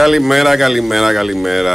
Καλημέρα, καλημέρα, καλημέρα.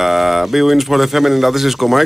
Big Wins for FM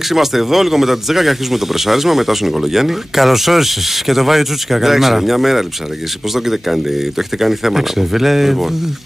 94,6. Είμαστε εδώ λίγο μετά τις 10 και αρχίζουμε το πρεσάρισμα. Μετά στον Νικολογιάννη. Καλώς όρισες και το Βάιο Τσούτσικα. Καλημέρα. Εντάξει, μια μέρα λείψα ρε, και εσύ. Πώς το έχετε κάνει, το έχετε κάνει θέμα. Εντάξει, να πω. φίλε, Λοιπόν,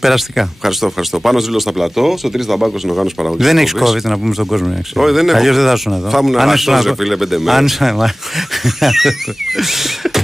περαστικά. ευχαριστώ, ευχαριστώ. Πάνω ζήλο στα πλατό, στο τρεις ταμπάκο είναι ο Γάνος παραγωγής. Δεν έχεις COVID να πούμε στον κόσμο. έτσι. Όχι, δεν έχω. Αλλιώς δεν θα ήσουν εδώ. Θα ήμουν Αν αραχτός, ήσουν ρε ακο- φίλε, πέντε μέρες. Αν ήσουν- μα-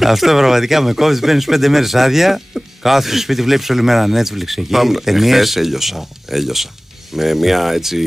Αυτό πραγματικά με COVID παίρνεις πέντε μέρες άδεια. Κάθεσαι στο σπίτι, βλέπεις όλη μέρα Netflix εκεί. Ταινίες. Εχθές έλειωσα. Έλειωσα. Με μια έτσι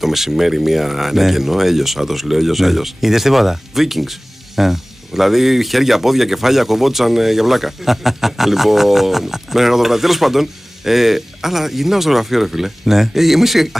το μεσημέρι, μια, ένα Ναι. κενό. Έλειωσα, το σου λέω, έλειωσα, έλειωσα. Είδες τίποτα; Vikings. Ε. Δηλαδή χέρια, πόδια, κεφάλια κοβόντουσαν ε, για βλάκα. λοιπόν, μέχρι το βράδυ. Τέλος πάντων, ε, αλλά γυρνάω στο γραφείο, ρε φίλε. Ναι. Ε, γεμίσει,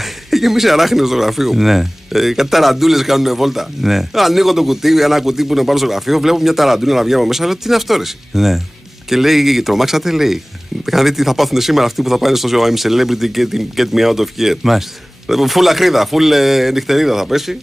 γεμίσει αράχνη στο γραφείο. μου. Ναι. Ε, κάτι ταραντούλες κάνουν βόλτα. Ναι. Ανοίγω το κουτί, ένα κουτί που είναι πάνω στο γραφείο, βλέπω μια ταραντούλα να βγει από μέσα. Λέω τι είναι αυτό, ρε. εσύ;» Ναι. Και λέει, τρομάξατε, λέει. Είχαν δει τι θα πάθουν σήμερα αυτοί που θα πάνε στο show I'm Celebrity Get, get Me Out of Here. Μάλιστα. Λοιπόν, Φουλ ακρίδα, φουλ ε, νυχτερίδα θα πέσει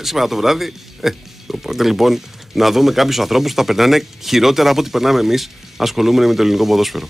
ε, σήμερα το βράδυ. Ε, οπότε λοιπόν να δούμε κάποιους ανθρώπους που θα περνάνε χειρότερα από ό,τι περνάμε εμείς ασχολούμενοι με το ελληνικό ποδόσφαιρο.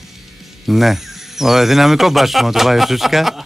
Ναι. Ο, δυναμικό μπάσιμο το Βάιο Τσούτσικα.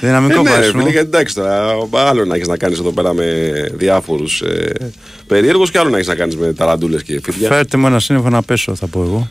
Δυναμικό Ε, ναι, ρε μπάσιμο. φίλε, γιατί εντάξει τώρα, άλλο να έχεις να κάνεις εδώ πέρα με διάφορους ε, περίεργους και άλλο να έχεις να κάνεις με ταραντούλες και φίδια. Φέρτε μου ένα σύννεφο να πέσω, θα πω εγώ.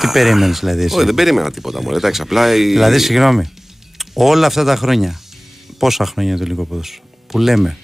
Τι περίμενες δηλαδή εσύ; Όχι, δεν περίμενα τίποτα μόνο. Εντάξει, απλά. Η... Δηλαδή, συγγνώμη, όλα αυτά τα χρόνια, πόσα χρόνια το ελληνικό ποδόσφαιρο, που λέμε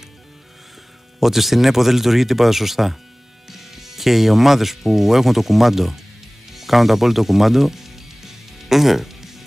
ότι στην ΕΠΟ δεν λειτουργεί τίποτα σωστά και οι ομάδες που έχουν το κουμάντο, κάνουν το απόλυτο κουμάντο, Ναι.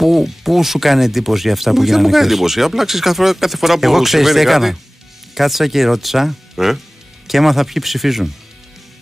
Πού, πού σου κάνει εντύπωση για αυτά που Όχι, δεν γίνανε μου κάνει χθες; εντύπωση. Απλά ξέρεις κάθε φορά, κάθε φορά που Εγώ ξέρεις τι συμβαίνει έκανα. κάτι, Κάτσα και ρώτησα Ε, και έμαθα ποιοι ψηφίζουν.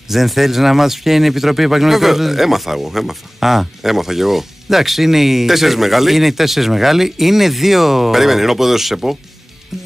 Δεν θέλεις να μάθεις ποια είναι η Επιτροπή Επαγγελματικών. βέβαια, έμαθα εγώ. Έμαθα. Α, Έμαθα κι εγώ. εντάξει, είναι οι. Τέσσερις μεγάλοι. Είναι οι τέσσερις μεγάλοι. Είναι δύο. Περίμενε, είναι ο πρόεδρος της ΕΠΟ.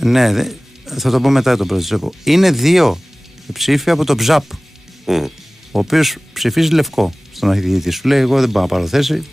Ναι, δε- θα το πω μετά το πρώτο τσέπο. Είναι δύο ψήφοι από το ΨΑΠ, Μμ. ο οποίος ψηφίζει λευκό στον αρχιδιετή. Σου λέει: Εγώ δεν πάω να πάρω θέση.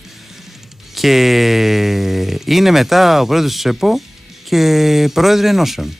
Και είναι μετά ο πρόεδρος της ΕΠΟ και πρόεδροι ενώσεων.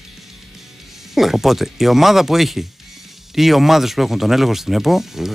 Ναι. Οπότε η ομάδα που έχει ή οι ομάδες που έχουν τον έλεγχο στην ΕΠΟ, Ναι.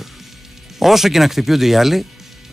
όσο και να χτυπιούνται οι άλλοι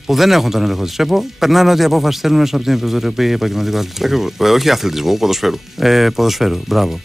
που δεν έχουν τον έλεγχο της ΕΠΟ, περνάνε ό,τι απόφαση θέλουν μέσα από την Επιτροπή Επαγγελματικού Αθλητισμού. Ακριβώς. Ε, όχι αθλητισμού, ποδοσφαίρου. Ε, ποδοσφαίρου, μπράβο.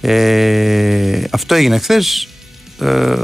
Ε, αυτό έγινε χθες ε,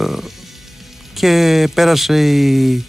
και πέρασε η,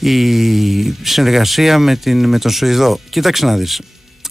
η συνεργασία με, την, με τον Σουηδό. Κοίταξε να δεις.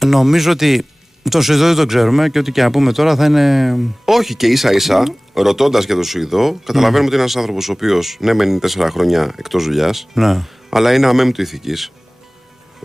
Νομίζω ότι τον Σουηδό δεν τον ξέρουμε και ό,τι και να πούμε τώρα θα είναι... Όχι και ίσα ίσα, ρωτώντας για τον Σουηδό, καταλαβαίνουμε ότι είναι ένας άνθρωπος ο οποίος ναι, μένει τέσσερα χρόνια εκτός δουλειάς, Ναι. αλλά είναι αμέμπτου ηθικής.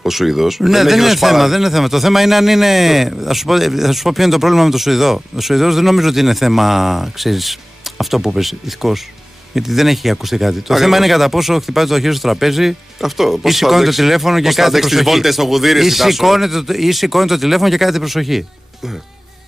Ο Σουηδός. Ναι, δεν είναι θέμα, δεν είναι θέμα. Το θέμα είναι αν είναι. Θα σου, πω, θα σου πω ποιο είναι το πρόβλημα με το Σουηδό. Ο Σουηδός δεν νομίζω ότι είναι θέμα, ξέρεις, αυτό που είπες, ηθικός. Γιατί δεν έχει ακουστεί κάτι. Το Ακριβώς. θέμα είναι κατά πόσο χτυπάει το χέρι στο τραπέζι Αυτό. ή Πώς θα σηκώνει το αντέξει- τηλέφωνο και πώς θα κάτι αντέξει τις προσοχή. βόλτες στο γουδίρι Ή στη Τάσο. σηκώνει, το, ή σηκώνει το τηλέφωνο και κάτι προσοχή.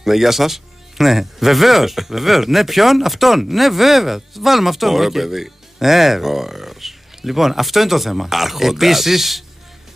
Ναι, γεια σας. Ναι, βεβαίως. Βεβαίως. ναι, ποιον, αυτόν. Ναι, βέβαια. Βάλουμε αυτόν. Ωραία, οκ. παιδί. Ε, Ωραίος. Λοιπόν, αυτό είναι το θέμα. Άρχοντας. Επίσης,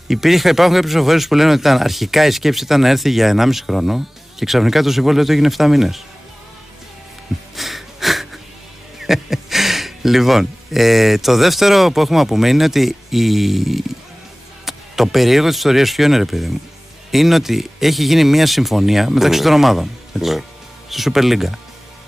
υπάρχουν κάποιες πληροφορίες που λένε ότι ήταν, αρχικά η σκέψη ήταν να έρθει για 1,5 χρόνο και ξαφνικά το συμβόλαιο του έγινε 7 μήνες. Λοιπόν, ε, το δεύτερο που έχουμε να πούμε είναι ότι η... το περίεργο της ιστορίας ποιο είναι, ρε παιδί μου, είναι ότι έχει γίνει μια συμφωνία μεταξύ Ναι. των ομάδων. Έτσι, Ναι. Στη Super League.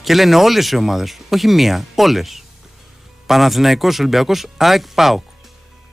Και λένε όλες οι ομάδες, όχι μία, όλες. Παναθηναϊκός, Ολυμπιακός, ΑΕΚ, ΠΑΟΚ.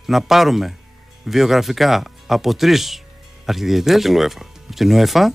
Να πάρουμε βιογραφικά από τρεις αρχιδιετές Από την UEFA. από την UEFA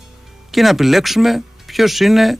και να επιλέξουμε ποιος είναι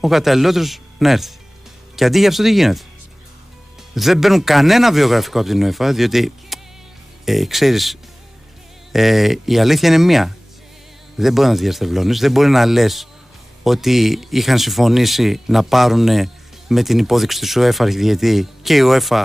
ο καταλληλότερος να έρθει. Και αντί για αυτό τι γίνεται; Δεν παίρνουν κανένα βιογραφικό από την UEFA, διότι ε, ξέρεις, ε, η αλήθεια είναι μία. Δεν μπορεί να τη διαστευλώνεις, δεν μπορεί να λες ότι είχαν συμφωνήσει να πάρουν με την υπόδειξη της UEFA αρχιδιετή και η UEFA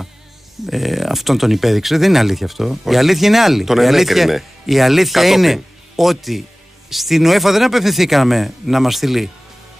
ε, αυτόν τον υπέδειξε. Δεν είναι αλήθεια αυτό. Όχι. Η αλήθεια είναι άλλη. Τον η αλήθεια, ενέκρινε. η αλήθεια Κατόπιν. είναι ότι στην UEFA δεν απευθυνθήκαμε να μας στείλει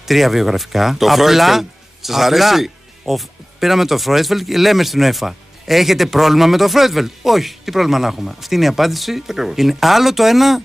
τρία βιογραφικά. Τον Φρόιτφελντ, σας αρέσει; ο, πήραμε τον Φρόιτφελντ και λέμε στην UEFA. Έχετε πρόβλημα με τον Φρόιτφελντ. Όχι. Τι πρόβλημα να έχουμε. Αυτή είναι η απάντηση. Ακριβώς. Είναι άλλο το ένα,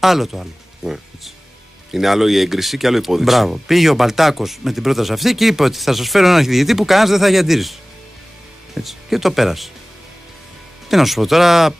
άλλο το άλλο. Ναι. Είναι άλλο η έγκριση και άλλο η υπόδειξη. Μπράβο. Πήγε ο Μπαλτάκος με την πρόταση αυτή και είπε ότι θα σας φέρω έναν αρχιδιαιτητή που κανένας δεν θα έχει αντίρρηση. Έτσι. Και το πέρασε. Τι να σου πω τώρα. ε,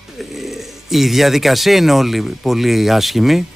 η διαδικασία είναι όλη πολύ άσχημη.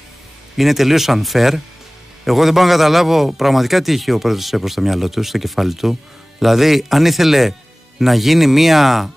Είναι τελείως unfair. Εγώ δεν μπορώ να καταλάβω πραγματικά τι είχε ο πρόεδρος της ΕΠΟ στο μυαλό του, στο κεφάλι του. Δηλαδή, αν ήθελε να γίνει μία.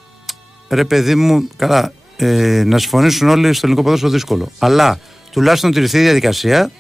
Ρε παιδί μου, καλά, ε, να συμφωνήσουν όλοι στο ελληνικό ποδόσφαιρο δύσκολο. Αλλά τουλάχιστον τηρηθεί η διαδικασία.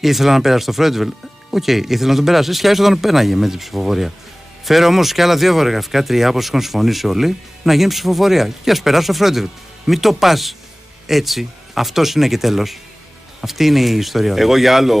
Ήθελε να περάσει τον Φρόιτφελντ. OK, okay, ήθελα να τον περάσει. Σχεδόν όταν πέναγε με την ψηφοφορία. Φέρω όμως και άλλα δύο βορειογραφικά, τρία όπως έχουν συμφωνήσει όλοι, να γίνει ψηφοφορία. Και ας περάσει το Φρόντιβελ. Μην το πας έτσι. Αυτός είναι και τέλος. Αυτή είναι η ιστορία. Εγώ για άλλο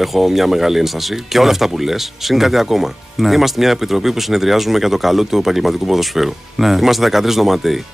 έχω μια μεγάλη ένσταση και όλα ναι. αυτά που λες. Συν ναι. κάτι ακόμα. Ναι. Είμαστε μια επιτροπή που συνεδριάζουμε για το καλό του επαγγελματικού ποδοσφαίρου. Ναι. Είμαστε 13 νοματέοι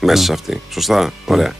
μέσα ναι. σε αυτή. Σωστά. Ναι. Ωραία.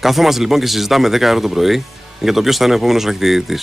Καθόμαστε λοιπόν και συζητάμε 10 ώρα το πρωί για το ποιος θα είναι ο επόμενος αρχιτεκτή.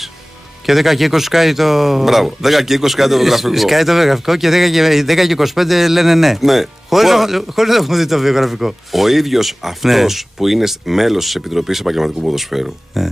Και 10 και 20 σκάει το. Μπράβο. 10 και 20 σκάει το βιογραφικό. Σκάει το βιογραφικό και 10 και, 25 λένε ναι. ναι. Χωρίς να έχουν δει το βιογραφικό. Ο ίδιος αυτός ναι. που είναι μέλος της Επιτροπής Επαγγελματικού Ποδοσφαίρου. Ναι.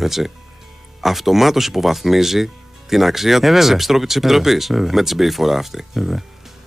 Αυτομάτως υποβαθμίζει την αξία ε, της Επιτροπή με τη συμπεριφορά αυτή. Βέβαια.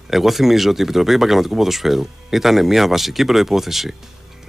Εγώ θυμίζω ότι η Επιτροπή Επαγγελματικού Ποδοσφαίρου ήταν μια βασική προπόθεση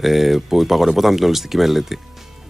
ε, που υπαγορευόταν την ολιστική μελέτη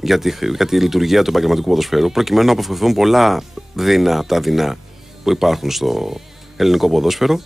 για τη, για τη λειτουργία του επαγγελματικού ποδοσφαίρου, προκειμένου να αποφευθούν πολλά δεινά από τα δεινά που υπάρχουν στο ελληνικό ποδόσφαιρο.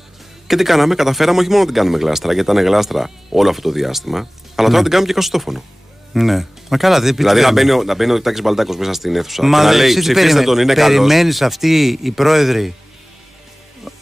Και τι κάναμε, καταφέραμε όχι μόνο να την κάνουμε γλάστρα, γιατί ήταν γλάστρα όλο αυτό το διάστημα, αλλά τώρα ναι. την κάνουμε και καστόφωνο. Ναι. Μα καλά, δεν Δηλαδή να μπαίνει, ο, να μπαίνει ο Τάκη Μπαλτάκος μέσα στην αίθουσα. Μα και να λέει ψηφίστε τον, είναι καλός. Περιμένεις αυτοί οι πρόεδροι.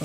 Ε,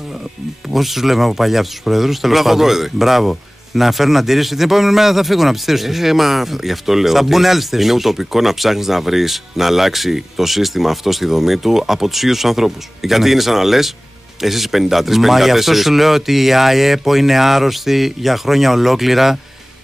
Πώς τους λέμε από παλιά αυτούς τους πρόεδρους, τέλος πάντων. Μπράβο να φέρουν αντίρρηση. Την επόμενη μέρα θα φύγουν από τις θέσεις τους. Ε, μα γι' αυτό λέω. Θα μπουν άλλες θέσεις. Είναι ουτοπικό να ψάχνεις να βρεις να αλλάξει το σύστημα αυτό στη δομή του από τους ίδιους τους ανθρώπους. Γιατί ναι. είναι σαν να λες, εσύ 53, 54. Μα γι' αυτό σου λέω ότι η ΑΕΠΟ είναι άρρωστη για χρόνια ολόκληρα.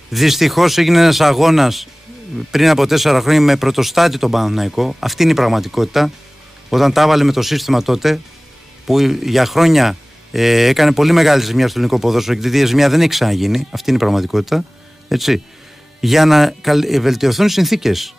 Δυστυχώς έγινε ένας αγώνας πριν από τέσσερα χρόνια με πρωτοστάτη τον Παναθηναϊκό. Αυτή είναι η πραγματικότητα. Όταν τα έβαλε με το σύστημα τότε, που για χρόνια ε, έκανε πολύ μεγάλη ζημιά στο ελληνικό ποδόσφαιρο και τη ζημιά δεν έχει ξαναγίνει. Αυτή είναι η πραγματικότητα. Έτσι. Για να ε, βελτιωθούν οι συνθήκες.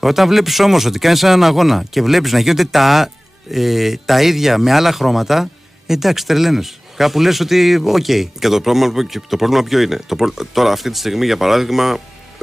Όταν βλέπεις όμως ότι κάνεις έναν αγώνα και βλέπεις να γίνονται τα, ε, τα ίδια με άλλα χρώματα, εντάξει, τρελαίνεσαι. Κάπου λες ότι, OK. Okay. Και το πρόβλημα, το πρόβλημα ποιο είναι; Το, τώρα, αυτή τη στιγμή, για παράδειγμα,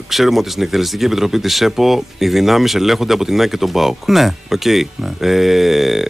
ξέρουμε ότι στην Εκτελεστική Επιτροπή της ΕΠΟ οι δυνάμεις ελέγχονται από την ΑΕΚ και τον ΠΑΟΚ. Ναι. Okay. ναι. Ε,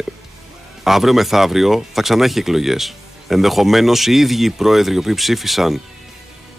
αύριο μεθαύριο θα ξανά έχει εκλογές. Ενδεχομένως οι ίδιοι οι πρόεδροι οι οποίοι ψήφισαν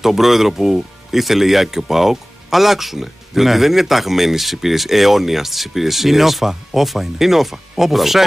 τον πρόεδρο που ήθελε η Άκη και ο Πάοκ αλλάξουν. Διότι ναι. δεν είναι ταγμένοι στις υπηρεσίες, αιώνια στις υπηρεσίες. Είναι όφα. όφα είναι. Είναι όφα. Όπως το,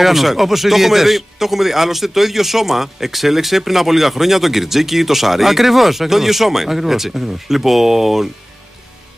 έχουμε δει, το έχουμε δει. Άλλωστε το ίδιο σώμα εξέλεξε πριν από λίγα χρόνια τον Κυρτζίκη, το Σαρί. Ακριβώς. Το ίδιο σώμα είναι. Ακριβώς, έτσι. Ακριβώς. Λοιπόν.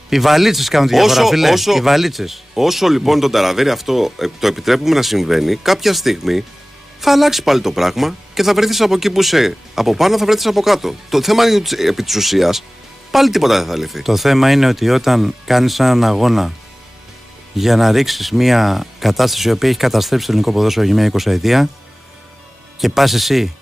Οι βαλίτσες κάνουν τη διαφορά, όσο, φίλε. Όσο, Οι βαλίτσες. όσο λοιπόν τον ταραβέρι αυτό ε, το επιτρέπουμε να συμβαίνει, κάποια στιγμή θα αλλάξει πάλι το πράγμα και θα βρεθείς από εκεί που είσαι από πάνω, θα βρεθείς από κάτω. Το θέμα είναι ότι επί της ουσίας πάλι τίποτα δεν θα λυθεί. Το θέμα είναι ότι όταν κάνεις έναν αγώνα για να ρίξεις μια κατάσταση η οποία έχει καταστρέψει το ελληνικό ποδόσφαιρο για μια 20 ετία και πας εσύ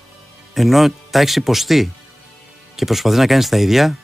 ενώ τα έχεις υποστεί και προσπαθεί να κάνεις τα ίδια,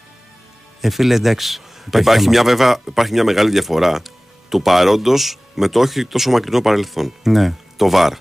ε, φίλε, εντάξει. Υπάρχει, υπάρχει μια, βέβαια, υπάρχει μια μεγάλη διαφορά του παρόντος με το όχι τόσο μακρινό παρελθόν. Ναι. Το βαρ.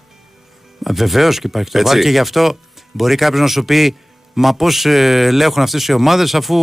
Βεβαίως και υπάρχει το βάρ και γι' αυτό μπορεί κάποιος να σου πει Μα πώς ε, ελέγχουν αυτές οι ομάδες αφού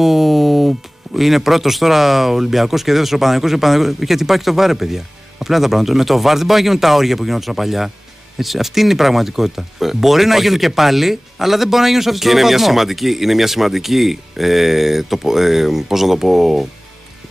είναι πρώτος τώρα ο Ολυμπιακός και δεύτερος ο Παναγικός. Γιατί υπάρχει το βάρ, παιδιά. Απλά τα πράγματα. Με το βάρ δεν μπορούν να γίνουν τα όρια που γινόταν παλιά. Έτσι, αυτή είναι η πραγματικότητα. Ε, μπορεί υπάρχει... να γίνουν και πάλι, αλλά δεν μπορεί να γίνουν σε αυτή την είναι μια σημαντική, είναι μια σημαντική ε, το, ε, πώς να το πω,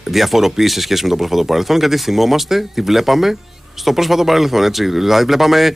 διαφοροποίηση σε σχέση με το πρόσφατο παρελθόν, γιατί θυμόμαστε, τη βλέπαμε στο πρόσφατο παρελθόν. Έτσι. Δηλαδή, βλέπαμε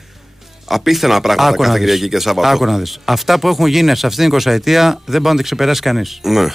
απίθανα πράγματα Άκου κάθε Κυριακή και Σάββατο. Άκου να δεις. Αυτά που έχουν γίνει σε αυτήν την 20 ετία δεν μπορεί να τα ξεπεράσει κανείς. Ναι.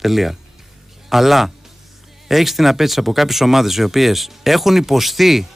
Τελεία. Αλλά έχεις την απέτηση από κάποιες ομάδες οι οποίες έχουν υποστεί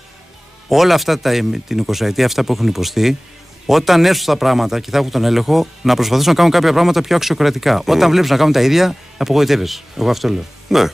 όλα αυτά τα, την 20 ετία, αυτά που έχουν υποστεί, όταν έρθουν τα πράγματα και θα έχουν τον έλεγχο, να προσπαθήσουν να κάνουν κάποια πράγματα πιο αξιοκρατικά. Mm. Όταν βλέπεις να κάνουν τα ίδια, απογοητεύεσαι. Εγώ αυτό λέω. Ναι.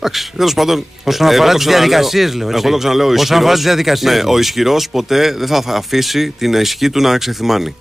Εντάξει, τέλος πάντων. Όσον αφορά τις διαδικασίες, λέω. Εγώ το ξαναλέω. Όσον αφορά τις διαδικασίες. Ναι, ο ισχυρός ποτέ δεν θα αφήσει την ισχύ του να ξεθυμάνει.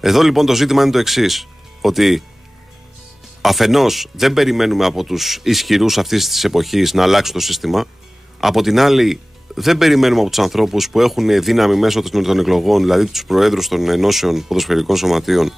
Εδώ λοιπόν το ζήτημα είναι το εξής. Ότι αφενός δεν περιμένουμε από τους ισχυρούς αυτής της εποχής να αλλάξουν το σύστημα. Από την άλλη, δεν περιμένουμε από τους ανθρώπους που έχουν δύναμη μέσω των εκλογών, δηλαδή τους προέδρους των ενώσεων ποδοσφαιρικών σωματείων,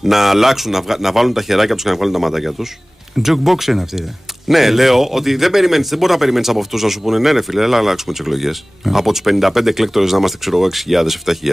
να αλλάξουν, να, να βάλουν τα χεράκια τους και να βάλουν τα μάτια τους. Jukebox είναι αυτή. Ναι, ε. λέω ότι δεν, περιμένεις, δεν μπορεί να περιμένεις από αυτούς να σου πούνε ναι, ρε φίλε, έλα αλλάξουμε τις εκλογές. Ναι. Από τους 55 εκλέκτορες να είμαστε, ξέρω εγώ, 6.000,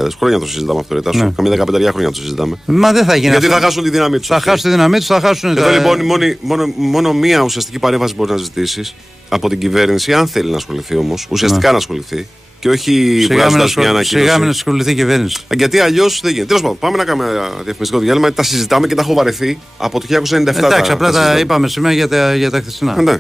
7.000. Χρόνια το συζητάμε αυτό, ρε. Ναι. Καμία 15 χρόνια το συζητάμε. Μα δεν θα γίνει. Γιατί αυτό. θα χάσουν τη δύναμή τους. Θα χάσουν τη δύναμή τους, θα χάσουν. Εδώ τα... λοιπόν μόνο, μόνο, μόνο μία ουσιαστική παρέμβαση μπορεί να ζητήσεις από την κυβέρνηση, αν θέλει να ασχοληθεί όμως, ουσιαστικά ναι. να ασχοληθεί, και όχι βγάζοντας μια ανακοίνωση. Σιγά μην ασχοληθεί η κυβέρνηση. Γιατί αλλιώς δεν γίνεται. Τέλος πάντων, πάμε να κάνουμε ένα διαφημιστικό διάλειμμα. Τα συζητάμε και τα έχω βαρεθεί από το 1997. Εντάξει, απλά τα, είπαμε σήμερα για τα, για τα χθεσινά. Ναι.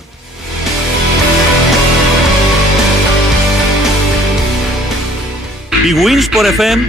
Η Winsport FM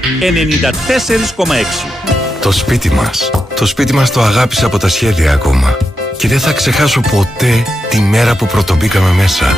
94,6 Το σπίτι μας. Το σπίτι μας το αγάπησε από τα σχέδια ακόμα. Και δεν θα ξεχάσω ποτέ τη μέρα που πρωτομπήκαμε μέσα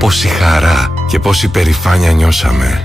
πόση χαρά και πόση περηφάνεια νιώσαμε.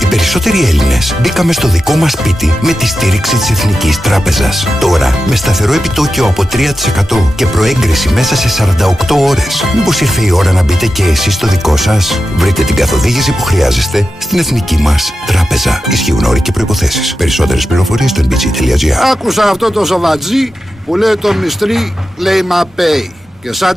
Οι περισσότεροι Έλληνες μπήκαμε στο δικό μας σπίτι με τη στήριξη της Εθνικής Τράπεζας. Τώρα, με σταθερό επιτόκιο από 3% και προέγκριση μέσα σε 48 ώρες, μήπως ήρθε η ώρα να μπείτε και εσείς στο δικό σας; Βρείτε την καθοδήγηση που χρειάζεστε στην Εθνική μας Τράπεζα. Ισχύουν όροι και προποθέσει. Περισσότερες πληροφορίες στο nbg.gr. Άκουσα αυτό το σοβατζί που λέει το μυστρή λέει Pay. Και σαν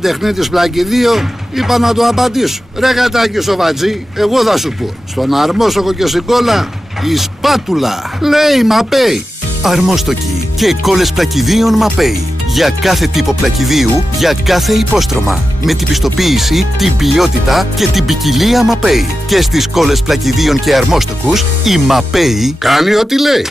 τεχνίτης πλακιδίο είπα να το απαντήσω. Ρε κατάκι σοβατζή, εγώ θα σου πω. Στον αρμόσοκο και στην κόλλα η σπάτουλα. Λέει Μαπέι. Αρμόστοκοι και κόλλες πλακιδίων Μαπέι. Για κάθε τύπο πλακιδίου, για κάθε υπόστρωμα. Με την πιστοποίηση, την ποιότητα και την ποικιλία Μαπέι. Και στις κόλλες πλακιδίων και αρμόστοκους, η Μαπέι κάνει ό,τι λέει.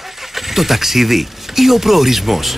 Το ταξίδι ή ο προορισμός.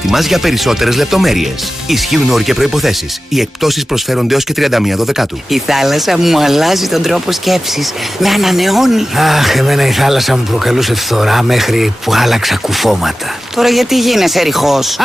μα για περισσότερες λεπτομέρειες. Ισχύουν όροι και προποθέσει. Οι εκπτώσεις προσφέρονται έως και 31 Δεκάτου. Η θάλασσα μου αλλάζει τον τρόπο σκέψης. Με ανανεώνει. Αχ, εμένα η θάλασσα μου προκαλούσε φθορά μέχρι που άλλαξα κουφώματα. Τώρα γιατί γίνεσαι ρηχός;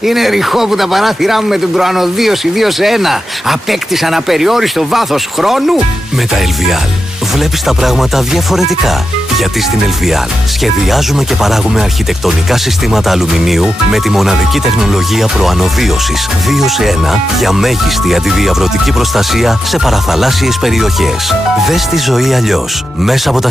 Είναι ρηχό που τα παράθυρά μου με την προανοδίωση 2 σε 1 απέκτησαν απεριόριστο βάθος χρόνου. Με τα LVL βλέπεις τα πράγματα διαφορετικά. Γιατί στην Ελβιάλ σχεδιάζουμε και παράγουμε αρχιτεκτονικά συστήματα αλουμινίου με τη μοναδική τεχνολογία προανοδίωσης 2 σε 1 για μέγιστη αντιδιαβρωτική προστασία σε παραθαλάσσιες περιοχές. Δες τη ζωή αλλιώς μέσα από τα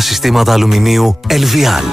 συστήματα αλουμινίου Ελβιάλ.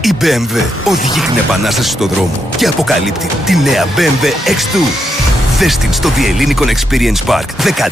Η BMW οδηγεί την επανάσταση στο δρόμο και αποκαλύπτει τη νέα BMW X2 Δες την στο The Hellenic Experience Park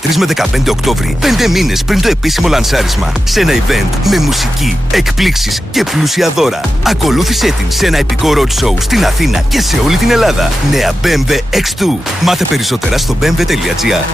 13 με 15 Οκτώβρη, 5 μήνες πριν το επίσημο λανσάρισμα. Σε ένα event με μουσική, εκπλήξεις και πλούσια δώρα. Ακολούθησέ την σε ένα επικό road show στην Αθήνα και σε όλη την Ελλάδα. Νέα BMW X2. Μάθε περισσότερα στο bmw.gr.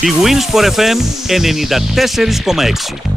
Η Wins for FM 94,6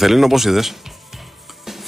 Μαρθελίνο, πώ είδες.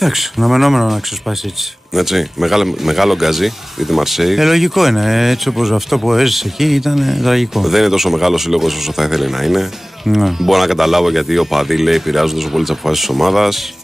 Εντάξει, αναμενόμενο να ξεσπάσει έτσι. Έτσι, μεγάλο, μεγάλο γκάζι για τη Μαρσέη. Ε, λογικό είναι. Έτσι όπως αυτό που έζησε εκεί ήταν ε, τραγικό. Δεν είναι τόσο μεγάλο σύλλογος όσο θα ήθελε να είναι. Ναι. Μπορώ να καταλάβω γιατί ο Παδί λέει επηρεάζουν τόσο πολύ τις αποφάσεις της ομάδας.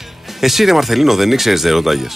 Εσύ είναι Μαρθελίνο, δεν ήξερες, δεν ρωτάγε.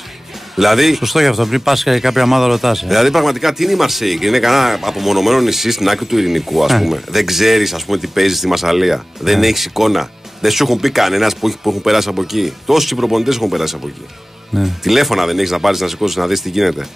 Δηλαδή, Σωστό γι' αυτό, πριν πας και κάποια ομάδα ρωτάς. Ε. Δηλαδή, πραγματικά τι είναι η Μαρσέη, είναι κανένα απομονωμένο νησί στην άκρη του ειρηνικού, ας πούμε. Δεν ξέρεις, ας πούμε, τι παίζει στη Μασαλία. Δεν έχεις εικόνα. Δεν σου έχουν πει κανένας που, που έχουν περάσει από εκεί. Τόσοι προπονητές έχουν περάσει από εκεί. Ναι. Τηλέφωνα δεν έχεις να πάρεις να σηκώσεις να δεις τι γίνεται.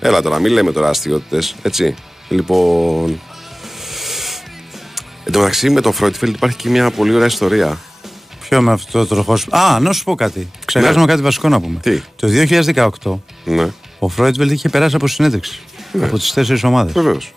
Έλα τώρα, μην λέμε τώρα αστειότητες. Έτσι. Λοιπόν. Εν τω μεταξύ με τον Φρόιτφελτ υπάρχει και μια πολύ ωραία ιστορία. Ποιο με αυτό το τροχόσπιτο. Α, να σου πω κάτι. Ξεχάσαμε ναι. κάτι βασικό να πούμε. Τι; Το 2018 ναι. ο Φρόιτφελτ είχε περάσει από συνέντευξη. Ναι. Από τις τέσσερις ομάδες. Βεβαίως.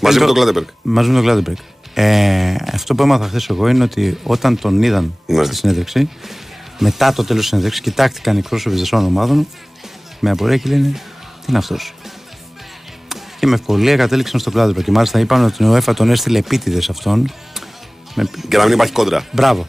Μαζί με τον Κλάντεμπεργκ. Μαζί με τον Κλάντεμπεργκ. Ε, αυτό που έμαθα χθες εγώ είναι ότι όταν τον είδαν ναι. στη συνέντευξη, μετά το τέλος της συνέντευξης, κοιτάχτηκαν οι πρόσωποι των ομάδων με απορία και λένε Τι είναι αυτός; και με ευκολία κατέληξαν στο κλάδο. Και μάλιστα είπαν ότι η UEFA τον έστειλε επίτηδες αυτόν. Με... Για να μην υπάρχει κόντρα. Μπράβο.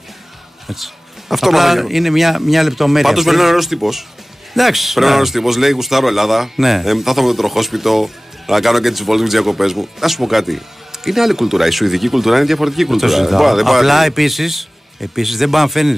Έτσι. Αυτό Απλά είναι μια, μια λεπτομέρεια. Πάντως πρέπει να είναι ωραίος τύπος. Εντάξει. Πρέπει να είναι ωραίος τύπος. Λέει Γουστάρω Ελλάδα. Ναι. Ε, θα έρθω με το τροχόσπιτο να κάνω και τις βόλτες με τις διακοπές μου. Α σου πω κάτι. Είναι άλλη κουλτούρα. Η σουηδική κουλτούρα είναι διαφορετική κουλτούρα. Δεν μπορεί, δεν Απλά επίσης επίσης, δεν μπορεί να φέρνει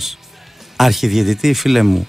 αρχιδιαιτητή, φίλε μου,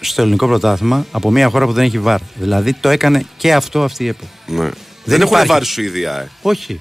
στο ελληνικό πρωτάθλημα από μια χώρα που δεν έχει βάρ. Δηλαδή το έκανε και αυτό αυτή η ΕΠΟ. Ναι. Δεν, δεν έχουν βάρ Σουηδία, ε. Όχι.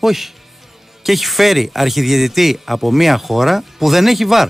Όχι. Και έχει φέρει αρχιδιαιτητή από μια χώρα που δεν έχει βάρ.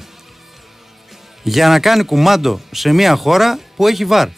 Για να κάνει κουμάντο σε μια χώρα που έχει βάρ.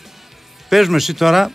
Πες μου εσύ τώρα,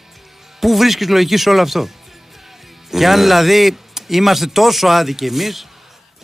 πού βρίσκεις λογική σε όλο αυτό; Και αν Ναι. δηλαδή είμαστε τόσο άδικοι εμείς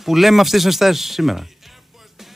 που λέμε αυτές τις ενστάσεις σήμερα.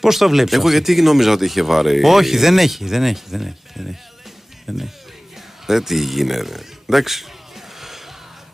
Πώς το βλέπεις Εγώ αυτό; γιατί νόμιζα ότι είχε βάρει. Όχι, δεν έχει, δεν έχει, δεν έχει. Δεν έχει. Δεν έχει. Ε, τι γίνεται. Εντάξει.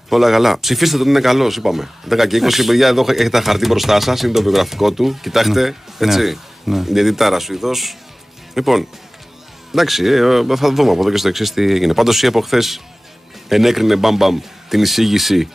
Όλα καλά. Ψηφίστε τον, είναι καλός, είπαμε. 10 και 20 παιδιά, εδώ έχετε τα χαρτί μπροστά σας, είναι το βιογραφικό του. Κοιτάξτε, έτσι. Ναι. Διαιτητάρα Σουηδό. Λοιπόν, εντάξει, ε, ε, θα δούμε από εδώ και στο εξής τι έγινε. Πάντως η ΕΠΟ χθες ενέκρινε μπαμ-μπαμ την εισήγηση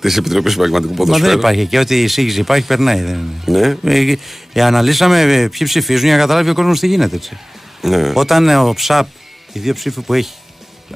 της Επιτροπής Επαγγελματικού Μα Ποδοσφαίρου. δεν υπάρχει και ό,τι εισήγηση υπάρχει περνάει. Δεν είναι. Ναι. Ε, ε, αναλύσαμε ε, ποιοι ψηφίζουν για να καταλάβει ο κόσμος τι γίνεται. Έτσι. Ναι. Όταν ε, ο ΨΑΠ, οι δύο ψήφοι που έχει,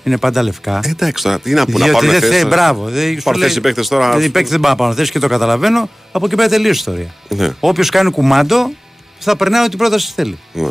είναι πάντα λευκά. Ε, εντάξει τώρα, τι να πω, να διότι πάρουν δεν θέση, θε- ε. μπράβο. δεν- σου Πάρουν λέει- θέση οι παίκτες τώρα, ας Οι παίκτες δεν πάνε πάνω θέση και το καταλαβαίνω. Από εκεί πέρα τελείω η ιστορία. Ναι. Όποιος κάνει κουμάντο θα περνάει ό,τι πρόταση θέλει. Ναι.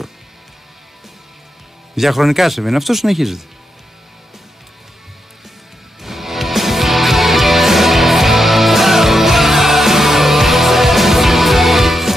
Διαχρονικά συμβαίνει. Αυτό συνεχίζεται.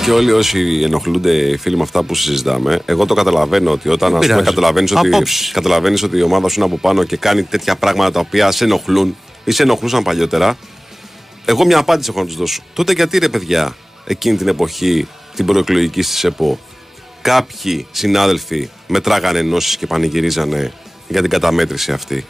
Και όλοι όσοι ενοχλούνται οι φίλοι με αυτά που συζητάμε, εγώ το καταλαβαίνω ότι όταν Δεν ας πούμε, πειράζει. καταλαβαίνεις ότι, Απόψεις. καταλαβαίνεις ότι η ομάδα σου είναι από πάνω και κάνει τέτοια πράγματα τα οποία σε ενοχλούν ή σε ενοχλούσαν παλιότερα, εγώ μια απάντηση έχω να τους δώσω. Τότε γιατί ρε παιδιά, εκείνη την εποχή, την προεκλογική στη ΕΠΟ, κάποιοι συνάδελφοι μετράγανε ενώσεις και πανηγυρίζανε για την καταμέτρηση αυτή;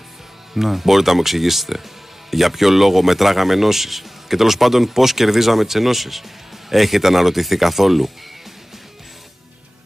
Ναι. Μπορείτε να μου εξηγήσετε για ποιο λόγο μετράγαμε ενώσεις; Και τέλος πάντων πώς κερδίζαμε τις ενώσεις; Έχετε αναρωτηθεί καθόλου;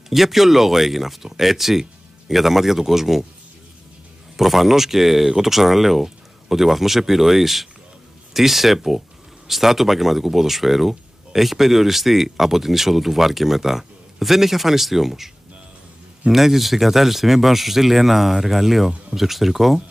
Για ποιο λόγο έγινε αυτό, έτσι, για τα μάτια του κόσμου; Προφανώς και εγώ το ξαναλέω ότι ο βαθμός επιρροής της ΕΠΟ στα του επαγγελματικού ποδοσφαίρου έχει περιοριστεί από την είσοδο του ΒΑΡ και μετά. Δεν έχει αφανιστεί όμως. Ναι, γιατί στην κατάλληλη στιγμή μπορεί να σου στείλει ένα εργαλείο από το εξωτερικό,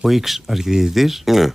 ο X αρχιδιαιτητής, Ναι.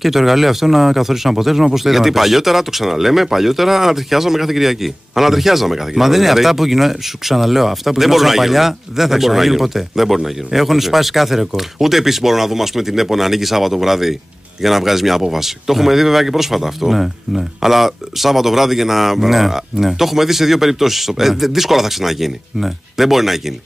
Και το εργαλείο αυτό να καθορίσει ένα αποτέλεσμα όπως το είδαμε. Γιατί πέρσι. παλιότερα, το ξαναλέμε, παλιότερα ανατριχιάζαμε κάθε Κυριακή. Ανατριχιάζαμε κάθε Κυριακή. Μα δεν είναι Δηλαδή, αυτά που γινό... σου ξαναλέω. Αυτά που δεν μπορούν γινόταν να παλιά γίνουν. δεν θα μπορούν να ξαναγίνουν γίνουν. ποτέ. Δεν μπορεί να γίνουν. Έχουν Έτσι. σπάσει κάθε ρεκόρ. Ούτε επίσης μπορώ να δούμε ας πούμε, την ΕΠΟ να ανοίγει Σάββατο βράδυ για να βγάζει μια απόφαση. Το έχουμε δει βέβαια και πρόσφατα αυτό. Ναι, ναι. Αλλά Σάββατο βράδυ για να. Ναι, ναι. Το έχουμε δει σε δύο περιπτώσεις. δύσκολα θα ξαναγίνει. Ναι. Δεν μπορεί να γίνει.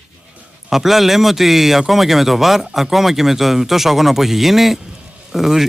Απλά λέμε ότι ακόμα και με το ΒΑΡ, ακόμα και με, το, με τόσο αγώνα που έχει γίνει, ε,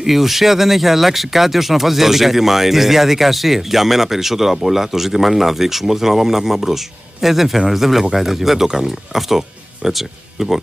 η ουσία δεν έχει αλλάξει κάτι όσον αφορά τις Το διαδικα... ζήτημα είναι. τις διαδικασίες. Για μένα περισσότερο απ' όλα το ζήτημα είναι να δείξουμε ότι θέλουμε να πάμε ένα βήμα μπρος. Ε, δεν φαίνεται, δεν βλέπω κάτι τέτοιο. Δεν το κάνουμε. Αυτό. Έτσι. Λοιπόν.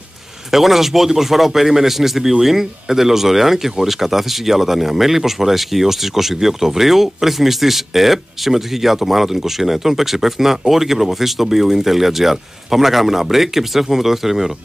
Εγώ να σας πω ότι η προσφορά που περίμενε είναι στην BWIN, εντελώς δωρεάν και χωρίς κατάθεση για όλα τα νέα μέλη. Η προσφορά ισχύει έω τις 22 Οκτωβρίου. Ρυθμιστής ΕΕΠ, συμμετοχή για άτομα άνω των 21 ετών. Παίξει υπεύθυνα όροι και προποθέσει στο bwin.gr. Πάμε να κάνουμε ένα break και επιστρέφουμε με το δεύτερο ημίωρο.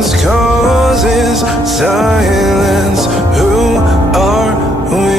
Silence causes silence. Who are we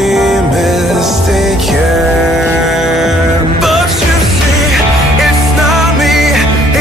mistaken? But you see, it's not me,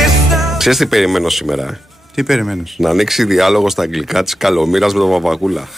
it's not. Ξέρεις τι περιμένω σήμερα. ε? Τι περιμένει. Να ανοίξει διάλογο στα αγγλικά τη Καλομήρα με τον Παπακούλα.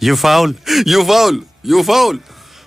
You foul. You foul! You foul!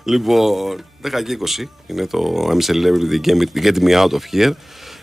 Λοιπόν, 10 και 20 είναι το I'm Celebrity Game Get Me Out of Here.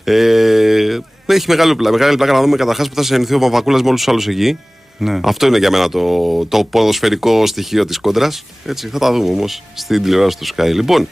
Ε, έχει μεγάλη, πλάκα, μεγάλη πλάκα να δούμε καταρχάς που θα συνεννοηθεί ο Παπακούλα με όλους τους άλλους εκεί. Ναι. Αυτό είναι για μένα το, το ποδοσφαιρικό στοιχείο της κόντρας. Έτσι, θα τα δούμε όμως στην τηλεόραση του Sky. Λοιπόν,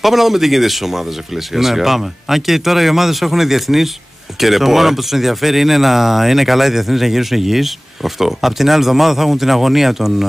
πάμε να δούμε τι γίνεται στις ομάδες, φίλε. σιγά Ναι, σιγά. πάμε. Αν και τώρα οι ομάδες έχουν διεθνείς. Και ρεπό, το μόνο ε. που τους ενδιαφέρει είναι να είναι καλά οι διεθνείς να γυρίσουν υγιείς. Αυτό. Απ' την άλλη εβδομάδα θα έχουν την αγωνία των. ε,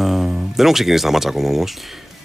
Δεν έχουν ξεκινήσει τα μάτσα ακόμα όμως.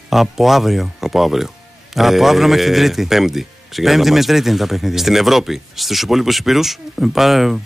από αύριο. Από αύριο. Από αύριο μέχρι την Τρίτη. Πέμπτη. Ξεκινάνε Πέμπτη τα με μάτσα. Τρίτη είναι τα παιχνίδια. Στην Ευρώπη, στους υπόλοιπους υπήρους; Ε, πά-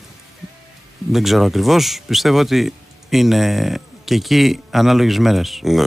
Δεν ξέρω ακριβώς. Πιστεύω ότι είναι και εκεί ανάλογες μέρες. Ναι.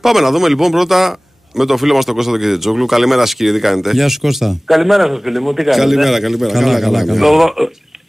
Πάμε να δούμε λοιπόν πρώτα με τον φίλο μας τον Κώστα τον Κιετζόγλου. Καλημέρα σας κύριε, τι κάνετε; Γεια σου Κώστα. Καλημέρα σας φίλε μου, τι κάνετε; Καλημέρα, καλημέρα. Καλά, καλά, καλά. Δο-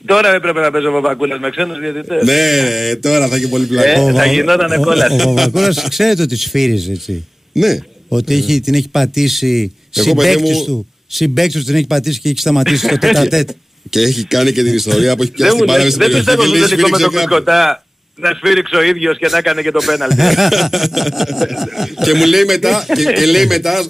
Τώρα έπρεπε να παίζω Παπακούλας με ξένους διαιτητές. Ναι, τώρα θα έχει πολύ πλάκα. Ε, θα γινόταν κόλαση. Ο Παπακούλας ξέρετε ότι σφύριζε έτσι. Ναι. Ότι έχει, την έχει πατήσει Εγώ, παιδί συμπαίκτης μου- του. Συμπαίκτης του την έχει πατήσει και έχει σταματήσει το τετατέτ. Και έχει κάνει και την ιστορία που έχει Δεν πιάσει μου την μπάλα λες, μες στην δεν περιοχή πιστεύω και στο λέει τελικό με τον σφύριξε κάπου. Κουσκοτά να σφύριξε ο ίδιος και να έκανε και το πέναλτι. Και μου λέει μετά, και, και λέει μετά,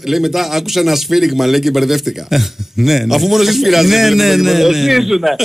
λέει μετά, άκουσα ένα σφύριγμα, λέει και μπερδεύτηκα. ναι, ναι. Αφού μόνο εσύ σφυράζεις. Ναι, ναι, ναι, ναι. Εσύ ήσουνα.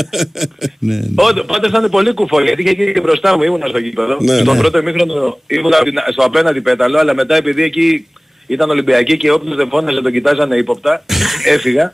ναι. Όντως, Πάντως ήταν πολύ κουφό γιατί είχε γίνει και μπροστά μου, ήμουνα στο γήπεδο. Ναι, Στον ναι. πρώτο ημίχρονο ήμουνα απ' την- στο απέναντι πέταλο, αλλά μετά επειδή εκεί ήταν Ολυμπιακή και όποιος δεν φώναζε τον κοιτάζανε ύποπτα, έφυγα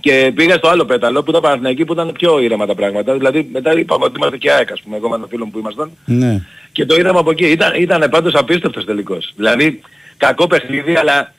και πήγα στο άλλο πέταλο που ήταν Παναθηναϊκή που ήταν πιο ήρεμα τα πράγματα. Δηλαδή μετά είπαμε ότι είμαστε και ΑΕΚ ας πούμε, εγώ με έναν φίλο μου που ήμασταν Ναι. και το είδαμε από εκεί. Ήταν, ήταν πάντως απίστευτος τελικός. Δηλαδή κακό παιχνίδι αλλά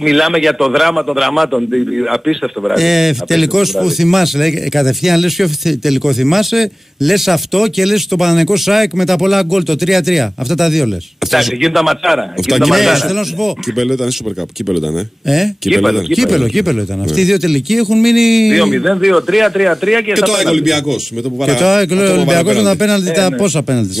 μιλάμε για το δράμα των δραμάτων. Τι- Απίστευτο βράδυ. Ε, Απίστευτο τελικός βράδυ. που θυμάσαι, λέει, κατευθείαν λες ποιο θε- τελικό θυμάσαι, λες αυτό και λες το Παναγενικό ΣΑΕΚ με τα πολλά γκολ, το 3-3. Αυτά τα δύο λες. Εντάξει, γίνεται τα ματσάρα. Αυτά Γίνεται τα κύπελο. Ναι, ματσάρα. θέλω να σου πω. Κύπελο ήταν Super Cup. Κύπελο ήταν, ε. Ε, Κύπελο ήταν. κύπελο, κύπελο ήταν. Αυτοί οι δύο τελικοί έχουν μείνει. 2-0, 2-3, 3-3 και Και στα το ΑΕΚ πέναλτι. Ολυμπιακός. Με το που Και παρα- το ΑΕΚ, αυτό που Ολυμπιακός με τα παραπέναντι. πέναλτι, τα Ε, ναι. πόσα πέναλτι,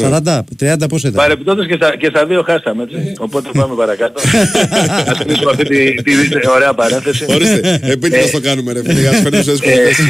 Ναι. 40, 30 πόσα ήταν. Παρεπιπτόντως και στα, και στα δύο χάσαμε έτσι. Οπότε πάμε παρακάτω. Ας κλείσουμε αυτή τη, τη, τη ωραία παρένθεση. Ορίστε, επίτηδες το κάνουμε ρε φίλε, ας φέρνουμε σε δύσκολες Ε, θέσεις.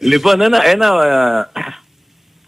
λοιπόν, ένα, ένα,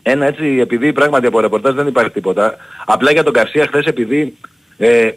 ε, ένα έτσι, επειδή πράγματι από ρεπορτάζ δεν υπάρχει τίποτα, απλά για τον Καρσία χθες επειδή ε,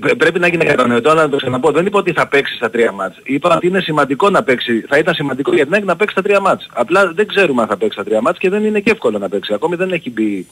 πρέ- πρέπει να γίνει κατανοητό, αλλά να το ξαναπώ. Δεν είπα ότι θα παίξει στα τρία μάτς. Είπα ότι είναι σημαντικό να παίξει, θα ήταν σημαντικό για την ΑΕΚ να παίξει στα τρία μάτς. Απλά δεν ξέρουμε αν θα παίξει στα τρία μάτς και δεν είναι και εύκολο να παίξει. Ακόμη δεν έχει μπει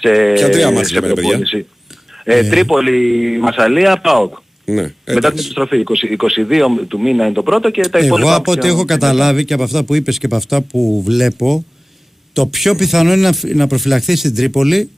σε, Ποια τρία μάτς σε λέμε, ρε παιδιά; προπόνηση. Ε, Τρίπολη, Μασαλία, ΠΑΟΚ. Ναι, Μετά την εντάξει. επιστροφή. 20, 22 του μήνα είναι το πρώτο και τα υπόλοιπα. Εγώ από ό,τι πια- έχω καταλάβει και από αυτά που είπες και από αυτά που βλέπω, το πιο πιθανό είναι να, φ- να προφυλαχθεί στην Τρίπολη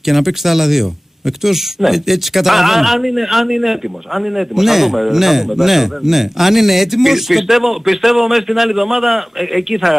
και να παίξει τα άλλα δύο. Εκτός Ναι. ε, έτσι Α, καταλαβαίνω. α, αν, είναι, αν είναι έτοιμος. Αν είναι έτοιμος. ναι, θα δούμε. ναι, θα δούμε, ναι, εντάξει, δεν- ναι. Αν είναι έτοιμος, Πι- πιστεύω, πιστεύω μέσα στην άλλη εβδομάδα ε, εκεί θα,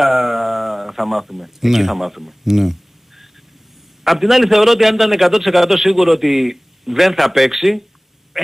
θα μάθουμε. Εκεί Ναι. θα μάθουμε. Ναι. Απ' την άλλη θεωρώ ότι αν ήταν 100% σίγουρο ότι δεν θα παίξει, ε,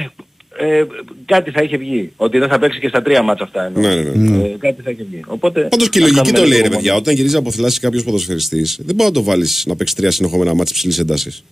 ε, κάτι θα είχε βγει. Ότι δεν θα παίξει και στα τρία μάτσα αυτά εννοώ. Ναι, ναι, ναι. Ε, κάτι θα είχε βγει. Οπότε, Πάντως και η ας λογική κάνουμε το λέει λίγο ρε παιδιά. μόνο. Όταν γυρίζει από θλάση κάποιος ποδοσφαιριστής, δεν μπορεί να το βάλεις να παίξει τρία συνεχόμενα μάτς ψηλής έντασης.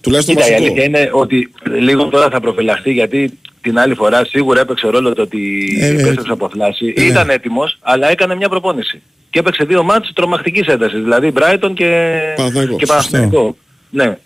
Τουλάχιστον Κοίτα, η βασικό. αλήθεια είναι ότι λίγο τώρα θα προφυλαχθεί γιατί την άλλη φορά σίγουρα έπαιξε ρόλο το ότι Ε, ε, επέστρεψε από θλάση. ναι. Ήταν έτοιμος, αλλά έκανε μια προπόνηση. Και έπαιξε δύο μάτς τρομακτικής έντασης, δηλαδή Brighton και Παναθηναϊκός. και Παναθηναϊκό. Ναι.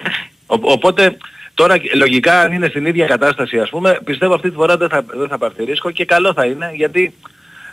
Ο, οπότε τώρα λογικά αν είναι στην ίδια κατάσταση ας πούμε, πιστεύω αυτή τη φορά δεν θα, δεν θα πάρθει ρίσκο και καλό θα είναι γιατί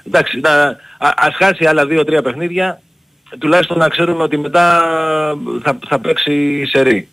εντάξει, να, α, ας χάσει άλλα δύο-τρία παιχνίδια τουλάχιστον να ξέρουμε ότι μετά θα, θα παίξει σερή.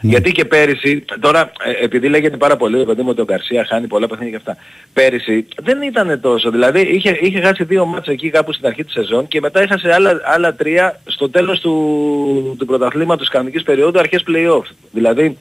Γιατί και πέρυσι, τώρα ε, επειδή λέγεται πάρα πολύ, παιδί μου ότι ο Γκαρσία χάνει πολλά παιχνίδια και αυτά. Πέρυσι δεν ήταν τόσο, δηλαδή είχε, είχε χάσει δύο μάτς εκεί κάπου στην αρχή της σεζόν και μετά έχασε άλλα, άλλα τρία στο τέλος του, του πρωταθλήματος κανονικής περίοδου αρχές play-off. Δηλαδή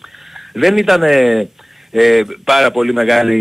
δεν ήταν ε, ε, πάρα πολύ μεγάλη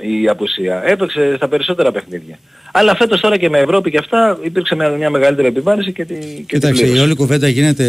η απουσία. Έπαιξε στα περισσότερα παιχνίδια. Αλλά φέτος τώρα και με Ευρώπη και αυτά υπήρξε μια, μια μεγαλύτερη επιβάρηση και, τη, και την Κοίταξε, η πλήρωσε. όλη κουβέντα γίνεται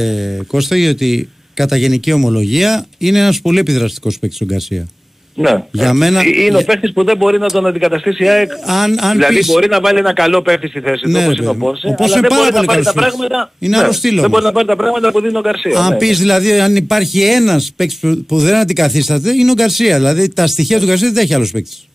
Κώστα γιατί κατά γενική ομολογία είναι ένας πολύ επιδραστικός παίκτης ο Γκαρσία. Ναι. Για μένα- Ε, Είναι ο για- παίχτης που δεν μπορεί να τον αντικαταστήσει η ΑΕΚ. Αν, αν δηλαδή πεις- μπορεί να βάλει ένα καλό παίχτη στη θέση του Ναι, όπως είναι ο βέβαια. Πόνσε, Ο Πόνσε αλλά είναι δεν πάρα μπορεί να πολύ πάρει τα καλός παίκτης. πράγματα... Είναι ναι, άλλο στυλ Δεν όμως. μπορεί να πάρει τα πράγματα που δίνει ο Γκαρσία. Αν ναι. πεις δηλαδή αν υπάρχει ένας παίκτης που, που δεν αντικαθίσταται είναι ο Γκαρσία. Δηλαδή τα στοιχεία του Γκαρσία δεν τα έχει άλλος παίκτης.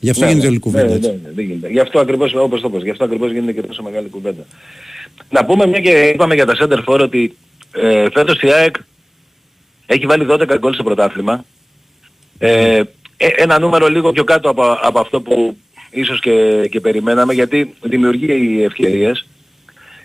Γι' αυτό Ναι, γίνεται ναι, όλη η κουβέντα. ναι, έτσι. ναι, ναι, δεν γίνεται. Γι' αυτό ακριβώς, όπως το πες, γι' αυτό ακριβώς γίνεται και τόσο μεγάλη κουβέντα. Να πούμε μια και είπαμε για τα center for ότι ε, φέτος η ΑΕΚ έχει βάλει 12 γκολ στο πρωτάθλημα. Ε, ε, ένα νούμερο λίγο πιο κάτω από, από αυτό που ίσως και, και περιμέναμε γιατί δημιουργεί ευκαιρίες.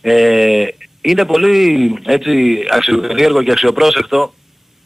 Ε, είναι πολύ έτσι αξιοπερίεργο και αξιοπρόσεκτο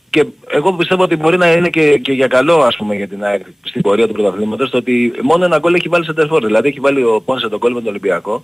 και εγώ πιστεύω ότι μπορεί να είναι και, και για καλό ας πούμε για την ΑΕΚ στην πορεία του πρωταθλήματος το ότι μόνο ένα γκολ έχει βάλει σε τερφόρ. Δηλαδή έχει βάλει ο Πόνσε τον γκολ με τον Ολυμπιακό.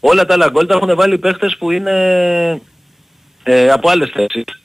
Όλα τα άλλα γκολ τα έχουν βάλει παίχτες που είναι ε, από άλλες θέσεις.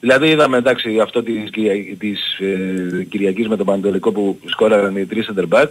Δηλαδή είδαμε εντάξει αυτό της, Κυρια- της ε, Κυριακής με τον Πανατολικό που σκόραραν οι τρεις center back.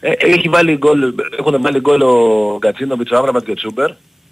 Ε, έχει βάλει γκολ, έχουν βάλει γκολ ο Γκατσίνοβιτς, ο Άμραμπατ και ο Τσούπερ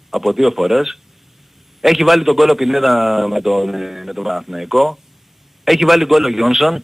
από δύο φορές. Έχει βάλει τον γκολ ο Πινέδα με τον, ε, με τον Παναθηναϊκό. Έχει βάλει γκολ ο Γιόνσον.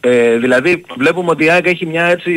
Ε, δηλαδή βλέπουμε ότι η ΑΕΚ έχει μια έτσι,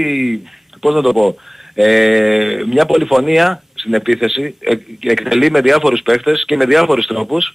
πώς να το πω, ε, μια πολυφωνία στην επίθεση, ε, εκτελεί με διάφορους παίχτες και με διάφορους τρόπους.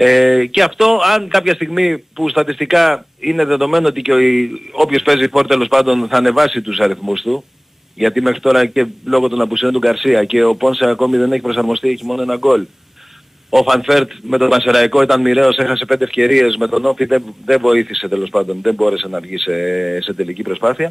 Ε, και αυτό αν κάποια στιγμή που στατιστικά είναι δεδομένο ότι και ο, όποιος παίζει φορ τέλος πάντων θα ανεβάσει τους αριθμούς του, γιατί μέχρι τώρα και λόγω των απουσιών του Γκαρσία και ο Πόνσε ακόμη δεν έχει προσαρμοστεί, έχει μόνο ένα γκολ. Ο Φαν Βέερτ με τον Πανσεραϊκό ήταν μοιραίος, έχασε πέντε ευκαιρίες, με τον ΟΦΗ δεν, δεν βοήθησε τέλος πάντων, δεν μπόρεσε να βγει σε, σε τελική προσπάθεια.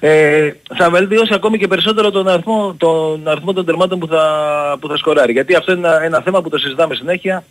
Ε, θα βελτιώσει ακόμη και περισσότερο τον αριθμό, τον αριθμό των τερμάτων που θα, που θα σκοράρει. Γιατί αυτό είναι ένα, ένα θέμα που το συζητάμε συνέχεια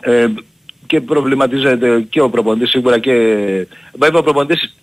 ε, και προβληματίζεται και ο προπονητής σίγουρα και... Βέβαια ο προπονητής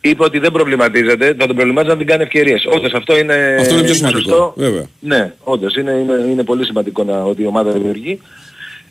είπε ότι δεν προβληματίζεται, θα τον προβληματίζει να δεν κάνει ευκαιρίες. Όντως αυτό είναι... Αυτό είναι πιο σημαντικό, σωστό. βέβαια. Ναι, όντως είναι, είναι, είναι πολύ σημαντικό να, ότι η ομάδα δημιουργεί.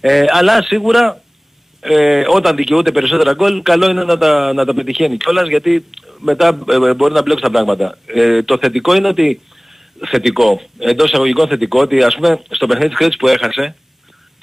Ε, αλλά σίγουρα ε, όταν δικαιούται περισσότερα γκολ, καλό είναι να τα, να τα πετυχαίνει κιόλας γιατί μετά ε, μπορεί να μπλέξει τα πράγματα. Ε, το θετικό είναι ότι, θετικό, εντός εισαγωγικών θετικό, ότι ας πούμε στο παιχνίδι της Κρέτης που έχασε,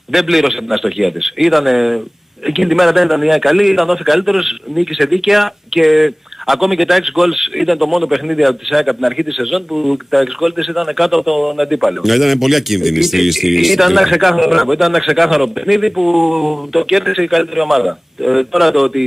δεν πλήρωσε την αστοχία της. Ήτανε, εκείνη τη μέρα δεν ήταν μια καλή, ήταν όφη καλύτερος, νίκησε δίκαια και ακόμη και τα 6 goals ήταν το μόνο παιχνίδι από τη ΣΑΕΚ από την αρχή της σεζόν που τα 6 goals της ήταν κάτω από τον αντίπαλο. Ναι, ήταν πολύ ακίνδυνη στη, στη, Ήταν ένα ξεκάθαρο, πράγμα. ήταν ένα ξεκάθαρο παιχνίδι που το κέρδισε η καλύτερη ομάδα. Ε, τώρα το ότι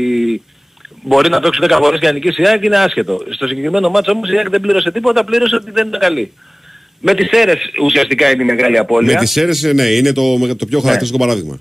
μπορεί να παίξει 10 φορές για να νικήσει η ΑΕΚ είναι άσχετο. Στο συγκεκριμένο μάτσο όμως η ΑΕΚ δεν πλήρωσε τίποτα, πλήρωσε ότι δεν ήταν καλή. Με τις αίρες ουσιαστικά είναι η μεγάλη απώλεια. Με τις αίρες ναι, είναι το, το πιο χαρακτηριστικό παράδειγμα.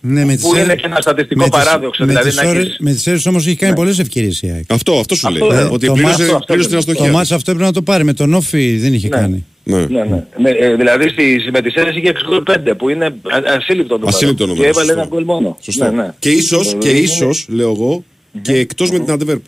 Ναι, με που είναι και ένα στατιστικό με τις- παράδοξο. με δηλαδή τις να ώρες- έχεις... Με τις αίρες όμως έχει κάνει πολλές ευκαιρίες η ΑΕΚ. Αυτό, αυτός σου λέει. Αυτό, ε, ότι το πλήρωσε, μάτς- πλήρωσε την Το αστοχία. μάτς αυτό έπρεπε να το πάρει. Με τον Όφη δεν είχε κάνει. Ναι. Ναι, ναι. Με, ε, δηλαδή στις, με τις αίρες είχε 6 γκολ 5 που είναι α- ασύλληπτο νούμερο. Ασύλληπτο Και νούμερο, έβαλε σωστό. ένα γκολ μόνο. Σωστό. Ναι, ναι. Και ίσως, Ε, και είναι- ίσως, λέω εγώ, και εκτός με την Αντεβέρπ.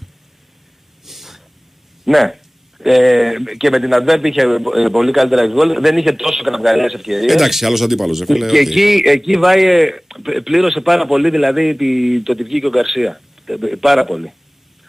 Ναι. Ε, και με την Αντβέρπ είχε ε, πολύ καλύτερα γκολ. Δεν είχε τόσο κραυγαλέες ευκαιρίες. Εντάξει, άλλος αντίπαλος. ρε φίλε, Και οκ. εκεί, εκεί Βάγιε π- πλήρωσε πάρα πολύ δηλαδή τη- το ότι βγήκε ο Γκαρσία. Ε, Πάρα πολύ.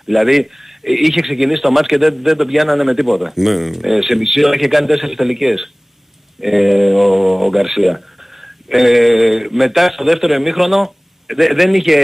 Δηλαδή ε, είχε ξεκινήσει το ματς και δεν, δεν το πιάνανε με τίποτα. Ναι, ναι, ναι. Ε, σε μισή ώρα είχε κάνει τέσσερις τελικές ε, ο, ο Γκαρσία. Ε, μετά στο δεύτερο ημίχρονο δε- δεν, είχε,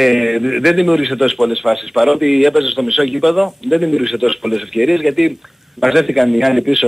δεν δημιούργησε τόσες πολλές φάσεις. Παρότι έπαιζε στο μισό γήπεδο δεν δημιούργησε τόσες πολλές ευκαιρίες γιατί μαζεύτηκαν οι άλλοι πίσω.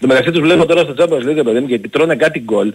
Το μεταξύ τους βλέπω τώρα στο Champions League παιδί μου και τρώνε κάτι γκολ.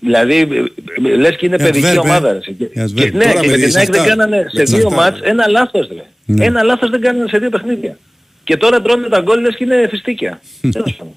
Δηλαδή ε, ε, λες και είναι Η παιδική Adverb, ε. ομάδα. ρε. Και, Η και, Adverb. ναι, Τώρα και με με τη την ΑΕΚ δεν Σαχτάρ. κάνανε Με σε τη δύο Σαχτάρ. μάτς ένα λάθος. Ρε. Ναι. Ένα λάθος δεν κάνανε σε δύο παιχνίδια. Και τώρα τρώνε τα γκολ λες και είναι φιστίκια. Τέλος πάντων.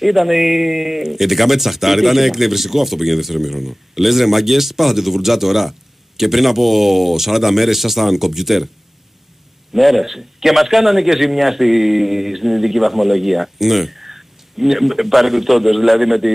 Ήταν η... Ειδικά με τη Σαχτάρ ήταν εκνευριστικό αυτό που γίνεται δεύτερο ημίχρονο. Λες ρε μάγκες, πάθατε το βουρτζάτε ώρα. Και πριν από 40 μέρες ήσασταν κομπιουτέρ. Ναι, ρε, εσύ. Και μας κάνανε και ζημιά στη, στην ειδική βαθμολογία. Ναι. Παρεμπιπτόντως δηλαδή με τη,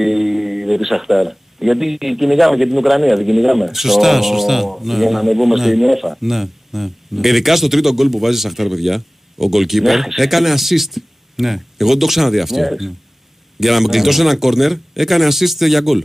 με τη Σαχτάρ. Γιατί κυνηγάμε και την Ουκρανία, δεν κυνηγάμε. Σωστά, Στο- σωστά. Ναι, για να ανεβούμε ναι. στην UEFA. Ναι, ναι, ναι. Ειδικά στο τρίτο γκολ που βάζει η Σαχτάρ, παιδιά, ο goalkeeper Ναι. έκανε assist. ναι. Εγώ δεν το ξαναδεί αυτό. Ναι. Για να με γλιτώσει ένα corner, έκανε assist για γκολ.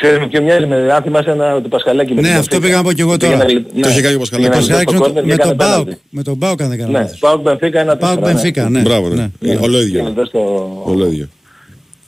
Ξέρεις με ποιο μοιάζει με αν θυμάσαι ένα του Πασχαλάκη με Ναι, την αυτό Benfica. πήγα να πω κι εγώ Πήγε τώρα. να γλι- Το είχε κάνει ο Πασχαλάκης. πήγε να Πασχαλάκης γλιτώσει με, το το- με corner και τον έκανε Μπάουκ. πέναλτι. Με τον Μπάουκ αν δεν κάνω Ναι, λάθος. Πάοκ Μπενφίκα ένα Πάουκ τέσσερα, ναι. Μπενφίκα, ναι. Μπράβο, ναι. ναι. Ε, Όλο Και ίδιο. εδώ στο- Όλο ίδιο.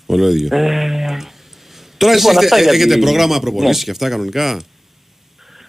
Όλο ίδιο. Ε, Τώρα εσείς λοιπόν, έχετε, αυτά για έχετε τη- πρόγραμμα προπονήσεις Ναι. και αυτά κανονικά;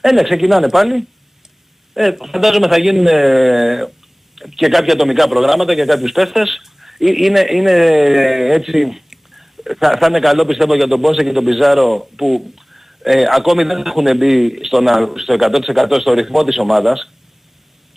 Ε, ναι, ξεκινάνε πάλι. Ε, φαντάζομαι θα γίνουν ε, και κάποια ατομικά προγράμματα για κάποιους παίχτες. Ε, Είναι, είναι έτσι, θα, θα είναι καλό πιστεύω για τον Πόνσε και τον Πιζάρο που ε, ακόμη δεν έχουν μπει στο, να- στο 100% στο ρυθμό της ομάδας.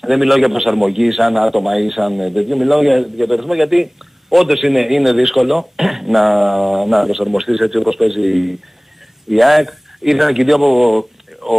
Δεν μιλάω για προσαρμογή σαν άτομα ή σαν ε, τέτοιο, μιλάω για, για το ρυθμό γιατί όντως είναι, είναι δύσκολο να, να προσαρμοστείς έτσι όπως παίζει η, η ΑΕΚ. Ήρθαν και οι δύο από... Ο,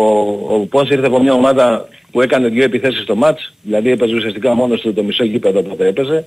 ο Πόνς ήρθε από μια ομάδα που έκανε δύο επιθέσεις στο μάτς, δηλαδή έπαιζε ουσιαστικά μόνος του το μισό γήπεδο τότε έπαιζε,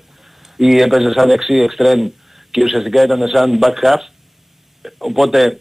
ή έπαιζε σαν δεξί εξτρέμ και ουσιαστικά ήταν σαν back half. Οπότε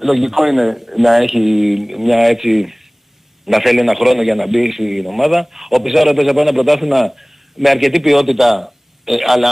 λογικό είναι να έχει μια έτσι, να θέλει ένα χρόνο για να μπει στην ομάδα. Ο Πιζάρο έπαιζε από ένα πρωτάθλημα με αρκετή ποιότητα, ε, αλλά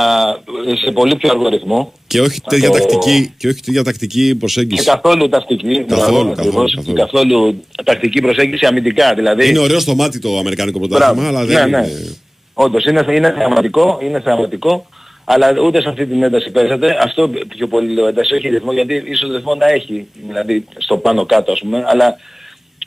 σε πολύ πιο αργό ρυθμό. Και όχι τέτοια Το- τακτική, και όχι τέτοια τακτική Και προσέγγιση. καθόλου τακτική. Καθόλου, μπράβο, καθόλου, ακριβώς, καθόλου. και καθόλου τακτική προσέγγιση αμυντικά. Δηλαδή, Είναι ωραίο στο μάτι το αμερικάνικο πρωτάθλημα, Μπράβο. αλλά Ναι, δεν ναι. είναι. Όντως είναι, είναι θεαματικό, είναι θεαματικό, αλλά ούτε σε αυτή την ένταση παίζεται. Αυτό πιο πολύ λέω ένταση, όχι ρυθμό, γιατί ίσως ρυθμό να έχει, δηλαδή στο πάνω κάτω ας πούμε, αλλά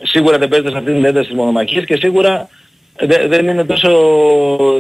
σίγουρα δεν παίζεται σε αυτή την ένταση της μονομαχίας και σίγουρα δε- δεν είναι τόσο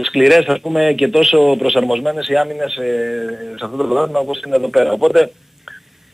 σκληρές ας πούμε και τόσο προσαρμοσμένες οι άμυνες ε, σε αυτό το πρωτάθλημα όπως είναι εδώ πέρα. Οπότε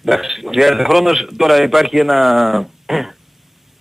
εντάξει, χρειάζεται χρόνος. Τώρα υπάρχει ένα,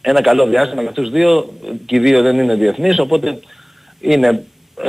ένα καλό διάστημα για αυτούς τους δύο και οι δύο δεν είναι διεθνείς οπότε είναι, ε,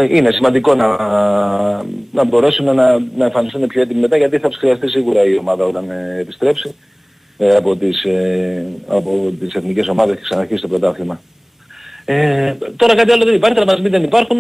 είναι σημαντικό να, να μπορέσουν να, να εμφανιστούν πιο έτοιμοι μετά γιατί θα τους χρειαστεί σίγουρα η ομάδα όταν ε, επιστρέψει ε, από, τις, ε, από τις εθνικές ομάδες και ξαναρχίσει το πρωτάθλημα. Ε, τώρα κάτι άλλο δεν υπάρχει, τραυματισμοί δεν υπάρχουν.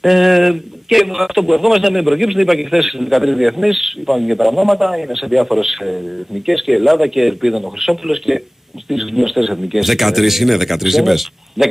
Ε, και αυτό που ευχόμαστε να μην προκύψει, είπα και χθες στις 13 διεθνείς, υπάρχουν και τα ονόματα, είναι σε διάφορες ε, εθνικές και Ελλάδα και ελπίδα ο Χρυσόπουλος και στις γνωστές εθνικές. 13 είναι, 13 είπες. 13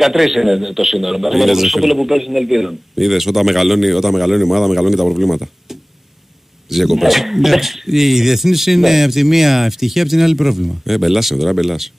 είναι το σύνολο. Με τον Είδες, Χρυσόπουλο που παίζεις στην Ελπίδα. Είδες, όταν μεγαλώνει, όταν μεγαλώνει η ομάδα, μεγαλώνει τα προβλήματα. Τις διακοπές. Εντάξει, η διεθνής είναι από τη μία ευτυχία, από την άλλη πρόβλημα. Ε, μπελάς είναι τώρα, μπελάς.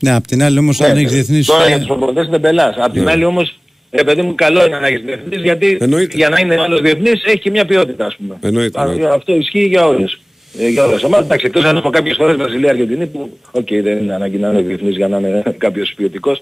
Ναι, απ' την άλλη όμως, αν Ναι, έχει διεθνή. Τώρα για τους προπονητές είναι μπελάς. Απ' την Ναι. άλλη όμως, ρε παιδί μου, καλό είναι να έχεις διεθνής γιατί για να είναι άλλος διεθνής έχει και μια ποιότητα ας πούμε. Εννοείται, Α, εννοείται. Αυτό ισχύει για όλες. Ε, για όλες τις ομάδες. Εντάξει, εκτός αν έχει κάποιες φορές Βραζιλία Αργεντινή που, οκ, δεν είναι ανάγκη να είναι διεθνής για να είναι κάποιος ποιοτικός.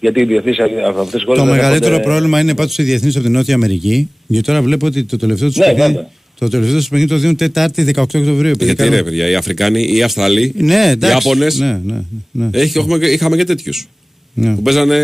Γιατί οι διεθνείς από αυτές τις χώρες Το δεν μεγαλύτερο έρχονται- πρόβλημα είναι πάντως οι διεθνείς από την Νότια Αμερική. Γιατί τώρα βλέπω ότι το τελευταίο τους Ναι, παιχνίδι. βέβαια. Το τελευταίο τους παιχνίδι το δίνουν Τετάρτη 18 Οκτωβρίου. επειδή Γιατί κάνω- ρε παιδιά, οι Αφρικάνοι, οι Αυστραλοί, Ναι, οι εντάξει. Ιάπωνες, Ναι, ναι, ναι. έχει, έχουμε, και- είχαμε και τέτοιους. Ναι. Που παίζανε,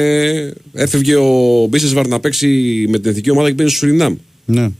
έφευγε ο Μπισέσβαρ να παίξει με την εθνική ομάδα και πήγαινε στο Σουρινάμ. Ναι.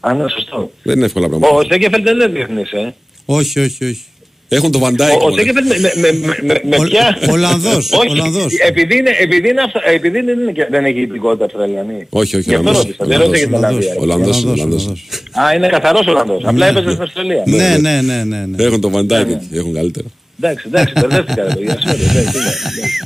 Α, ναι, σωστό. Δεν είναι εύκολα πράγματα. Ο Σέκεφελ δεν είναι διεθνής, ε. Όχι, όχι, όχι. Έχουν το Ο, Βαντάικ. ο Σέκεφελ με, με, με, με, με Ο- ποια... Ολλανδός, Όχι, Ολλανδός. επειδή, είναι, επειδή, είναι αυστρα... επειδή δεν, είναι, και- δεν έχει υπηκότητα Αυστραλιανή. Όχι, όχι, Γι' αυτό Ολλανδός. ρώτησα, δεν ρώτησα για την Ολλανδός, Ολλανδία. ρε. Ολλανδός, Ολλανδός, Ολλανδός. Α, είναι καθαρός Ολλανδός. Απλά Ναι, έπαιζε ναι. στην Αυστραλία. Ναι, ναι, ναι, ναι. ναι. Έχουν το Βαντάικ εκεί, έχουν καλύτερο. Εντάξει, εντάξει, μπερδεύτηκα ρε παιδιά. sorry, εντάξει, είναι.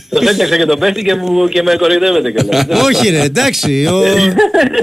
Τον έπιαξα και τον παίχτη και, μου, και με κοροϊδεύετε κιόλας. Όχι ρε, εντάξει. Ο,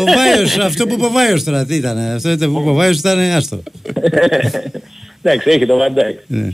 ο Βάιος, αυτό που είπε ο Βάιος τώρα, τι ήταν. Αυτό ήταν που είπε ο Βάιος ήταν, άστο. Εντάξει, έχει το Βαντάκ. Ναι.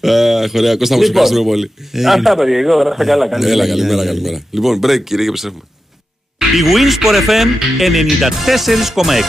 Ε, Ωραία, Κώστα μου, σε Λοιπόν. ευχαριστούμε πολύ. Αυτά παιδιά, εγώ να είστε καλά. καλή Έλα, μέρα. καλημέρα, καλημέρα. Λοιπόν, break κύριε και επιστρέφουμε. Η Winsport FM 94,6.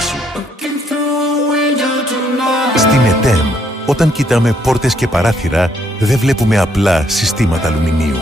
Στην ΕΤΕΜ, όταν κοιτάμε πόρτες και παράθυρα, δεν βλέπουμε απλά συστήματα αλουμινίου.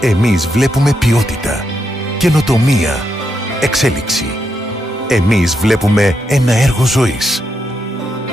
Εμείς βλέπουμε ποιότητα, καινοτομία, εξέλιξη. Εμείς βλέπουμε ένα έργο ζωής.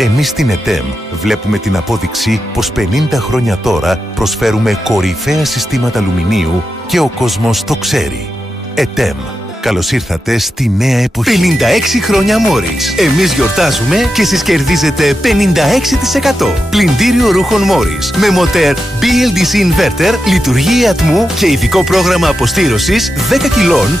Εμείς στην ΕΤΕΜ βλέπουμε την απόδειξη πως 50 χρόνια τώρα προσφέρουμε κορυφαία συστήματα αλουμινίου και ο κόσμος το ξέρει. ΕΤΕΜ. Καλώς ήρθατε στη νέα εποχή. 56 χρόνια Μόρις. Εμείς γιορτάζουμε και εσείς κερδίζετε 56%. Πλυντήριο ρούχων Μόρις. Με μοτέρ BLDC Inverter, λειτουργία ατμού και ειδικό πρόγραμμα αποστήρωσης 10 κιλών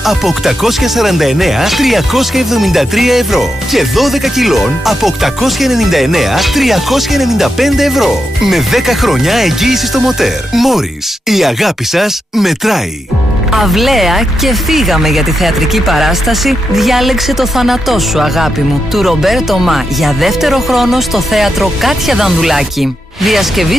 από 849-373 ευρώ. Και 12 κιλών από 899-395 ευρώ. Με 10 χρόνια εγγύηση στο μοτέρ. Μόρις. Η αγάπη σας μετράει. Αυλαία και φύγαμε για τη θεατρική παράσταση «Διάλεξε το θάνατό σου αγάπη μου» του Ρομπέρτο Μα για δεύτερο χρόνο στο θέατρο Κάτια Δανδουλάκη. Διασκευή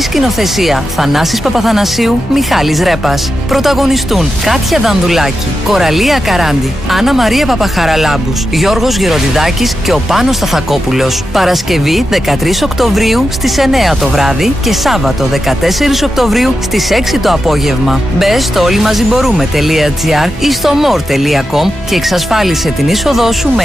σκηνοθεσία Θανάσης Παπαθανασίου, Μιχάλης Ρέπας. Πρωταγωνιστούν Κάτια Δανδουλάκη, Κοραλία Καράντη, Άννα Μαρία Παπαχαραλάμπους, Γιώργος Γεροντιδάκης και ο Πάνος Σταθακόπουλος. Παρασκευή 13 Οκτωβρίου στις 9 το βράδυ και Σάββατο 14 Οκτωβρίου στις 6 το απόγευμα. Μπες στο όλοιμαζιμπορούμε.gr ή στο more.com και εξασφάλισε την είσοδό σου με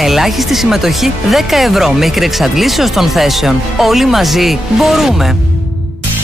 ελάχιστη συμμετοχή 10 ευρώ μέχρι εξαντλήσεως των θέσεων. Όλοι μαζί μπορούμε.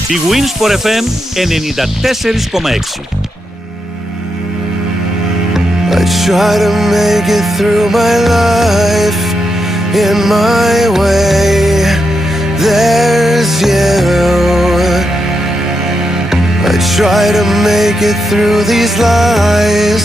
Η Winsport FM 94,6. I try to make it through my life in my way. There's you. I try to make it through these lies.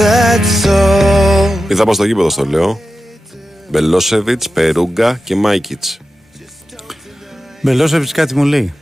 That's all. Είδα πάω στο γήπεδο στο λέω. Μπελόσεβιτ, Περούγκα και Μάικιτ. Μπελόσεβιτς κάτι μου λέει.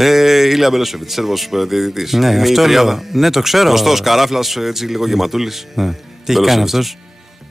Ε, Ηλία Μπελόσεβιτ, Σέρβος διαιτητής. Ναι, Είναι αυτό η τριάδα. λέω. Ναι, το ξέρω. Γνωστό καράφλας, έτσι λίγο γεματούλης. Ναι. Τι έχει κάνει αυτός;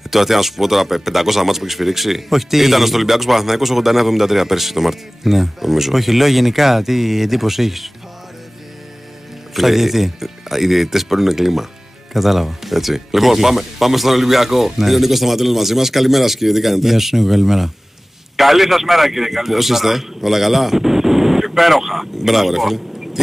Τώρα τι να σου πω τώρα, 500 μάτς που έχεις σφυρίξει. Όχι, τι- Ήταν στο Ολυμπιακός Παναθηναϊκός 89-73 πέρσι το Μάρτιο. Ναι. Νομίζω. Όχι, λέω γενικά τι εντύπωση έχεις; Φίλε, Σαν διαιτητή. Οι διαιτητές παίρνουν κλίμα. Κατάλαβα. Έτσι. Λοιπόν, εκεί. πάμε, πάμε στον Ολυμπιακό. Ναι. Είναι ο Νίκος Σταματέλο μαζί μας. Καλημέρα, σας, κύριε. Τι κάνετε; Γεια σου Νίκο, καλημέρα. Καλή σας μέρα κύριε, καλή Πώς σας μέρα. είστε, όλα καλά; Υπέροχα. Μπράβο, ρε φίλε.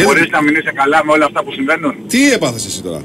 Μπορείς να μην είσαι καλά με όλα αυτά που συμβαίνουν; Τι έπαθες εσύ τώρα;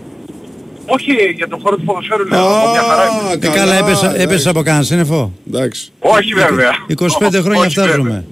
Όχι για τον χώρο του ποδοσφαίρου λέω. Από μια χαρά είμαι. Ε, καλά, έπεσα, έπεσα από κανένα σύννεφο; Εντάξει. Όχι βέβαια. 25 χρόνια Όχι, βέβαια. φτάζουμε.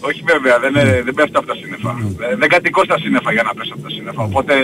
Όχι βέβαια, δεν, είναι- δεν πέφτω από τα σύννεφα. Ε, Δεν κατοικώ στα σύννεφα για να πέσω από τα σύννεφα. Οπότε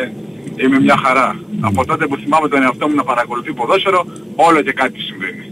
είμαι μια χαρά. Από τότε που θυμάμαι τον εαυτό μου να παρακολουθεί ποδόσφαιρο, όλο και κάτι συμβαίνει.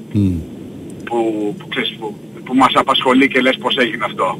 Που, που, ξέρεις, που, που μας απασχολεί και λες πως έγινε αυτό.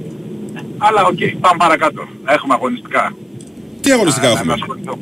Αλλά οκ, πάμε παρακάτω. Έχουμε αγωνιστικά. Τι αγωνιστικά Α, να έχουμε; με ασχοληθώ.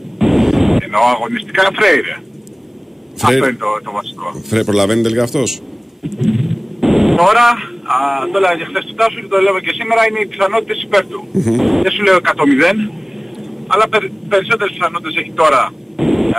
Εννοώ αγωνιστικά Φρέιρε. Αυτό είναι το, το βασικό. Φρέ, προλαβαίνει τελικά αυτός; Τώρα, α, το έλεγα και χθες του Τάσου και το λέω και σήμερα, είναι οι πιθανότητες υπέρ του. Δεν σου λέω 100 αλλά περι, περισσότερες πιθανότητες έχει τώρα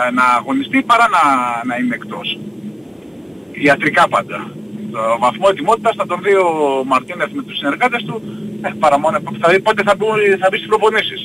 ε, να αγωνιστεί παρά να, να είναι εκτός. Ιατρικά πάντα. Το βαθμό ετοιμότητας θα τον δει ο Μαρτίνεφ με τους συνεργάτες του ε, παρά μόνο θα δει πότε θα, μπει, θα μπει στις προπονήσεις.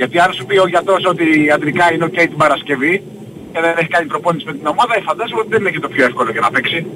Γιατί αν σου πει ο γιατρός ότι ιατρικά είναι ok την Παρασκευή και δεν έχει κάνει προπόνηση με την ομάδα, ε, φαντάζομαι ότι δεν είναι και το πιο εύκολο για να παίξει.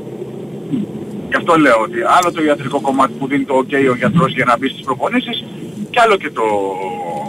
Γι' αυτό λέω ότι άλλο το ιατρικό κομμάτι που δίνει το ok ο γιατρός για να μπει στις προπονήσεις και άλλο και το...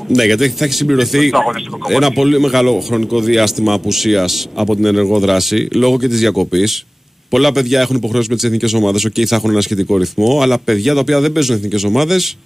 Ναι, γιατί θα έχει συμπληρωθεί Το αγωνιστικό κομμάτι. ένα πολύ μεγάλο χρονικό διάστημα απουσίας από την ενεργό δράση λόγω και της διακοπής. Πολλά παιδιά έχουν υποχρεώσει με τις εθνικές ομάδες, οκ, θα έχουν ένα σχετικό ρυθμό, αλλά παιδιά τα οποία δεν παίζουν εθνικές ομάδες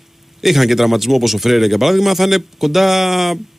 είχαν και τραυματισμό όπως ο Φρέιρε για παράδειγμα, θα είναι κοντά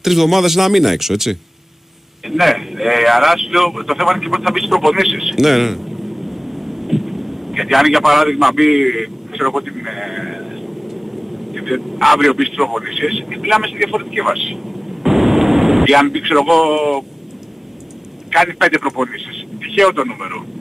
τρεις εβδομάδες, ένα μήνα έξω, έτσι. Ναι, ε, άρα σου λέω το θέμα είναι και πότε θα μπεις στις προπονήσεις. Ναι, ναι. Γιατί αν για παράδειγμα μπει, ξέρω εγώ την... ε, την- αύριο μπεις στις προπονήσεις, ε, μιλάμε σε διαφορετική βάση. Ή αν μπει, ξέρω εγώ, κάνει πέντε προπονήσεις. Τυχαίο το νούμερο, α,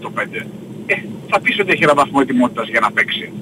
το πέντε. Ε, θα πεις ότι έχει ένα βαθμό ετοιμότητας για να παίξει.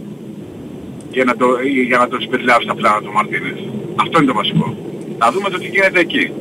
Για να το, ή για να το συμπεριλάβει στα πλάνα του Μαρτίνες. Αυτό είναι το βασικό. Να δούμε το τι γίνεται εκεί.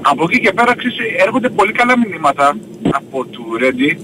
Από εκεί και πέρα ξέρεις, έρχονται πολύ καλά μηνύματα από του Ρέντι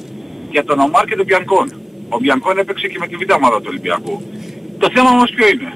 για τον Ομάρ και τον Μπιανκόν. Ο Μπιανκόν έπαιξε και με τη β' ομάδα του Ολυμπιακού. Το θέμα όμως ποιο είναι;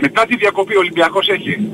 Μετά τη διακοπή ο Ολυμπιακός έχει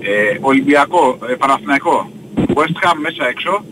ε, Ολυμπιακό, ε, Παναθηναϊκό, West Ham μέσα έξω,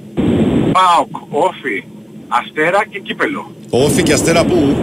ΠΑΟΚ, Όφι, Αστέρα και Κύπελο. Ο Όφη και Αστέρα που,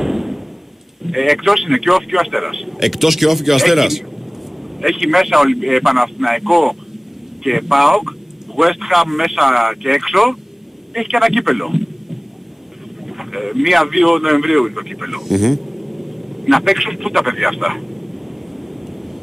Ε, εκτός είναι και ο Όφι και ο Αστέρας. εκτός και Όφη και ο Αστέρας; Έχει μέσα Ολυ- ε, Παναθηναϊκό και ΠΑΟΚ, West Ham μέσα και έξω, έχει και ένα κύπελο. Ε, Μία-δύο Νοεμβρίου είναι το κύπελο. Μμμ. Να παίξουν πού τα παιδιά αυτά;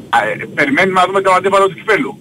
Α, ε, περιμένουμε να δούμε το αντίπαλο του κυπέλου.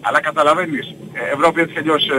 Αλλά καταλαβαίνεις, ε, Ευρώπη έτσι κι αλλιώς ε,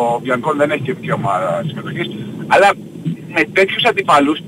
ο Μπιανκόν δεν έχει και δικαίωμα συμμετοχής. Αλλά με τέτοιους αντιπάλους,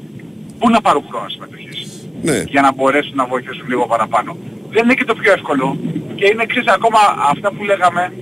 πού να πάρουν χρόνο συμμετοχής Ναι. για να μπορέσουν να βοηθήσουν λίγο παραπάνω. Δεν είναι και το πιο εύκολο. Και είναι εξής ακόμα αυτά που λέγαμε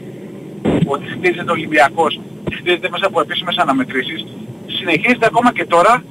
ότι χτίζεται ο Ολυμπιακός και χτίζεται μέσα από επίσημες αναμετρήσεις. Συνεχίζεται ακόμα και τώρα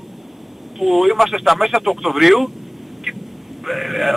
που είμαστε στα μέσα του Οκτωβρίου και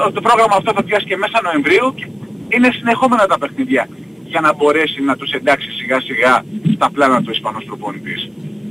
ε, το πρόγραμμα αυτό θα πιάσει και μέσα Νοεμβρίου και είναι συνεχόμενα τα παιχνίδια για να μπορέσει να τους εντάξει σιγά σιγά στα πλάνα του Ισπανός προπονητής.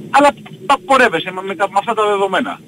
Αλλά πα- πορεύεσαι με, με, τα- με αυτά τα δεδομένα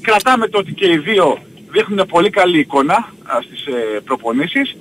κρατάμε το ότι και οι δύο δείχνουν πολύ καλή εικόνα α, στις ε, προπονήσεις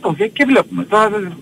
το δε- και βλέπουμε. Τώρα δεν-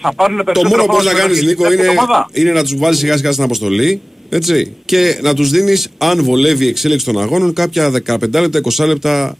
θα πάρουν Το περισσότερο μόνο που χρόνο μπορείς να κάνεις συμμετοχής Νίκο στην είναι, εβδομάδα. είναι να τους βάλεις σιγά σιγά στην αποστολή έτσι, και να τους δίνεις αν βολεύει η εξέλιξη των αγώνων κάποια 15 λεπτά, 20 λεπτά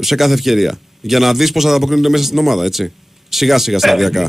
σε κάθε ευκαιρία για να δεις πώς θα ανταποκρίνονται μέσα στην ομάδα έτσι. Σιγά σιγά σταδιακά.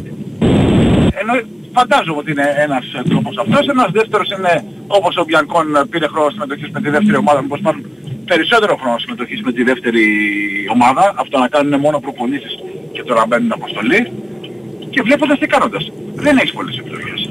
Ενώ φαντάζομαι ότι είναι ένας ε, τρόπος αυτός. Ένας δεύτερος είναι όπως ο Μπιανκόν ε, πήρε χρόνο συμμετοχής με τη δεύτερη ομάδα, μήπως πάρουν περισσότερο χρόνο συμμετοχής με τη δεύτερη ομάδα, αυτό να κάνουν μόνο προπονήσεις και τώρα μπαίνουν αποστολή και βλέποντας και κάνοντας. Δεν έχεις πολλές επιλογές.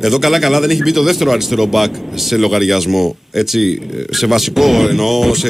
Εδώ καλά καλά δεν έχει μπει το δεύτερο αριστερό μπακ σε λογαριασμό. Έτσι, ε, σε βασικό εννοώ, σε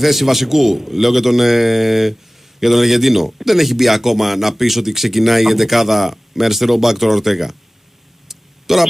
θέση βασικού. Λέω για τον, ε, για τον Αργεντίνο. Δεν έχει μπει ακόμα να πεις ότι ξεκινάει η εντεκάδα με αριστερό μπακ τον Ορτέγα. Τώρα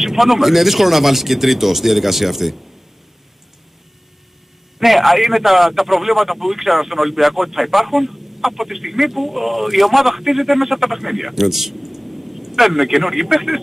είναι δύσκολο να βάλεις και τρίτο στη διαδικασία αυτή. Ναι, α, είναι τα, τα προβλήματα που ήξερα στον Ολυμπιακό ότι θα υπάρχουν από τη στιγμή που ο, η ομάδα χτίζεται μέσα από τα παιχνίδια. Έτσι. Μπαίνουν καινούργιοι παίχτες,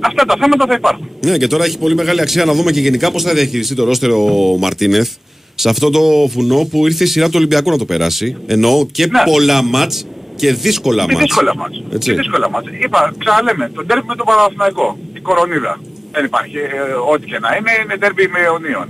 αυτά τα θέματα θα υπάρχουν. Ναι, και τώρα έχει πολύ μεγάλη αξία να δούμε και γενικά πώς θα διαχειριστεί το ρόστερο ο Μαρτίνεθ σε αυτό το βουνό που ήρθε η σειρά του Ολυμπιακού να το περάσει. Εννοώ και πολλά μάτς και δύσκολα Και μάτς. δύσκολα μάτς. Έτσι. Και δύσκολα μάτς. Είπα, ξαναλέμε, το ντέρμπι με τον Παναθηναϊκό, η κορονίδα. Δεν υπάρχει, ε, ό,τι και να είναι, είναι ντέρμπι με αιωνίων.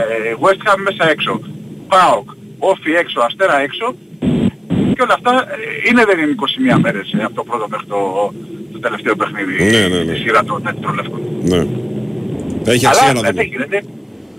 Ε, West Ham μέσα έξω, ΠΑΟΚ, Όφι έξω, Αστέρα έξω και όλα αυτά ε, είναι δεν είναι 21 μέρες ε, από το πρώτο μέχρι το, το το τελευταίο παιχνίδι Ναι, ναι, ναι. στη σειρά των τετρολεύκων. Ναι. Έχει αξία Αλλά να δεν δούμε.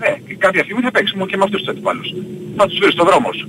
Γίνεται. Ναι, κάποια στιγμή θα παίξουμε και με αυτούς τους αντιπάλους. Θα τους βρεις στο δρόμο σου.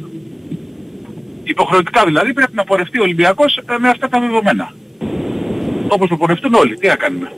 Υποχρεωτικά δηλαδή πρέπει να πορευτεί ο Ολυμπιακός ε, με αυτά τα δεδομένα. Όπως το πορευτούν όλοι. Τι να κάνουμε.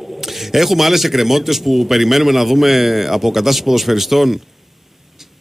Έχουμε άλλες εκκρεμότητες που περιμένουμε να δούμε από κατάσταση ποδοσφαιριστών;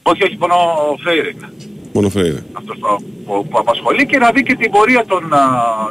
Όχι, όχι, μόνο ο Φέιρ είναι Μόνο Φρέιρε. αυτός που, που, που απασχολεί και να δει και την πορεία των α,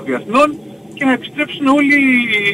διεθνών και να επιστρέψουν όλοι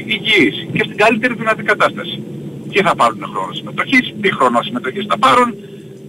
υγιείς και στην καλύτερη δυνατή κατάσταση. Και θα πάρουν χρόνο συμμετοχής, τι χρόνο συμμετοχής θα πάρουν,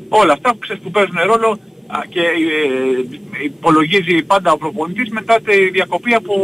όλα αυτά που ξέρεις που παίζουν ρόλο α, και ε, υπολογίζει πάντα ο προπονητής μετά τη διακοπή από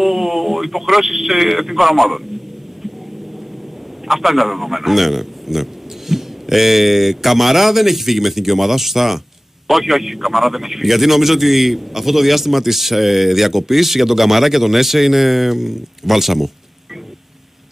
υποχρεώσεις ε, εθνικών ομάδων. Αυτά είναι τα δεδομένα. Ναι, ναι, ναι. Ε, Καμαρά δεν έχει φύγει με εθνική ομάδα, σωστά; Όχι, όχι, καμαρά δεν έχει φύγει. Γιατί νομίζω ότι αυτό το διάστημα της ε, διακοπής για τον Καμαρά και τον Έσε είναι μ, βάλσαμο.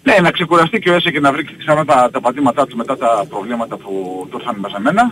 Ναι, να ξεκουραστεί και ο Έσε και να βρει ξανά τα, τα πατήματά του μετά τα προβλήματα που του ήρθαν μαζεμένα.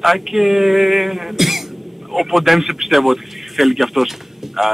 Α, και ο Ποντένσε πιστεύω ότι θέλει και αυτός α,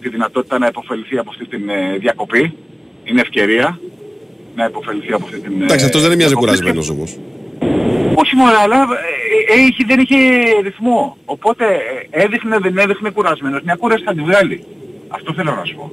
τη δυνατότητα να υποφεληθεί από αυτή την ε, διακοπή. Είναι ευκαιρία να υποφεληθεί από αυτή την ε, Εντάξει, αυτός δεν είναι μοιάζει διακοπή. κουρασμένος όμως. Όχι μόνο, αλλά ε, ε, είχε- δεν είχε ρυθμό. Οπότε ε, έδειχνε, δεν έδειχνε κουρασμένος. Μια κούραση θα τη βγάλει. Αυτό θέλω να σου πω.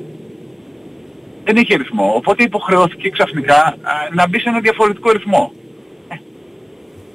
Δεν είχε ρυθμό. Οπότε υποχρεώθηκε ξαφνικά α, να μπει σε ένα διαφορετικό ρυθμό. Ε,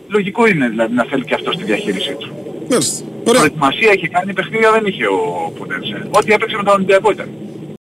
λογικό είναι δηλαδή να θέλει και αυτός στη διαχείρισή του. Μάλιστα. Προετοιμασία είχε κάνει, παιχνίδια δεν είχε ο Ποντένσε. Ό,τι έπαιξε με τον Ολυμπιακό ήταν.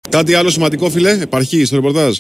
Κάτι άλλο σημαντικό, φίλε, επαρχή στο ρεπορτάζ.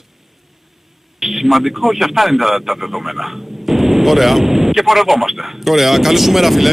Σημαντικό, όχι αυτά είναι τα, τα δεδομένα. Ωραία. Και πορευόμαστε. Ωραία. Καλή σου μέρα, φίλε.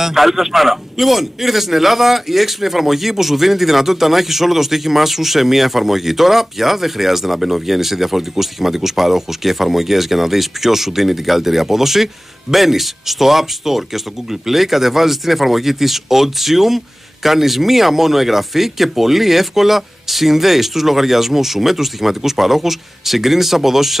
Καλή σας μέρα. Λοιπόν, ήρθε στην Ελλάδα η έξυπνη εφαρμογή που σου δίνει τη δυνατότητα να έχεις όλο το στοίχημά σου σε μία εφαρμογή. Τώρα πια δεν χρειάζεται να μπαινοβγαίνει σε διαφορετικούς στοιχηματικούς παρόχους και εφαρμογές για να δεις ποιος σου δίνει την καλύτερη απόδοση. Μπαίνεις στο App Store και στο Google Play, κατεβάζεις την εφαρμογή της Odzium, κάνεις μία μόνο εγγραφή και πολύ εύκολα συνδέει του λογαριασμούς σου με τους στοιχηματικούς παρόχους, συγκρίνεις τις αποδόσεις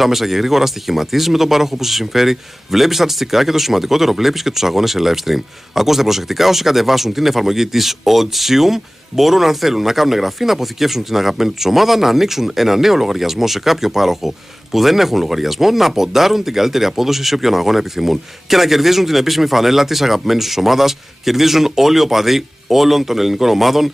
άμεσα και γρήγορα, στοιχηματίζεις με τον παρόχο που σε συμφέρει, βλέπεις στατιστικά και το σημαντικότερο, βλέπεις και τους αγώνες σε live stream. Ακούστε προσεκτικά, όσοι κατεβάσουν την εφαρμογή της Odzium μπορούν, αν θέλουν, να κάνουν εγγραφή, να αποθηκεύσουν την αγαπημένη τους ομάδα, να ανοίξουν ένα νέο λογαριασμό σε κάποιο πάροχο που δεν έχουν λογαριασμό, να ποντάρουν την καλύτερη απόδοση σε όποιον αγώνα επιθυμούν και να κερδίζουν την επίσημη φανέλα της αγαπημένης τους ομάδας. Κερδίζουν όλοι οι οπαδοί όλων των ελληνικών ομάδων.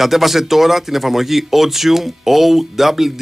Κατέβασε τώρα την εφαρμογή Odium, O-D-D-S-I-U-M,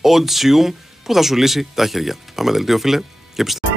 Odium, που θα σου λύσει τα χέρια. Πάμε δελτίο, φίλε, και πιστεύω.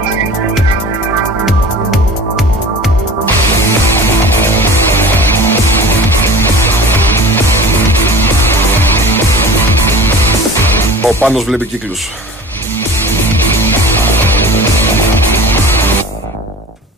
Ο Πάνος βλέπει κύκλους.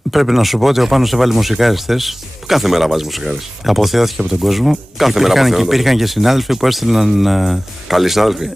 Πρέπει να σου πω ότι ο Πάνος έβαλε μουσικάρες χθες. Κάθε μέρα βάζεις μουσικάρες. Αποθεώθηκε από τον κόσμο. Κάθε μέρα υπήρχαν, και, αποθεώνονται. υπήρχαν και συνάδελφοι που έστειλαν ε, Καλοί συνάδελφοι.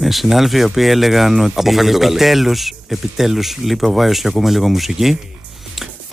ε, συνάδελφοι οι οποίοι έλεγαν ότι Αποφεύγει το καλή. επιτέλους, επιτέλους λείπει ο Βάιος και ακούμε λίγο μουσική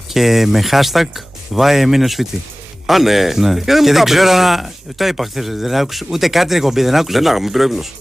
και με hashtag Βάιο εμείνε σπίτι. Α, ναι. Ναι. Γιατί δεν μου και τα δεν ξέρω έπαιξες. να... Το είπα χθες, δεν άκουσα, ούτε κάτι την εκπομπή δεν άκουσα. Δεν άκουγα, μην προείπνος.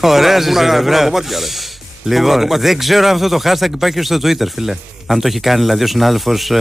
Ωραία, Ήμουνα- ζήσε, ήμουνα μπράβο. κομμάτια, ρε. Λοιπόν, Ήμουνα κομμάτια. δεν ξέρω αν αυτό το hashtag υπάρχει και στο Twitter, φίλε. Αν το έχει κάνει δηλαδή ο συνάδελφος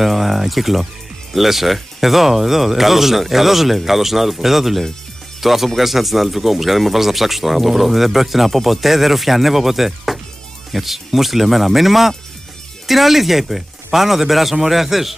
κύκλο. Λες, ε. Εδώ, εδώ, εδώ, Καλός δουλε- συνα- εδώ καλός- δουλεύει. καλός συνάδελφος. Εδώ δουλεύει. Τώρα αυτό που κάνεις είναι αντισυναδελφικό όμως, γιατί με βάζεις να ψάξω τώρα να το βρω. Δεν πρόκειται να πω ποτέ, δεν ρουφιανεύω ποτέ. Έτσι. Μου στείλε εμένα μήνυμα. Την αλήθεια είπε. Πάνω δεν περάσαμε ωραία χθες.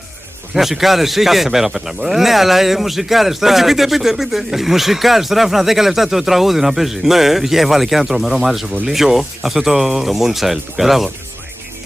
Μουσικάρες είχε. Κάθε μέρα περνάμε. Ναι, αλλά ε, μουσικάρες τώρα. Όχι, πείτε, πείτε, πείτε. Μουσικάρες τώρα άφηνα 10 λεπτά το τραγούδι να παίζει. Ναι. Είχε- Έβαλε και ένα τρομερό, μου άρεσε πολύ. Ποιο; Αυτό το. Το Moonchild του Μπράβο.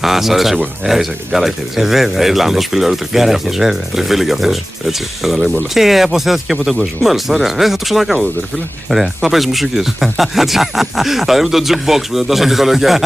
Α, σ' αρέσει εγώ. Ε, Ε, είσαι γκαράχερης. ε, βέβαια. Ε, Ιρλανδός φίλε, ωραίο τριφύλι κι Γκαράχερης, αυτός. βέβαια. Τριφύλι κι αυτός. Έτσι, να τα λέμε όλα. Και αποθεώθηκε από τον κόσμο. Μάλιστα, ωραία. Ε, θα το ξανακάνω τότε, ρε φίλε. Ωραία. Να παίζει μουσικές. Έτσι. Θα λέμε το jukebox με τον Τάσο Νικολογιάννη.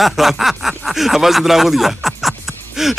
Θα βάζει τραγούδια.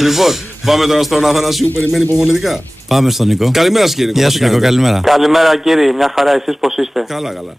Λοιπόν, πάμε τώρα στον Αθανασίου που περιμένει υπομονετικά. Πάμε στον Νικό. Καλημέρα, κύριε Νικό. Γεια πώς σου, Νικό, κάνετε; καλημέρα. Καλημέρα κύριε, μια χαρά εσείς πώς είστε; Καλά, καλά.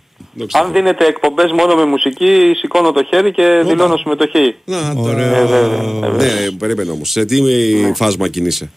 Αν δίνετε εκπομπές μόνο με μουσική, σηκώνω το χέρι και δηλώνω συμμετοχή. Να, Ε, βέβαια, βέβαια. Ναι, περίμενε όμως. Σε τι φάσμα κινείσαι;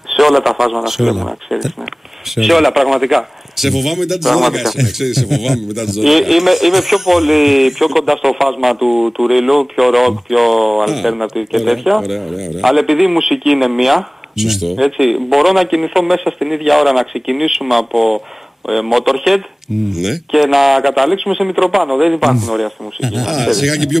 Σε όλα τα φάσματα Σε θέλω όλα. να ξέρεις. ναι. Σε Σε όλα, πραγματικά. Σε φοβάμαι μετά τις 12 Πραγματικά. εσύ, να ξέρεις, σε φοβάμαι μετά τις 12. Ε, Είμαι, είμαι πιο πολύ, πιο κοντά στο φάσμα του, του ρίλου, πιο rock, πιο alternative και τέτοια. Ωραία, ωραία, ωραία. Αλλά επειδή η μουσική είναι μία, Σωστό. έτσι, μπορώ να κινηθώ μέσα στην ίδια ώρα, να ξεκινήσουμε από ε, Motorhead Ναι. και να καταλήξουμε σε Μητροπάνο. Δεν υπάρχουν ωραία στη μουσική. Α, σιγά και πιο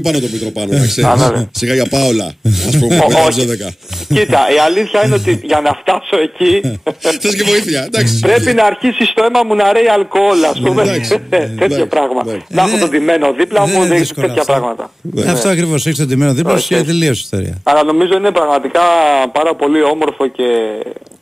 πάνω το Μητροπάνο, να Α, ναι, ξέρεις. ναι. Σιγά για Πάολα, ας πούμε, Ω, μετά όχι. τις 12. Κοίτα, η αλήθεια είναι ότι για να φτάσω εκεί Θες και βοήθεια, εντάξει. πρέπει να αρχίσεις στο αίμα μου να ρέει αλκοόλ, ας πούμε. Εντάξει, Τέτοιο πράγμα. Να έχω τον τιμένο δίπλα δεν μου, είναι δεν δύσκολο τέτοια αυτό. πράγματα. Ναι. Αυτό ακριβώς. Έχεις το ντυμένο δίπλα σου και τελείωσε η ιστορία. Αλλά νομίζω είναι πραγματικά πάρα πολύ όμορφο και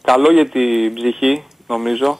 καλό για την ψυχή, νομίζω,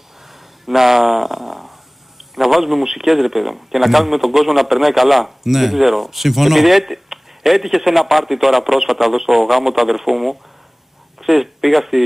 να, να βάζουμε μουσικές ρε παιδί μου και να κάνουμε τον κόσμο να περνάει καλά. Ναι, Δεν ξέρω. συμφωνώ. Επειδή έτι- έτυχε σε ένα πάρτι τώρα πρόσφατα εδώ στο γάμο του αδερφού μου, ξέρεις, πήγα στη,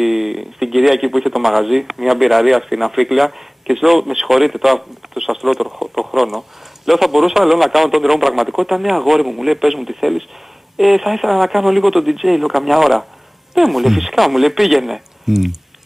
στην κυρία εκεί που είχε το μαγαζί, μια μπειραρία στην Αφρίκλια και της λέω, με συγχωρείτε τώρα που σας τρώω το, το χρόνο, λέω θα μπορούσα λέω, να κάνω τον όνειρό μου πραγματικότητα, ναι αγόρι μου, μου λέει πες μου τι θέλεις, ε, θα ήθελα να κάνω λίγο τον DJ, λέω καμιά ώρα. Ναι μου λέει φυσικά μου λέει πήγαινε.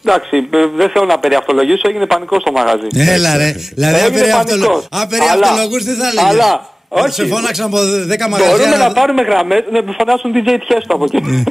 Εντάξει, ε, δεν θέλω να περιαυτολογήσω, έγινε πανικός στο μαγαζί. Έλα ρε. Δηλαδή, αν Έγινε περί πανικός. αυτολο- αν περί Αλλά- αυτολογούς τι θα έλεγες; Αλλά, Ε, όχι. Σε φώναξαν από 10 Μπορούμε μαγαζιά. να πάρουμε γραμμές, να φωνάσουν DJ Tiesto από εκεί.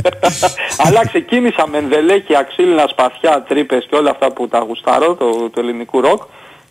Αλλά ξεκίνησα με ενδελέχεια, ξύλινα, σπαθιά, τρύπες και όλα αυτά που τα γουστάρω, το, του ελληνικού ροκ.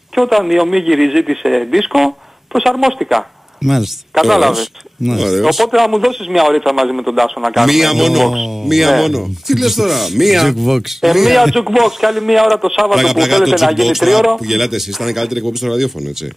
Και όταν η Ομίγυρη ζήτησε δίσκο, προσαρμόστηκα. Μάλιστα. Κατάλαβες. Ναι. Ωραίος. Οπότε να μου δώσεις μια ωρίτσα μαζί με τον Τάσο να κάνουμε. Μία μόνο, jukebox. μία Ναι. μόνο. Τι λες τώρα, μία. Jukebox. Ε, μία jukebox και άλλη μία ώρα το Σάββατο Πλάκα, που πλάκα, το θέλετε να γίνει jukebox τώρα τρίωρο. που γελάτε εσείς ήταν η καλύτερη εκπομπή στο ραδιόφωνο, έτσι.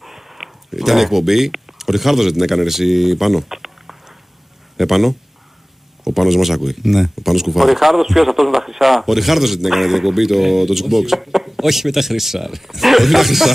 Ήταν Ναι. η εκπομπή. Ο Ριχάρδος δεν την έκανε ρε εσύ πάνω. Ε, πάνω. Ο Πάνος μας ακούει. Ναι. Ο Πάνος Ο κουφά. Ριχάρδος ποιος αυτός με τα χρυσά. Ο Ριχάρδος δεν την έκανε την εκπομπή, το, το jukebox. Όχι με τα χρυσά. ρε. Όχι τα χρυσά.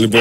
λοιπόν,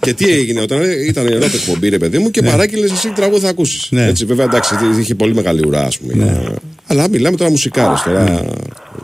και τι έγινε όταν ήταν εδώ το εκπομπή, ρε παιδί μου, και παράκυλες εσύ τι τραγούδι θα ακούσεις. Ναι. Έτσι, βέβαια, εντάξει, είχε πολύ μεγάλη ουρά, ας πούμε. για- Αλλά μιλάμε τώρα μουσικάρες, τώρα.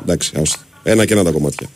Εντάξει, άστα. Ένα και ένα τα κομμάτια.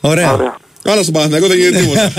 Ωραία. Άρα στον Παναθηναϊκό δεν γίνεται τίποτα.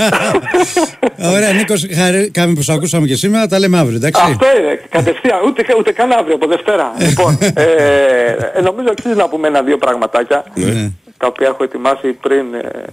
Ωραία, Νίκος, κάμε που σε ακούσαμε και σήμερα. Τα λέμε αύριο, εντάξει. Αυτό είναι, κατευθείαν, ούτε, ούτε καν αύριο, από Δευτέρα. λοιπόν, ε, ε, νομίζω αξίζει να πούμε ένα-δύο πραγματάκια, Ναι. τα οποία έχω ετοιμάσει πριν, ε,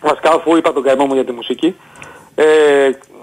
βασικά αφού είπα τον καημό μου για τη μουσική. Ε,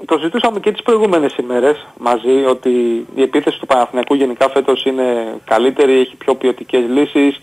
το ζητούσαμε και τις προηγούμενες ημέρες μαζί, ότι η επίθεση του Παναθηναϊκού γενικά φέτος είναι καλύτερη, έχει πιο ποιοτικές λύσεις,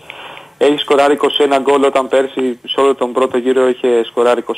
έχει σκοράρει 21 γκολ όταν πέρσι σε όλο τον πρώτο γύρο είχε σκοράρει 24.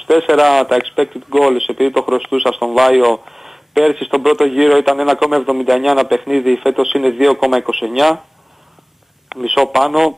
Τα expected goals επειδή το χρωστούσα στον Βάιο πέρσι στον πρώτο γύρο ήταν 1,79 ένα παιχνίδι, φέτος είναι 2,29. Μισό πάνω.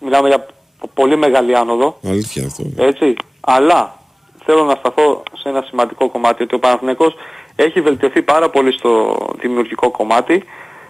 Μιλάμε για πολύ μεγάλη άνοδο. Αλήθεια αυτό. Έτσι. Αλλά θέλω να σταθώ σε ένα σημαντικό κομμάτι ότι ο Παναθηναϊκός έχει βελτιωθεί πάρα πολύ στο δημιουργικό κομμάτι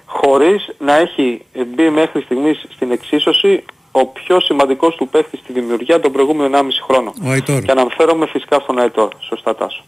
χωρίς να έχει μπει μέχρι στιγμής στην εξίσωση ο πιο σημαντικός του παίχτης στη δημιουργία τον προηγούμενο 1,5 χρόνο. Ο Αϊτόρ. Και αναφέρομαι φυσικά στον Αϊτόρ. Σωστά Τάσο.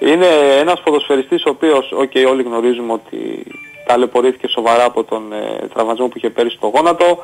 Είναι ένας ποδοσφαιριστής ο οποίος, οκ, όλοι γνωρίζουμε ότι ταλαιπωρήθηκε σοβαρά από τον ε, τραυματισμό που είχε πέρυσι στο γόνατο.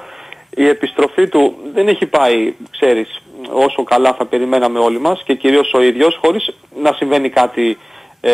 Η επιστροφή του δεν έχει πάει, ξέρεις, όσο καλά θα περιμέναμε όλοι μας και κυρίως ο ίδιος, χωρίς να συμβαίνει κάτι ε,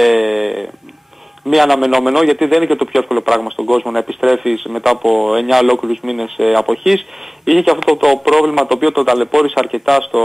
μη αναμενόμενο, γιατί δεν είναι και το πιο εύκολο πράγμα στον κόσμο να επιστρέφεις μετά από 9 ολόκληρους μήνες ε, αποχής. Είχε και αυτό το, το πρόβλημα το οποίο το ταλαιπώρησε αρκετά στο,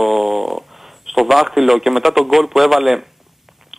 στο δάχτυλο και μετά τον γκολ που έβαλε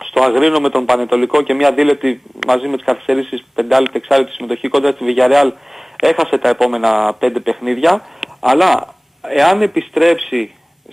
στο Αγρίνο με τον Πανετολικό και μια δίλεπτη μαζί με τις καθυστερήσεις πεντάλεπτη εξάλεπτη συμμετοχή κοντά στη Βιγιαρεάλ έχασε τα επόμενα πέντε παιχνίδια αλλά εάν επιστρέψει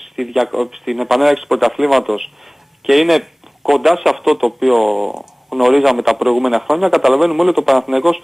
στη δια... στην επανέλαξη του πρωταθλήματος και είναι κοντά σε αυτό το οποίο γνωρίζαμε τα προηγούμενα χρόνια καταλαβαίνουμε όλοι ότι ο Παναθηναϊκός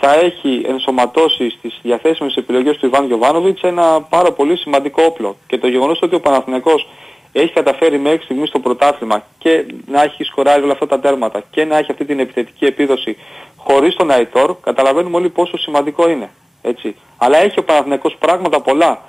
θα έχει ενσωματώσει στις διαθέσιμες επιλογές του Ιβάν Γιωβάνοβιτς ένα πάρα πολύ σημαντικό όπλο και το γεγονός ότι ο Παναθηναϊκός έχει καταφέρει μέχρι στιγμής στο πρωτάθλημα και να έχει σκοράρει όλα αυτά τα τέρματα και να έχει αυτή την επιθετική επίδοση χωρίς τον Αϊτόρ, καταλαβαίνουμε όλοι πόσο σημαντικό είναι. Έτσι. Αλλά έχει ο Παναθηναϊκός πράγματα πολλά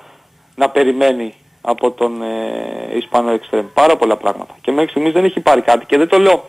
να περιμένει από τον ε, Ισπανό εξτρέμ. Πάρα πολλά πράγματα. Και μέχρι στιγμής δεν έχει πάρει κάτι. Και δεν το λέω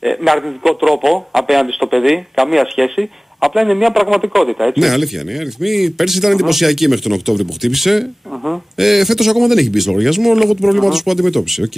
ε, με αρνητικό τρόπο απέναντι στο παιδί, καμία σχέση. Απλά είναι μια πραγματικότητα. Έτσι. Ναι, αλήθεια είναι. Οι αριθμοί πέρσι ήταν εντυπωσιακοί μέχρι τον Οκτώβριο που χτύπησε. Μμμ. Ε, Φέτος ακόμα δεν έχει μπει στο λογαριασμό λόγω του προβλήματος που αντιμετώπισε. Οκ.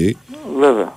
Βέβαια.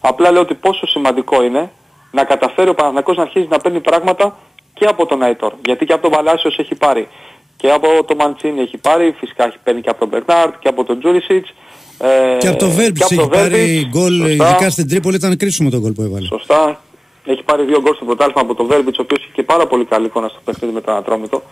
Απλά λέω ότι πόσο σημαντικό είναι να καταφέρει ο Παναθηναϊκός να αρχίσει να παίρνει πράγματα και από τον Αϊτόρ. Γιατί και από τον Παλάσιος έχει πάρει. Και από τον Μαντσίνη έχει πάρει, φυσικά έχει παίρνει και από τον Μπερνάρτ και από τον Τζούρισιτς. Ε, Και από το Βέρμπιτς και έχει από το πάρει Βέρμπιτς. γκολ, Σωστά. ειδικά στην Τρίπολη ήταν κρίσιμο το γκολ που έβαλε. Σωστά. Έχει πάρει δύο γκολ στο πρωτάθλημα από τον Βέρμπιτς, ο οποίος είχε και πάρα πολύ καλή εικόνα στο παιχνίδι με τον Ατρόμητο.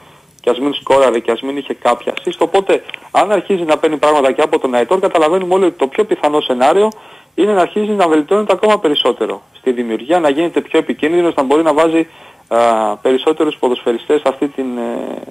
και ας μην σκόραρε και ας μην είχε κάποια assist. Οπότε αν αρχίζει να παίρνει πράγματα και από τον Αϊτόρ καταλαβαίνουμε όλοι ότι το πιο πιθανό σενάριο είναι να αρχίζει να βελτιώνεται ακόμα περισσότερο στη δημιουργία, να γίνεται πιο επικίνδυνος, να μπορεί να βάζει α, περισσότερους ποδοσφαιριστές σε αυτή την, ε,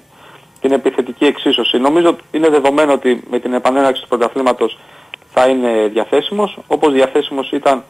την επιθετική εξίσωση. Νομίζω είναι δεδομένο ότι με την επανέναρξη του πρωταθλήματος θα είναι διαθέσιμος, όπως διαθέσιμος ήταν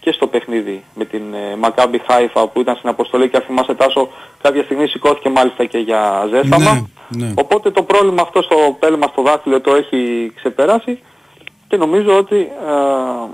και στο παιχνίδι με την ε, Maccabi Haifa που ήταν στην αποστολή και αν θυμάσαι Τάσο κάποια στιγμή σηκώθηκε μάλιστα και για ζέσταμα. Ναι, Οπότε το πρόβλημα αυτό στο πέλμα στο δάχτυλο το έχει ξεπεράσει και νομίζω ότι ε,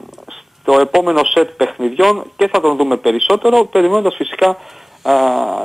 στο επόμενο σετ παιχνιδιών και θα τον δούμε περισσότερο περιμένοντας φυσικά ε,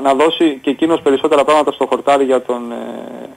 να δώσει και εκείνος περισσότερα πράγματα στο χορτάρι για τον, ε,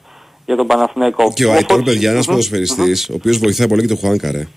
για τον Παναθηναϊκό. Και ο Αϊτόρ, παιδιά, ένας ποδοσφαιριστής, ο οποίος βοηθάει πολύ και το Χουάνκαρε.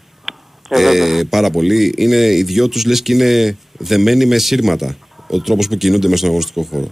Ε, πάρα πολύ. Είναι, οι δυο τους λες και είναι δεμένοι με σύρματα ο τρόπος που κινούνται μέσα στον αγωνιστικό χώρο.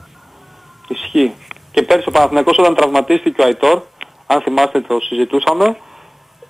Ισχύει. Και πέρσι ο Παναθηναϊκός όταν τραυματίστηκε ο Αϊτόρ, αν θυμάστε το συζητούσαμε,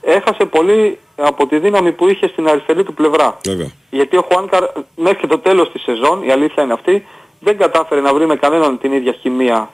έχασε πολύ από τη δύναμη που είχε στην αριστερή του πλευρά. Βέβαια. Γιατί ο Χουάνκαρ μέχρι και το τέλος της σεζόν, η αλήθεια είναι αυτή, δεν κατάφερε να βρει με κανέναν την ίδια χημεία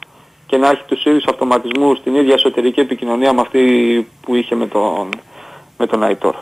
και να έχει τους ίδιους αυτοματισμούς, την ίδια εσωτερική επικοινωνία με αυτή που είχε με τον, με τον Αϊτόρ.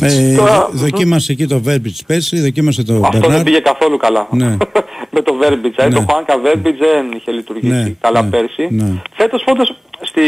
Ε, Τώρα- δοκίμασε εκεί το Βέρμπιτς πέρσι, δοκίμασε το Αυτό δεν Μπερνάρ. πήγε καθόλου καλά. Ναι. με το Verbitz. Ε, Ναι. Το Χουάνκα Verbitz δεν είχε λειτουργήσει Ναι, καλά ναι, πέρσι. ναι. Φέτος φώτος, στη,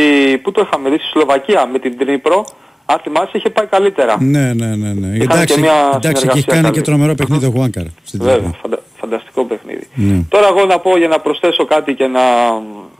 πού το είχαμε δει, στη Σλοβακία με την Τρίπρο, αν θυμάσαι είχε πάει καλύτερα. Ναι, ναι, ναι. ναι. και Εντάξει, μια εντάξει και έχει συνεργασία κάνει καλή. και τρομερό παιχνίδι ο Χουάνκαρ. στην Βέβαια, Τρίπολη. φαντα, φανταστικό παιχνίδι. Ναι. Τώρα εγώ να πω για να προσθέσω κάτι και να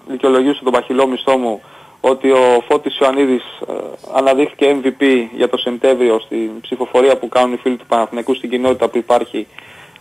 δικαιολογήσω τον παχυλό μισθό μου ότι ο Φώτης Ιωαννίδης ε, αναδείχθηκε MVP για το Σεπτέμβριο στην ψηφοφορία που κάνουν οι φίλοι του Παναθηναϊκού στην κοινότητα που υπάρχει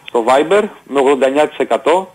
στο Viber με 89%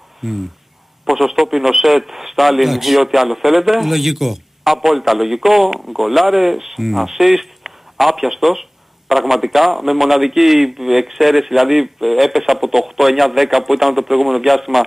ποσοστό Πινοσέτ, Στάλιν Εντάξει. ή ό,τι άλλο θέλετε. Λογικό. Απόλυτα λογικό, γκολάρες, Mm. assist, άπιαστος, πραγματικά, με μοναδική εξαίρεση, δηλαδή ε, έπεσε από το 8, 9, 10 που ήταν το προηγούμενο διάστημα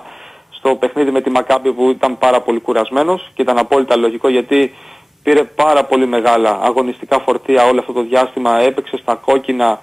στο παιχνίδι με τη Μακάμπη που ήταν πάρα πολύ κουρασμένος και ήταν απόλυτα λογικό γιατί πήρε πάρα πολύ μεγάλα αγωνιστικά φορτία όλο αυτό το διάστημα, έπαιξε στα κόκκινα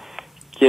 και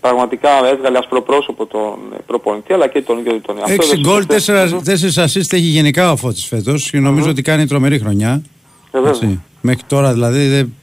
πραγματικά έβγαλε ασπροπρόσωπο τον προπονητή αλλά και τον ίδιο τον εαυτό. Έξι Έδωσε γκολ, τέσσερα- τέσσερα τέσσερις assist έχει γενικά ο Φώτης φέτος και νομίζω ότι κάνει τρομερή χρονιά. Ε, βέβαια. Έτσι. Μέχρι τώρα δηλαδή, δεν-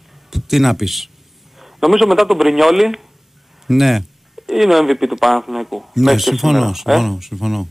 τι να πεις. Νομίζω μετά τον Πρινιόλη Ναι, είναι ο MVP του Παναθηναϊκού. ναι Μέχρι και συμφωνώ, σήμερα. συμφωνώ, συμφωνώ.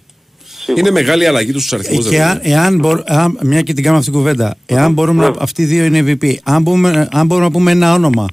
Είναι μεγάλη αλλαγή τους στους Ε, αριθμούς. και δεν αν, εάν μπορώ, αν, μια και την κάνουμε αυτή την κουβέντα, εάν μπορούμε να, αυτοί οι δύο είναι MVP, αν, μπορούμε, αν μπορούμε να πούμε ένα όνομα,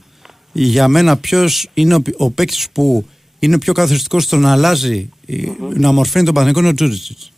για μένα ποιος είναι ο, ο παίκτης που είναι πιο καθοριστικός στο να αλλάζει, ε, να μορφαίνει τον Παναγικό είναι ο Τζούρισιτς.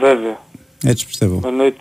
Βέβαια. Έτσι πιστεύω. Εννοείται.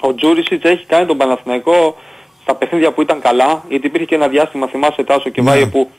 Ο Τζούρισιτς έχει κάνει τον Παναθηναϊκό στα παιχνίδια που ήταν καλά, γιατί υπήρχε και ένα διάστημα, θυμάσαι Τάσο και Ναι. Βάιε που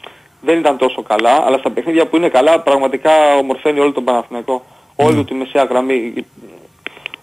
δεν ήταν τόσο καλά, αλλά στα παιχνίδια που είναι καλά πραγματικά ομορφαίνει όλο τον Παναθηναϊκό. Ναι. Όλη τη μεσαία γραμμή. Οι-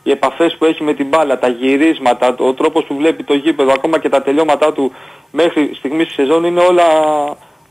Οι επαφές που έχει με την μπάλα, τα γυρίσματα, ο τρόπος που βλέπει το γήπεδο, ακόμα και τα τελειώματά του μέχρι στιγμής της σεζόν είναι όλα,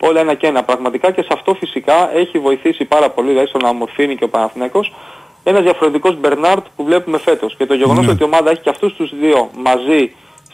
όλα ένα και ένα. Πραγματικά και σε αυτό φυσικά έχει βοηθήσει πάρα πολύ, δηλαδή στο να ομορφύνει και ο Παναθηναϊκός ένας διαφορετικός Μπερνάρτ που βλέπουμε φέτος. Και το γεγονός Ναι. ότι η ομάδα έχει και αυτούς τους δύο μαζί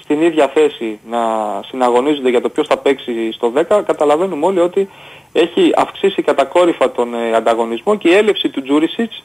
στην ίδια θέση να συναγωνίζονται για το ποιος θα παίξει στο 10, καταλαβαίνουμε όλοι ότι έχει αυξήσει κατακόρυφα τον ε, ανταγωνισμό και η έλευση του Τζούρισιτς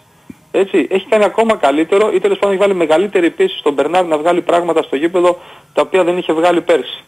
έτσι, έχει κάνει ακόμα καλύτερο ή τέλος πάντων έχει βάλει μεγαλύτερη πίεση στον Μπερνάρ να βγάλει πράγματα στο γήπεδο τα οποία δεν είχε βγάλει πέρσι.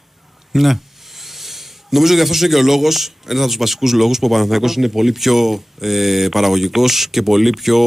Ναι. Νομίζω ότι αυτός είναι και ο λόγος, ένας από τους βασικούς λόγους που ο Παναθηναϊκός είναι πολύ πιο ε, παραγωγικός και πολύ πιο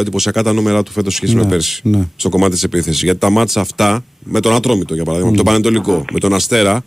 εντυπωσιακά τα νούμερα του φέτος σχέση Ναι, με πέρσι. ναι. Στο κομμάτι της επίθεσης. Γιατί τα μάτσα αυτά, με τον Ατρόμητο για παράδειγμα, με τον Πανετολικό, με τον Αστέρα,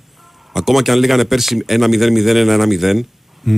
ακόμα και αν λέγανε πέρσι 1-0-0-1-1-0,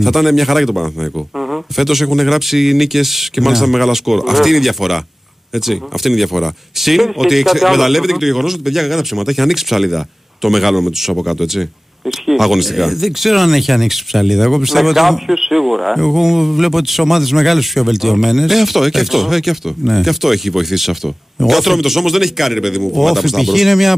θα ήταν μια χαρά για τον Παναθηναϊκό. Φέτος έχουν γράψει νίκες και μάλιστα με μεγάλα σκορ. Αυτή είναι η διαφορά. Έτσι, αυτή είναι η διαφορά. Συν Ξέρεις και ότι κάτι εξε- άλλο. εκμεταλλεύεται Μμμ. και το γεγονός ότι παιδιά κακά τα ψέματα έχει ανοίξει ψαλίδα το μεγάλο με τους από κάτω, έτσι. Ισχύει. Αγωνιστικά. Ε, δεν ξέρω αν έχει ανοίξει ψαλίδα. Εγώ πιστεύω Με ότι. κάποιους σίγουρα. Ε. Εγώ βλέπω τις ομάδες μεγάλες πιο βελτιωμένες. Ε, αυτό, ε, και αυτό, ε, και αυτό. Ναι. Και αυτό έχει βοηθήσει σε αυτό. Ο και ο Όφη- Ατρόμητος όμως δεν έχει κάνει ρε παιδί μου Ο βήματα Όφη προς τα π.χ. μπρος. είναι μια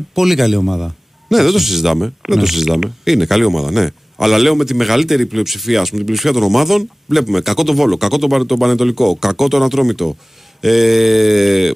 πολύ καλή ομάδα. Ναι, δεν το συζητάμε. Δεν το συζητάμε. Είναι καλή ομάδα, ναι. Αλλά λέω με τη μεγαλύτερη πλειοψηφία, ας πούμε, την πλειοψηφία των ομάδων, βλέπουμε κακό τον Βόλο, κακό τον, Πα- τον Πανετολικό, κακό τον Ατρόμητο. Ε,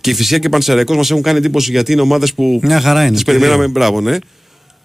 και η Φυσία και ο Πανσεραϊκός μας έχουν κάνει εντύπωση γιατί είναι ομάδες που Μια χαρά είναι. τις περιμέναμε, μπράβο, ναι.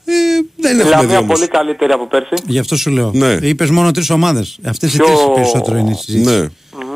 Ε, δεν έχουμε Δηλαδή δει μια όμως. πολύ καλύτερη από πέρσι. Γι' αυτό σου λέω. Ναι. Είπες μόνο τρεις ομάδες. Αυτές οι Πιο- τρεις περισσότερο είναι η συζήτηση. Ναι. Μμμ.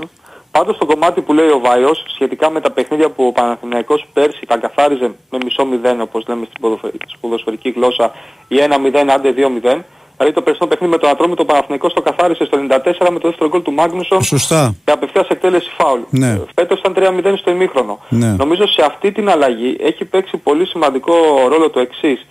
Πάντως το κομμάτι που λέει ο Βάιος σχετικά με τα παιχνίδια που ο Παναθηναϊκός πέρσι τα καθάριζε με μισό μηδέν όπως λέμε στην ποδοσφαιρική, ποδοσφαιρική γλώσσα ή 1-0 άντε 2-0 Δηλαδή το περσινό παιχνίδι με τον Ατρόμη το Παναθηναϊκός το καθάρισε στο 94 με το δεύτερο γκολ του Μάγνουσον Σωστά. και απευθείας εκτέλεση φάουλ. Ναι. Φέτος ήταν 3-0 στο ημίχρονο. Ναι. Νομίζω σε αυτή την αλλαγή έχει παίξει πολύ σημαντικό ρόλο το εξής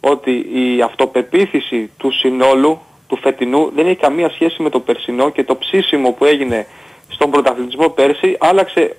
ότι η αυτοπεποίθηση του συνόλου του φετινού δεν έχει καμία σχέση με το περσινό και το ψήσιμο που έγινε στον πρωταθλητισμό πέρσι άλλαξε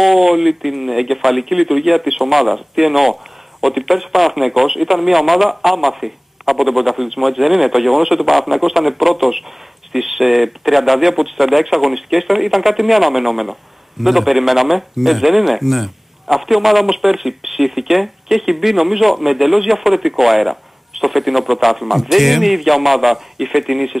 όλη την εγκεφαλική λειτουργία της ομάδας. Τι εννοώ, ότι πέρσι ο Παναθηναϊκός ήταν μια ομάδα άμαθη από τον πρωταθλητισμό, έτσι δεν είναι; Το γεγονός ότι ο Παναθηναϊκός ήταν πρώτος στις ε, 32 από τις 36 αγωνιστικές ήταν, ήταν κάτι μη αναμενόμενο. Δεν το περιμέναμε, Ναι. έτσι δεν είναι; Ναι. Αυτή η ομάδα όμως πέρσι ψήθηκε και έχει μπει νομίζω με εντελώς διαφορετικό αέρα στο φετινό πρωτάθλημα. Δεν είναι η ίδια ομάδα η φετινή σε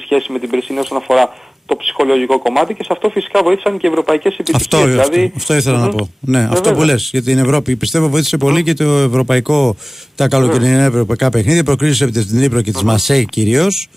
σχέση με την περσινή όσον αφορά το ψυχολογικό κομμάτι και σε αυτό φυσικά βοήθησαν και οι ευρωπαϊκές Αυτό, επιτυχίες. αυτό, δηλαδή, αυτό ήθελα να Μμμ. πω. Ναι, Ε, αυτό βέβαια. που λες για την Ευρώπη. Πιστεύω βοήθησε πολύ και το ευρωπαϊκό, τα καλοκαιρινά ευρωπαϊκά παιχνίδια. Προκρίσε από την Νύπρο και τη Μασέη κυρίως.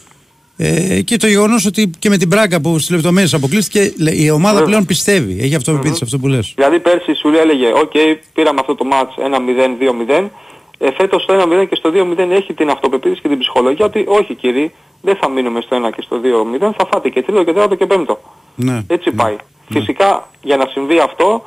Ε, και το γεγονός ότι και με την Μπράγκα που στις λεπτομέρειες αποκλείστηκε, λέ- η ομάδα Βέβαια. πλέον πιστεύει. Έχει αυτοπεποίθηση αυτό που λες. Δηλαδή πέρσι σου έλεγε, οκ, πήραμε αυτό το ματς 1-0, 2-0. Ε, φέτος στο 1-0 και στο 2-0 έχει την αυτοπεποίθηση και την ψυχολογία ότι όχι κύριοι, δεν θα μείνουμε στο 1 και στο 2-0, θα φάτε και τρίτο και τέταρτο και πέμπτο. Ναι. Έτσι πάει. Φυσικά για να συμβεί αυτό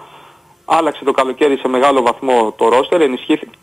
άλλαξε το καλοκαίρι σε μεγάλο βαθμό το ρόστερ, ενισχύθηκε,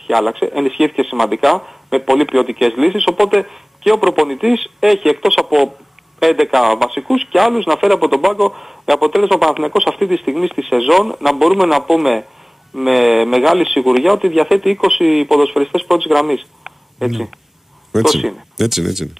όχι άλλαξε, ενισχύθηκε σημαντικά με πολύ ποιοτικές λύσεις, οπότε και ο προπονητής έχει εκτός από 11 βασικούς και άλλους να φέρει από τον πάγκο με αποτέλεσμα ο Παναθηναϊκός αυτή τη στιγμή στη σεζόν να μπορούμε να πούμε με μεγάλη σιγουριά ότι διαθέτει 20 ποδοσφαιριστές πρώτης γραμμής. Έτσι. Έτσι, είναι; έτσι είναι, έτσι είναι.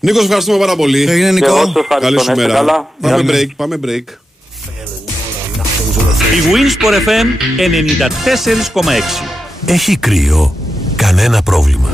Νίκος, σε ευχαριστούμε πάρα πολύ. Έγινε, Νίκο. Και εγώ σε ευχαριστώ, Καλή να σου είστε μέρα. καλά. Πάμε Γεια. break, πάμε break. Η Winsport FM 94,6. Έχει κρύο. Κανένα πρόβλημα.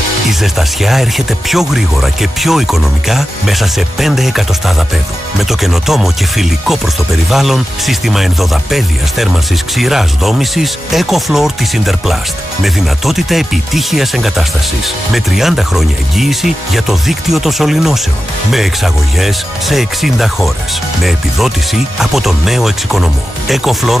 Η ζεστασιά έρχεται πιο γρήγορα και πιο οικονομικά μέσα σε 5 εκατοστά δαπέδου. Με το καινοτόμο και φιλικό προς το περιβάλλον σύστημα ενδοδαπέδιας θέρμανσης ξηράς δόμησης EcoFloor της Interplast. Με δυνατότητα επιτύχειας εγκατάστασης. Με 30 χρόνια εγγύηση για το δίκτυο των σωληνώσεων. Με εξαγωγές σε 60 χώρες. Με επιδότηση από το νέο εξοικονομό. EcoFloor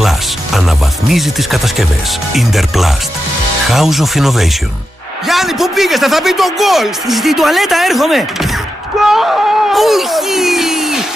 Plus. Αναβαθμίζει τις κατασκευές. Interplast. House of Innovation. Γιάννη, πού πήγες, θα μπει το γκολ! Στη τουαλέτα έρχομαι! Όχι!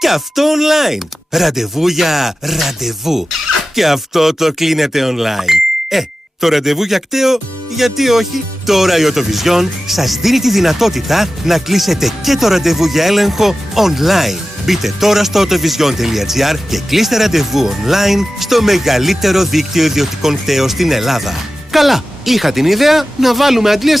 Και αυτό online. Ραντεβού για ραντεβού. Και αυτό το κλείνετε online. Ε, το ραντεβού για κταίο, γιατί όχι; Τώρα η Οτοβιζιόν σας δίνει τη δυνατότητα να κλείσετε και το ραντεβού για έλεγχο online. Μπείτε τώρα στο autovision.gr και κλείστε ραντεβού online στο μεγαλύτερο δίκτυο ιδιωτικών κταίων στην Ελλάδα. Καλά, είχα την ιδέα να βάλουμε αντλίες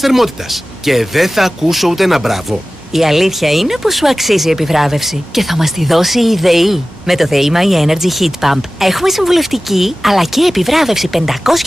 θερμότητας. Και δεν θα ακούσω ούτε ένα μπράβο. Η αλήθεια είναι πως σου αξίζει η επιβράβευση και θα μας τη δώσει η ΔΕΗ. Με το ΔΕΗ My Energy Heat Pump έχουμε συμβουλευτική αλλά και επιβράβευση 500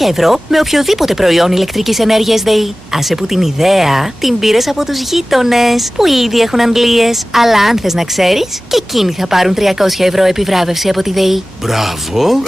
ευρώ με οποιοδήποτε προϊόν ηλεκτρικής ενέργειας ΔΕΗ. Άσε που την ιδέα την πήρες από τους γείτονες που ήδη έχουν αντλίες. Αλλά αν θες να ξέρεις και εκείνοι θα πάρουν 300 ευρώ επιβράβευση από τη ΔΕΗ. Μπράβο.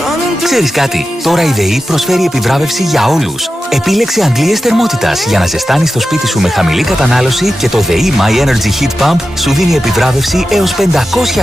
Ξέρεις κάτι, τώρα η ΔΕΗ προσφέρει επιβράβευση για όλους. Επίλεξε αντλίες θερμότητας για να ζεστάνεις το σπίτι σου με χαμηλή κατανάλωση και το ΔΕΗ My Energy Heat Pump σου δίνει επιβράβευση έως 500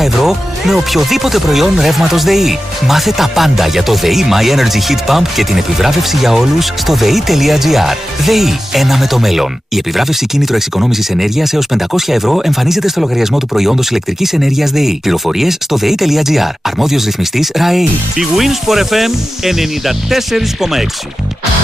ευρώ με οποιοδήποτε προϊόν ρεύματος ΔΕΗ. Μάθε τα πάντα για το ΔΕΗ My Energy Heat Pump και την επιβράβευση για όλους στο ΔΕΗ.gr. ΔΕΗ, ένα με το μέλλον. Η επιβράβευση κίνητρο εξοικονόμησης ενέργειας έως 500 ευρώ εμφανίζεται στο λογαριασμό του προϊόντος ηλεκτρικής ενέργειας ΔΕΗ. Πληροφορίες στο ΔΕΗ.gr. Αρμόδιος ρυθμιστής ΡΑΕΗ. Η Winsport FM 94,6.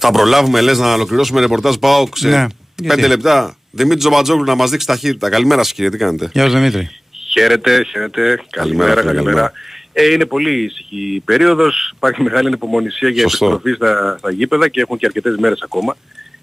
Θα προλάβουμε, λες, να ολοκληρώσουμε ρεπορτάζ Πάοκ σε Ναι, πέντε γιατί; λεπτά. Δημήτρη Τζομπατζόγλου να μας δείξει ταχύτητα. Καλημέρα σας, κύριε, τι κάνετε; Γεια σου Δημήτρη. Χαίρετε, χαίρετε. Καλημέρα, καλημέρα. καλημέρα. Ε, είναι πολύ ήσυχη η περίοδος. Υπάρχει μεγάλη ανυπομονησία για Σωστό. επιστροφή στα, στα γήπεδα και έχουν και αρκετές μέρες ακόμα.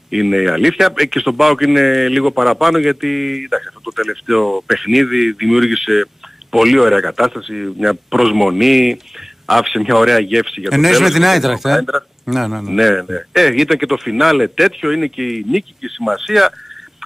Είναι η αλήθεια. Ε, και στον ΠΑΟΚ είναι λίγο παραπάνω γιατί εντάξει, αυτό το τελευταίο παιχνίδι δημιούργησε πολύ ωραία κατάσταση, μια προσμονή, άφησε μια ωραία γεύση για το Εννοείς τέλος. με την Άιντραχτ, ε; Ναι, ναι, ναι. Ναι, ναι. Ε, ήταν και το φινάλε τέτοιο, είναι και η νίκη και η σημασία.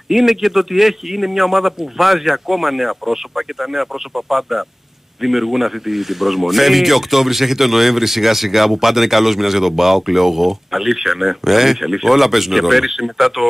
Είναι και το ότι έχει, είναι μια ομάδα που βάζει ακόμα νέα πρόσωπα και τα νέα πρόσωπα πάντα δημιουργούν αυτή την, την προσμονή. Φεύγει και Οκτώβρης, έχει τον Νοέμβρη σιγά σιγά που πάντα είναι καλός μήνας για τον ΠΑΟΚ, λέω εγώ. Αλήθεια, ναι. Ε, αλήθεια, αλήθεια. όλα παίζουν Και ρόλο. πέρυσι μετά το,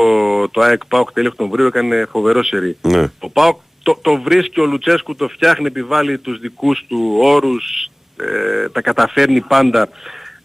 το ΑΕΚ ΠΑΟΚ τέλη Οκτωβρίου έκανε φοβερό σερί. Ναι. Ο ΠΑΟΚ το, το βρίσκει ο Λουτσέσκου, το φτιάχνει, επιβάλλει τους δικούς του όρους, ε, τα καταφέρνει πάντα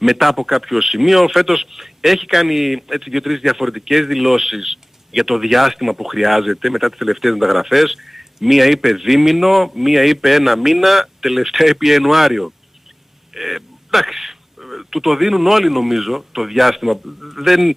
μετά από κάποιο σημείο. Φέτος έχει κάνει έτσι δύο-τρεις διαφορετικές δηλώσεις για το διάστημα που χρειάζεται μετά τις τελευταίες μεταγραφές. Μία είπε δίμηνο, μία είπε ένα μήνα, τελευταία είπε Ιανουάριο. Ε, εντάξει, ε, του το δίνουν όλοι νομίζω το διάστημα. Δεν,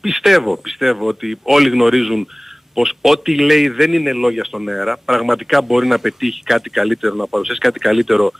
πιστεύω, πιστεύω ότι όλοι γνωρίζουν πως ό,τι λέει δεν είναι λόγια στον αέρα. Πραγματικά μπορεί να πετύχει κάτι καλύτερο, να παρουσιάσει κάτι καλύτερο.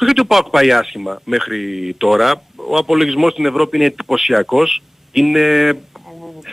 Στο γιατί ο ΠΑΟΚ πάει άσχημα μέχρι τώρα. Ο απολογισμός στην Ευρώπη είναι εντυπωσιακός. Είναι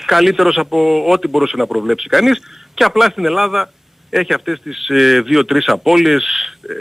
καλύτερος από ό,τι μπορούσε να προβλέψει κανείς. Και απλά στην Ελλάδα έχει αυτές τις ε, δύο-τρεις απώλειες,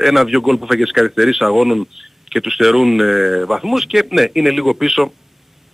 ένα-δυο γκολ που φάγε στις καθυστερήσεις αγώνων και τους στερούν ε, βαθμούς και ναι, είναι λίγο πίσω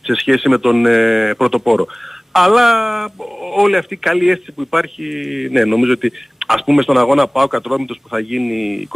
σε σχέση με τον ε, πρωτοπόρο. Αλλά όλη αυτή η καλή αίσθηση που υπάρχει, ναι, νομίζω ότι ας πούμε στον αγώνα πάω κατρόμητος που θα γίνει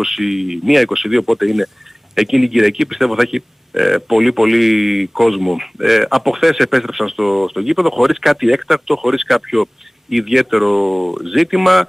21-22 πότε είναι εκείνη η Κυριακή πιστεύω θα έχει ε, πολύ πολύ κόσμο. Ε, από χθες επέστρεψαν στο, στο γήπεδο χωρίς κάτι έκτακτο, χωρίς κάποιο ιδιαίτερο ζήτημα.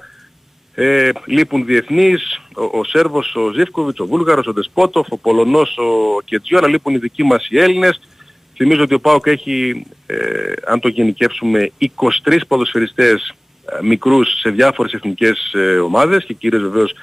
Ε, λείπουν διεθνείς, ο, ο Σέρβος, ο Ζίβκοβιτς, ο Βούλγαρος, ο Δεσπότοφ, ο Πολωνός, ο Κετζιόρα, λείπουν οι δικοί μας οι Έλληνες. Θυμίζω ότι ο ΠΑΟΚ έχει, ε, αν το γενικεύσουμε, 23 ποδοσφαιριστές ε, μικρούς σε διάφορες εθνικές ε, ομάδες και κυρίως βεβαίως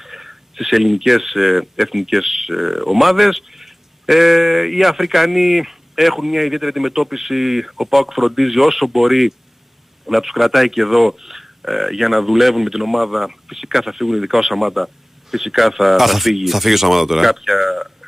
στις ελληνικές ε, εθνικές ε, ομάδες. Ε, οι Αφρικανοί έχουν μια ιδιαίτερη αντιμετώπιση, ο ΠΑΟΚ φροντίζει όσο μπορεί να τους κρατάει και εδώ ε, για να δουλεύουν με την ομάδα. Φυσικά θα φύγουν ειδικά ο Σαμάτα, φυσικά θα, Α, θα, θα- φύγει. θα φύγει ο Σαμάτα τώρα. Κάποια,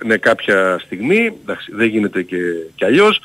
ναι, κάποια στιγμή, εντάξει, δεν γίνεται και, και αλλιώς.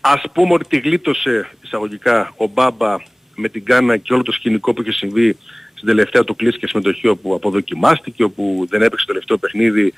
Ας πούμε ότι τη γλίτωσε εισαγωγικά ο Μπάμπα με την Κάνα και όλο το σκηνικό που είχε συμβεί στην τελευταία του κλίση και συμμετοχή όπου αποδοκιμάστηκε, όπου δεν έπαιξε το τελευταίο παιχνίδι.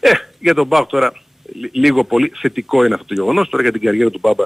Ε, για τον Μπάμπα τώρα λι- λίγο πολύ θετικό είναι αυτό το γεγονός. Τώρα για την καριέρα του Μπάμπα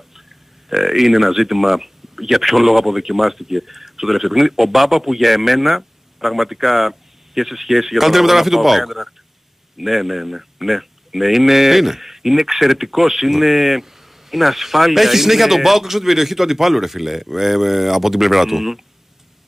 ε, είναι ένα ζήτημα για ποιο λόγο αποδοκιμάστηκε στο τελευταίο παιχνίδι. Ο Μπάμπα που για εμένα πραγματικά και σε σχέση για Καλύτερη αγώνα μεταγραφή του ΠΑΟΚ ΠΑΟΚ. Έντραχτ. Ναι, ναι, ναι. ναι. ναι είναι, είναι. εξαιρετικός, είναι, είναι ασφάλεια. Έχει συνέχεια είναι... τον ΠΑΟΚ έξω από την περιοχή του αντιπάλου, ρε φίλε, ε, ε, από την πλευρά του.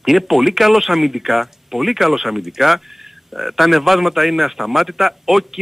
Είναι πολύ καλός αμυντικά, πολύ καλός αμυντικά. Ε, τα ανεβάσματα είναι ασταμάτητα. Οκ,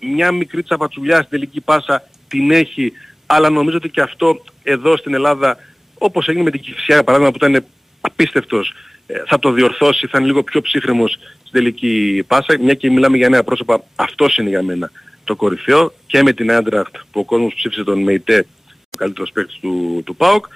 μια μικρή τσαπατσουλιά στην τελική πάσα την έχει, αλλά νομίζω ότι και αυτό εδώ στην Ελλάδα, όπως έγινε με την Κηφισιά, για παράδειγμα, που ήταν απίστευτος, ε, θα το διορθώσει, θα είναι λίγο πιο ψύχραιμος στην τελική πάσα. Μια και μιλάμε για νέα πρόσωπα, αυτός είναι για μένα το κορυφαίο και με την Άντραχτ που ο κόσμος ψήφισε τον ΜΕΙΤΕ, ο καλύτερος παίκτης του, του ΠΑΟΚ.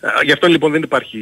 Ε, Γι' αυτό λοιπόν δεν υπάρχει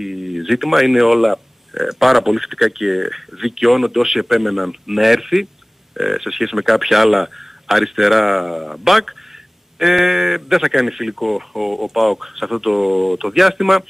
ζήτημα, είναι όλα ε, πάρα πολύ θετικά και δικαιώνονται όσοι επέμεναν να έρθει ε, σε σχέση με κάποια άλλα αριστερά μπακ. Ε, δεν θα κάνει φιλικό ο, ο ΠΑΟΚ σε αυτό το, το διάστημα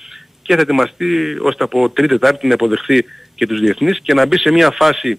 και θα ετοιμαστεί ώστε από τρίτη τετάρτη να υποδεχθεί και τους διεθνείς και να μπει σε μια φάση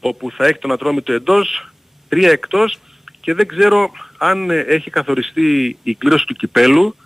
όπου θα έχει τον ατρόμητο εντός, τρία εκτός και δεν ξέρω αν ε, έχει καθοριστεί η κλήρωση του κυπέλου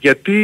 γιατί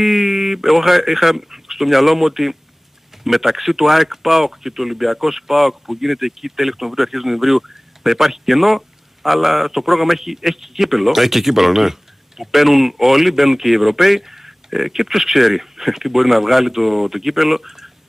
εγώ είχα, είχα στο μυαλό μου ότι μεταξύ του ΑΕΚ ΠΑΟΚ και του Ολυμπιακός ΠΑΟΚ που γίνεται εκεί τέλη Οκτωβρίου, αρχές Νοεμβρίου θα υπάρχει κενό αλλά το πρόγραμμα έχει, έχει και κύπελο Έχει και κύπελο, ναι. που μπαίνουν όλοι, μπαίνουν και οι Ευρωπαίοι ε, και ποιος ξέρει τι μπορεί να βγάλει το, το κύπελο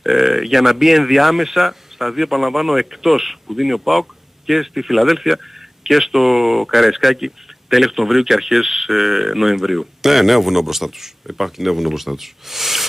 ε, για να μπει ενδιάμεσα στα δύο επαναλαμβάνω εκτός που δίνει ο ΠΑΟΚ και στη Φιλαδέλφια και στο Καραϊσκάκι τέλη Οκτωβρίου και αρχές ε, Νοεμβρίου. Ναι, νέο βουνό μπροστά τους. Υπάρχει νέο βουνό μπροστά τους.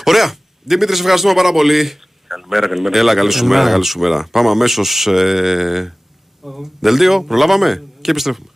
Ωραία. Δημήτρης, σε ευχαριστούμε πάρα πολύ. Καλημέρα, καλημέρα. Έλα, καλή σου μέρα, καλή σου μέρα. Πάμε αμέσως ε... Δελτίο, προλάβαμε και επιστρέφουμε.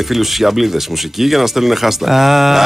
Για να ακούνε οι φίλοι στου γιαμπλίδε μουσική για να στέλνουν χάστα. Α.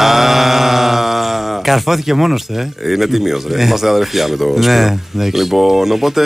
Καρφώθηκε μόνος του, ε. Είναι τίμιος, ρε. Είμαστε αδερφιά με το Ναι, Σπύρο. εντάξει. Λοιπόν, οπότε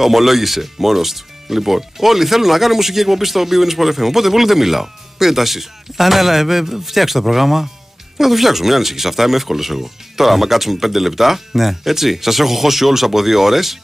ομολόγησε μόνος του. Λοιπόν, όλοι θέλουν να κάνουν μουσική εκπομπή στο Big Wins Sport FM. Οπότε πολύ δεν μιλάω. Πείτε τα εσείς. Α, ναι, αλλά, ε, ε, φτιάξτε το πρόγραμμα. Να το φτιάξω, μην ανησυχείς. Αυτά είμαι εύκολος εγώ. Τώρα, άμα κάτσουμε 5 λεπτά, Ναι. έτσι, σας έχω χώσει όλους από 2 ώρες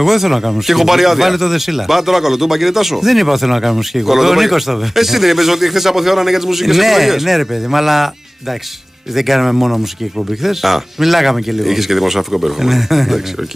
Εγώ δεν θέλω να κάνω και μουσική. έχω πάρει άδεια. Βάλε το δεσίλα. Πάτε τώρα κολοτούμπα, κύριε Τάσο. Δεν είπα ότι θέλω να κάνω μουσική. Εγώ. Ο Κολοτούμπα- Νίκος το είπε. Εσύ δεν είπες ότι χθες αποθεώρανε για τις μουσικές Ναι, επιλογές. ναι, ρε παιδί, μου, αλλά εντάξει. Δεν κάναμε μόνο μουσική εκπομπή χθες. Α. Μιλάγαμε και λίγο. Είχες και δημοσιογραφικό περιεχόμενο. Ναι. Εντάξει, οκ.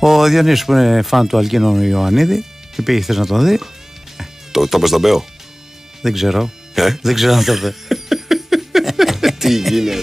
Ο Διονύσης που είναι φαν του Αλκίνου Ιωαννίδη και πήγε χθες να τον δει. Το, το 'πες στον Μπέο; Δεν ξέρω. Ε; Δεν ξέρω αν το είπε. Τι γίνεται;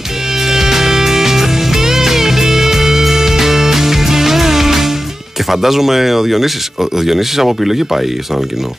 Και φαντάζομαι ο Διονύσης, ο, ο Διονύσης από επιλογή πάει στον άλλο κοινό.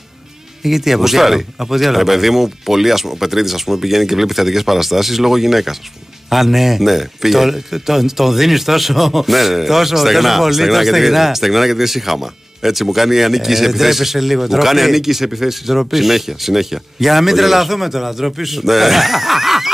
Ε, Γιατί από Γουστάρει. διάλογο. Από διάλογο. Ρε παιδί μου, πολύ, ας πούμε, ο Πετρίδης ας πούμε, πηγαίνει και βλέπει θεατρικές παραστάσεις λόγω γυναίκας ας πούμε. Α, ναι. Ναι, πήγε. Το, το, τον δίνεις τόσο, Ναι, ναι, ναι. τόσο, στεγνά, τόσο πολύ. στεγνά, τόσο γιατί, στεγνά. στεγνά γιατί εσύ χάμα. Έτσι μου κάνει ανίκης σε Ε, επιθέσεις. ντρέπεσαι λίγο, μου ντροπή. κάνει ανίκης σε επιθέσεις. Ντροπή σου. Συνέχεια, συνέχεια. Για να μην Ο Γιώργος. τρελαθούμε τώρα, ντροπή σου. Ναι.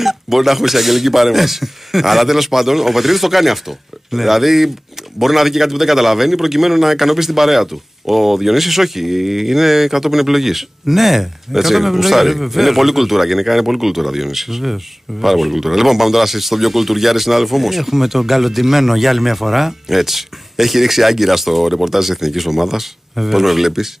Μπορεί να έχουμε σε αγγελική παρέμβαση. Αλλά τέλος πάντων, ο Πετρίδη το κάνει αυτό. Ναι. Δηλαδή, μπορεί να δει και κάτι που δεν καταλαβαίνει προκειμένου να ικανοποιήσει την παρέα του. Ο Διονύσης όχι, είναι κατόπιν επιλογής. Ναι, Έτσι, εκατό με γουστάρει. επιλογή, βεβαίως, Είναι πολύ κουλτούρα, γενικά είναι πολύ κουλτούρα Διονύσης. Βεβαίως, βεβαίως. Πάρα πολύ κουλτούρα. Λοιπόν, πάμε τώρα στο πιο κουλτουριάρη συνάδελφο όμως. Έχουμε τον καλοντημένο για άλλη μια φορά. Έτσι. Έχει ρίξει άγκυρα στο ρεπορτάζ της εθνικής ομάδας. Βεβαίως. Πώς με βλέπεις;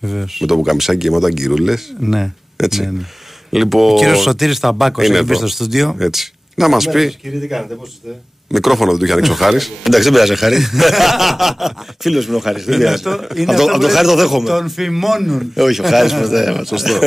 Βεβαίως. Με το μπουκαμισάκι γεμάτο αγκυρούλες. Ναι. Έτσι. Ναι, ναι. Λοιπόν, Ο κύριος Σωτήρης Ταμπάκος είναι έχει μπει εδώ. στο στούντιο. Έτσι. Να μας πει. Κύριε, τι κάνετε, πώς είστε; Μικρόφωνο δεν του είχε ανοίξει ο Χάρης. Εντάξει, δεν πειράζει, Χάρη. Φίλος μου είναι ο Χάρης, δεν πειράζει. αυτό- είναι Από το- αυτό Από που το Χάρη το λένε, δέχομαι. Τον φημώνουν. Ε, Όχι, ο Χάρης μας δεν. Σωστό.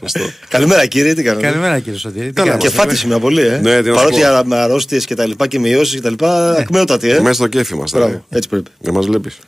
Σωστό. Καλημέρα κύριε, τι κάνετε; Καλημέρα κύριε Σωτήρη. Τι Καλά, κάνετε; Και φάτησε με πολύ, ε. Ναι, τι να σου Παρότι πω. αρα- με αρρώστιες και τα λοιπά και μειώσεις και τα λοιπά, ακμεότατη, ε. Μέσα στο κέφι μας. Μπράβο, έτσι πρέπει. Δεν μας βλέπεις.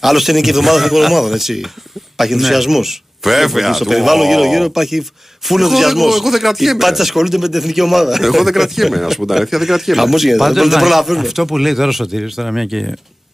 Άλλωστε είναι και η εβδομάδα εθνικών ομάδων, έτσι. Υπάρχει ενθουσιασμό. Βέβαια, Στο του- περιβάλλον γύρω-γύρω υπάρχει φουλ Εγώ- ενθουσιασμό. εγώ- εγώ δεν κρατιέμαι. Οι πάντε ασχολούνται με την εθνική ομάδα. Εγώ δεν κρατιέμαι, ας πούμε. τα αλήθεια, Δεν κρατιέμαι. Χαμός γίνεται. Πάντως, Δεν δεν να- προλαβαίνουν. αυτό που λέει τώρα ο Σωτήρης, τώρα μια και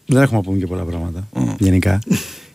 δεν έχουμε να πούμε και πολλά πράγματα γενικά.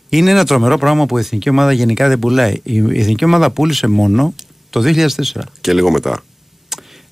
Είναι ένα τρομερό πράγμα που η εθνική ομάδα γενικά δεν πουλάει. Η η εθνική ομάδα πούλησε μόνο το 2004. Και λίγο μετά.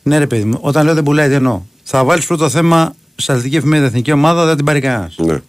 Ναι, ρε παιδί μου, όταν λέω δεν πουλάει, τι εννοώ. Θα βάλεις πρώτο θέμα σε αθλητική εφημερίδα εθνική ομάδα, δεν την πάρει κανένας. Ναι.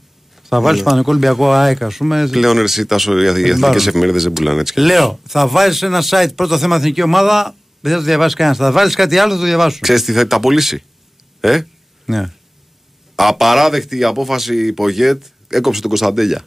Θα βάλεις Ναι. Παναγικό Ολυμπιακό ΑΕΚ, ας πούμε. Πλέον εσύ τάσο οι εθνικέ πάρουν. εφημερίδες δεν πουλάνε έτσι. Λέω, θα βάλει ένα site πρώτο θέμα εθνική ομάδα, δεν θα το διαβάσει κανένας. Θα βάλεις κάτι άλλο, θα το διαβάσουν. Ξέρεις τι θα τα πωλήσει. Ε; Ναι. Απαράδεκτη η απόφαση Πογέτ έκοψε τον Κωνσταντέλια.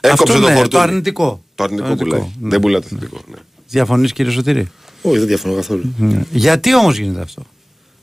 Έκοψε Αυτό τον ναι, Φορτούνη. το αρνητικό. Το αρνητικό Το πουλάει. αρνητικό, ναι. Δεν πουλάει το θετικό. Ναι. Διαφωνείς κύριε Σωτήρη; Όχι, δεν διαφωνώ καθόλου. Ναι. Γιατί όμως γίνεται αυτό;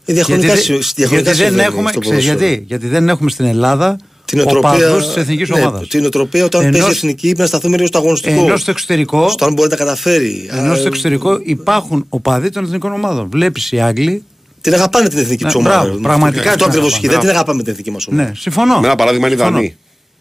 Ε, διαχρονικά γιατί, συ- δεν- διαχρονικά γιατί, δεν συμβαίνει έχουμε, στο ξέρεις ποδόσφαιρο. γιατί, γιατί δεν έχουμε στην Ελλάδα Την οτροπία, οπαδούς της εθνικής ναι, ομάδας. την οτροπία όταν Ενώ- παίζει η εθνική πρέπει να σταθούμε λίγο στο αγωνιστικό. Ενώ στο εξωτερικό, Στο αν μπορεί να τα καταφέρει. ενώ Α, στο εξωτερικό υπάρχουν οπαδοί των εθνικών ομάδων. Βλέπεις οι Άγγλοι Την αγαπάνε την εθνική Ναι, τους ομάδα. μπράβο, πραγματικά Αυτό την ακριβώς αγαπάνε. ισχύει. Δεν την Μπράβο. αγαπάμε την εθνική μας ομάδα. Ναι, συμφωνώ. Με ένα παράδειγμα είναι οι Συμφωνώ. Δανείοι.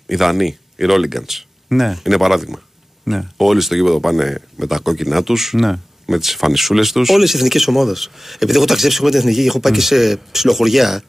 Οι Δανείοι, οι Ρόλιγκαντς. Ναι, Είναι παράδειγμα. ναι. Όλοι στο γήπεδο πάνε με τα κόκκινά τους, Ναι. με τις φανισούλε τους. Όλες οι εθνικές ομάδες. Επειδή έχω ταξιδέψει με την εθνική και έχω πάει και σε ψιλοχωριά,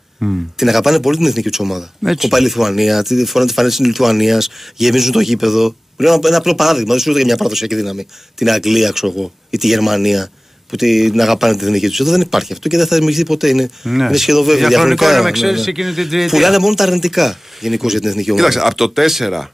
την αγαπάνε πολύ την εθνική τους ομάδα. Έχω πάει Λιθουανία, τη φορά τη φανέλα της Λιθουανίας, γεμίζουν το γήπεδο. Λέω ένα, ένα απλό παράδειγμα, δεν σου λέω για μια παραδοσιακή δύναμη. Την Αγγλία, ξέρω εγώ, ή τη Γερμανία, που την αγαπάνε την εθνική τους. Εδώ δεν υπάρχει αυτό και δεν θα δημιουργηθεί ποτέ. Είναι, Ναι. είναι σχεδόν βέβαιο. Διαχρονικό Διαφορετικά, είναι με ναι, εξαίρεση ναι. εκείνη την τριετία. Πουλάνε μόνο τα αρνητικά γενικώς για την εθνική ομάδα. Κοίταξε, από το 4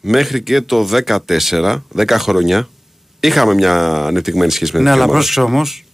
μέχρι και το 14, 10 χρόνια, είχαμε μια ανεπτυγμένη σχέση με την Ναι, αλλά ομάδα. πρόσεξε όμως.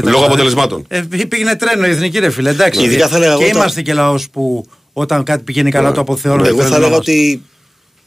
Λόγω αποτελεσμάτων. Ε, πήγαινε τρένο η εθνική, ρε φίλε. Εντάξει. Και ειδικά θα έλεγα και εγώ τα- είμαστε και λαός που όταν κάτι πηγαίνει καλά το αποθεώνουμε. Εγώ θα θέλουμε έλεγα να ότι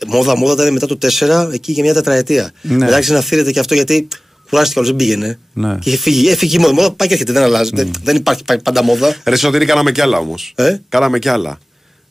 μόδα μόδα ήταν μετά το 4 εκεί για μια τετραετία. Ναι. Μετά άρχισε να φύρεται και αυτό γιατί κουράστηκε όλος, δεν πήγαινε. Ναι. Και είχε φύγει, έφυγε η μόδα. Μόδα πάει και έρχεται, δεν αλλάζει. Δεν, δεν υπάρχει πα- πάντα μόδα. Ρε Σωτήρη, κάναμε κι άλλα όμως. Ε; Κάναμε κι άλλα.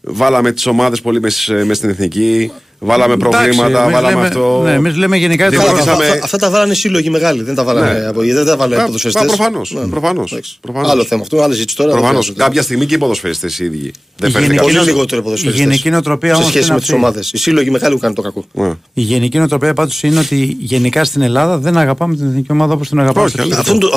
Βάλαμε τις ομάδες πολύ μες στην εθνική. Βάλαμε Εντάξει, προβλήματα. εμείς βάλαμε λέμε- αυτό. Ναι, εμείς λέμε γενικά Καλά, το αυτά, αυτά- αυτά τα βάλανε οι σύλλογοι μεγάλοι. Δεν τα βάλανε, Ναι. από, δεν τα βάλανε Α, ποδοσφαιριστές. προφανώς, Ναι. προφανώς, Εντάξει. προφανώς. Άλλο θέμα αυτό, άλλη ζήτηση τώρα. δεν Προφανώς. χρειάζεται. Κάποια στιγμή και οι ποδοσφαιριστές οι ίδιοι. Δεν Η φέρνει γενική κάποιος. Πολύ νοοτροπία- λιγότερο η ποδοσφαιριστές. γενική νοοτροπία Σε όμως σχέση είναι με τις αυτή. ομάδες. Οι σύλλογοι μεγάλοι κάνουν το κακό. Ναι. Η γενική νοοτροπία πάντως είναι ότι γενικά στην Ελλάδα δεν αγαπάμε την εθνική ομάδα όπως την αγαπάμε Όχι, στο αλλά εξωτερικό. Αυτό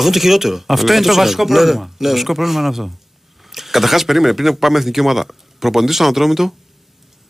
είναι το, αυτό είναι το χειρότερο. Αυτό είναι το ξέρω. βασικό Ναι, ναι, πρόβλημα. ναι. Το βασικό πρόβλημα είναι αυτό. Καταρχάς, περίμενε πριν που πάμε εθνική ομάδα. Προπονητής στον Ατρόμητο.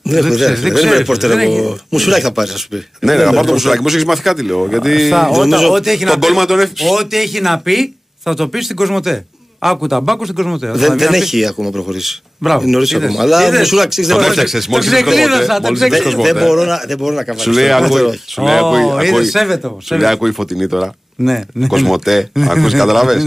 Δεν έχω Δεν ιδέα. ξέρεις, δεν Δεν είμαι ξέρεις, ρεπόρτερ δεν εγώ. έχει- Μουσουράκι θα πάρει, ας σου πει. Ναι, Δεν ρε, είμαι να πάρω το ρεπόρτερ. μουσουλάκι. Μου έχει μάθει κάτι, λέω. Γιατί. Θα, όταν, νομίζω ό,τι, έχει να τον πει, Goldman τον έφυγε. ό,τι έχει να πει θα το πεις στην Κοσμοτέ. Άκου τα μπάκου στην Κοσμοτέ. Όταν Δεν, βγει δεν να πει- έχει ακόμα προχωρήσει. Μπράβο. Είναι νωρίς Είδες, ακόμα. Αλλά είδες. μουσουράκι, ξέρεις, Το δεν έφτιαξες, Το μόλις ήρθε ξεκλίνωσα, Κοσμοτέ. το Μόλις Δεν, ήρθε ξεκλίνωσα. δεν, μπορώ να, δεν μπορώ να καβαλήσω. Σου λέει, Δεν ακούει, μπορώ. σου λέει, ακούει, Ω, είδες, ακούει, σέβεται όμως, σου λέει, σέβεται. ακούει φωτεινή τώρα. Ναι, ναι. Κοσμοτέ, ακούς, καταλαβες.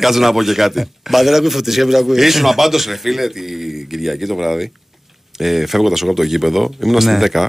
Κάτσε να πω και κάτι. Μα δεν ακούει φωτισιά, μην ακούει. Ήσουν απάντως ρε φίλε την Κυριακή το βράδυ. Ε, φεύγοντας εγώ από το γήπεδο, ήμουν στην Ναι. 10.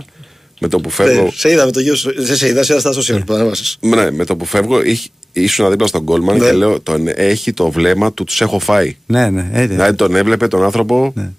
Με το που Ε, φεύγω, Σε είδα με το γιο σου. Δεν σε είδα, σε είδα στα social που ανέβασες. ναι, με το που φεύγω είχ- ήσουν δίπλα στον Goldman Ναι. και λέω τον, έχει το βλέμμα του τους έχω φάει. Ναι, ναι, έτσι. Δηλαδή τον έβλεπε τον άνθρωπο. Ναι.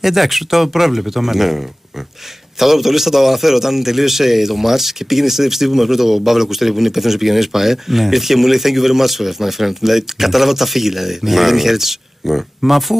Εντάξει, το πρόβλεπε το μέλλον. Ναι, ναι. Θα δω το λίστα, θα το αναφέρω. Όταν τελείωσε το match και πήγαινε στη συνέντευξη τύπου μα με τον Παύλο Κουστέρη που είναι υπεύθυνος επικοινωνίας ΠαΕ, Ναι. ήρθε και μου λέει Thank you very much, my friend. Δηλαδή κατάλαβα ότι θα φύγει. Δηλαδή. Δεν είχε έτσι. Ναι. Μα αφού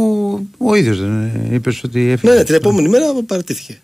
ο ίδιος δεν είπες ότι έφυγε. Ναι, ναι, την επόμενη μέρα παραιτήθηκε.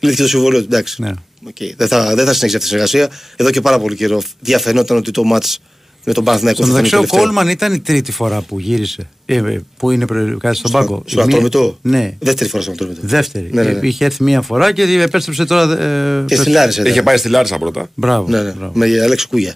Λύθηκε το συμβόλαιο του. Εντάξει. Ναι. Οκ. Δεν, θα, δεν θα συνεχίσει αυτή η συνεργασία. Εδώ και πάρα πολύ καιρό διαφαινόταν ότι το match με τον Παναθηναϊκό Στο θα είναι μεταξύ, το ο τελευταίο. Κόλμαν ήταν η τρίτη φορά που γύρισε. Ε, ε, που είναι προεδρικά στον πάγκο. Στο Η μία- Ατρόμητο. Ναι, Δεύτερη φορά στο Ατρόμητο. δεύτερη. Ναι, ναι, ναι. Ε, Είχε έρθει μία φορά και επέστρεψε τώρα. Ε, Και στη Λάρισα. ήταν. Είχε πάει στη Λάρισα πρώτα. Μπράβο. Ναι, ναι. μπράβο. Με Αλέξη Κούγια.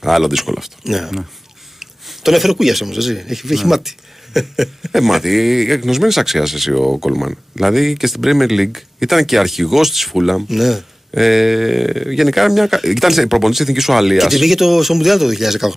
Άλλο δύσκολο αυτό. Ναι. Τον έφερε ο Κούγιας όμως, έτσι. Έχει, έχει μάτι. Ε, μάτι, γνωσμένης αξίας εσύ ο Κόλμαν. Δηλαδή και στην Premier League ήταν και αρχηγός της Φούλαμ. Ναι. Ε, γενικά μια, κα- ήταν προπονητής εθνικής Ουαλίας. Και την πήγε το, στο Μουντιάλ το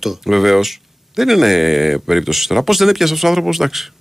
2018. Βεβαίως. Δεν είναι περίπτωση τώρα. Πώς δεν έπιασε αυτός ο άνθρωπος, εντάξει.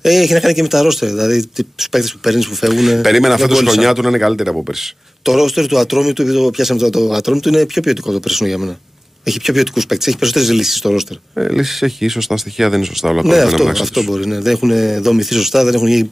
Ε, έχει να κάνει και με τα ρόστερ. Δηλαδή τους παίκτες που παίρνεις που φεύγουν. Περίμενα δεν φέτος η κόλλησαν. χρονιά του να είναι καλύτερη από πέρσι. Το ρόστερ του Ατρόμητου, επειδή το πιάσαμε το, το Ατρόμητο, είναι πιο ποιοτικό το περσινό για μένα. Έχει πιο ποιοτικούς παίκτες, έχει περισσότερες λύσεις στο ρόστερ. Ε, Λύσεις έχει, ίσως τα στοιχεία δεν είναι σωστά όλα. Ναι, κολλημένα αυτό, μεταξύ αυτό τους. μπορεί. Ναι. Δεν έχουν δομηθεί σωστά, δεν έχουν γίνει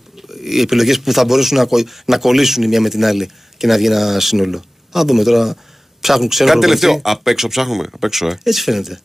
οι επιλογές που θα μπορέσουν να, κο- να κολλήσουν η μία με την άλλη και να βγει ένα σύνολο. Α δούμε τώρα. Ψάχνουν ξένο Κάτι προπονητή. τελευταίο. Απ' έξω ψάχνουμε. Απ' έξω, ε. Έτσι φαίνεται.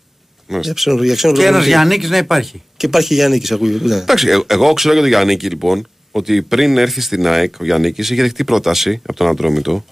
Μάλιστα. Για ξένο, για ξένο Και ένας προπονητή. Γιάννη να υπάρχει. Και υπάρχει Γιάννη, ακούγεται. Ναι. Εντάξει, ε- εγώ ξέρω για τον Γιάννη λοιπόν ότι πριν έρθει στην ΑΕΚ ο Γιάννη είχε δεχτεί πρόταση από τον Ατρόμητο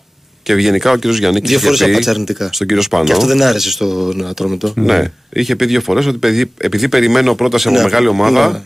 και γενικά ο κύριος Γιάννη Δύο φορές απάντησε αρνητικά. στον κύριο Σπανό. Και αυτό δεν άρεσε στον Ατρόμητο. Ναι, είχε πει δύο φορές ότι παιδί- επειδή περιμένω πρόταση από Ναι, μεγάλη ομάδα. ναι.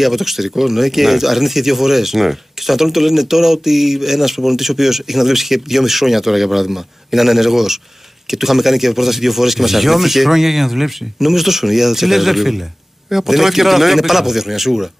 Ή από το εξωτερικό, ναι, και Ναι. αρνήθηκε δύο φορές. Ναι. Και στον Ατρόμητο λένε τώρα ότι ένας προπονητής ο οποίος έχει να δουλέψει και δυόμιση χρόνια τώρα για παράδειγμα, είναι ανενεργός. Και του είχαμε κάνει και πρόταση δύο φορές και μας Δυόμιση αρνήθηκε. χρόνια για να δουλέψει. Νομίζω τόσο είναι. Για Τι λες, ρε φίλε; Ε, από Δεν όταν είναι, έφυγε από την ΑΕΚ. είναι πάρα από δύο χρόνια σίγουρα.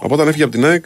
Από όταν έφυγε από την ΑΕΚ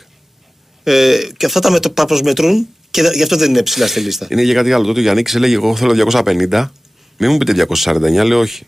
Ε, και αυτά τα, μετ, τα προσμετρούν και δε- γι' αυτό δεν είναι ψηλά στη λίστα. είναι για κάτι άλλο. Τότε ο Γιάννης έλεγε: Εγώ θέλω 250. Μην μου πείτε 249, λέω όχι.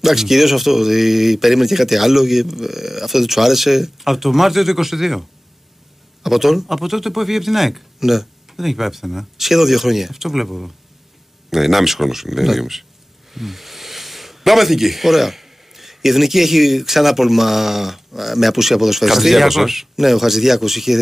Εντάξει, κυρίως αυτό. ότι περίμενε και κάτι άλλο και ε, αυτό δεν του άρεσε. Από το Μάρτιο του 22. Από τον; Από τότε που έφυγε από την ΑΕΚ. Ναι. Δεν έχει πάει πουθενά. Σχεδόν δύο χρόνια. Αυτό βλέπω εδώ. Ναι, 1,5 χρόνο είναι. Ναι. Ναι. 2,5. Πάμε εθνική. Ωραία. Η Εθνική έχει ξανά πρόβλημα ε, με απουσία ποδοσφαιριστή. Χατζηδιάκος, ε. Ναι, ο Χατζηδιάκος είχε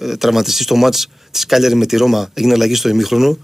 ε, τραυματιστεί στο μάτς της Κάλιαρη με τη Ρώμα, έγινε αλλαγή στο ημίχρονο.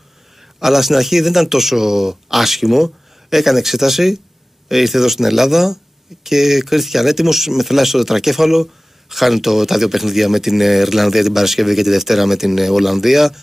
Αλλά στην αρχή δεν ήταν τόσο άσχημο. Έκανε εξέταση, ε, ήρθε εδώ στην Ελλάδα, και κρίθηκε ανέτοιμος με θελάσει στο τετρακέφαλο. Χάνει το, τα δύο παιχνίδια με την ε, Ιρλανδία την Παρασκευή και τη Δευτέρα με την ε, Ολλανδία.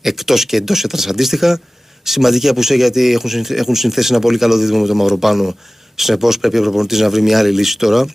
Εκτός και εντός έδρα αντίστοιχα. Σημαντική απουσία γιατί έχουν, συνθ- έχουν συνθέσει ένα πολύ καλό δίδυμο με τον Μαυροπάνο. Συνεπώς πρέπει ο προπονητής να βρει μια άλλη λύση τώρα.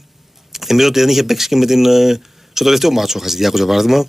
Θυμίζω ότι δεν είχε παίξει και με την, ε, στο τελευταίο μάτσο ο Χαζηδιάκο για παράδειγμα.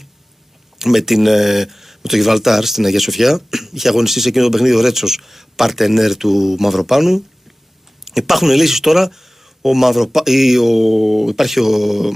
Με, την, ε, με το Γιβραλτάρ στην Αγία Σοφιά. Είχε αγωνιστεί σε εκείνο το παιχνίδι ο Ρέτσος, παρτενέρ του Μαυροπάνου. Υπάρχουν λύσεις τώρα. Ο Μαυροπα... ή ο... Υπάρχει ο,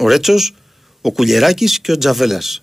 ο Ρέτσος, ο Κουλιεράκης και ο Τζαβέλας.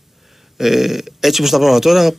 Ε, έτσι όπως τα πράγματα τώρα,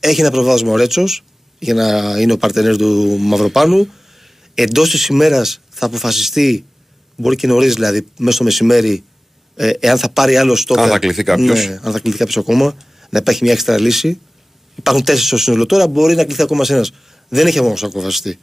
έχει ένα προβάδισμα ο Ρέτσος για να είναι ο παρτενέρ του Μαυροπάνου. Εντός της ημέρας θα αποφασιστεί, μπορεί και νωρίς δηλαδή, μέσα στο μεσημέρι, ε, εάν θα πάρει άλλο στόπερ. Αν θα κληθεί κάποιος. Ναι, αν θα κληθεί κάποιος ακόμα, να υπάρχει μια έξτρα λύση. Υπάρχουν τέσσερις στο σύνολο τώρα, μπορεί να κληθεί ακόμα ένας. Δεν έχει όμω αποφασιστεί.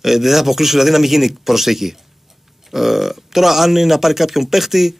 Ε, δεν θα αποκλείσω δηλαδή να μην γίνει προσθήκη. Ε, τώρα, αν είναι να πάρει κάποιον παίχτη,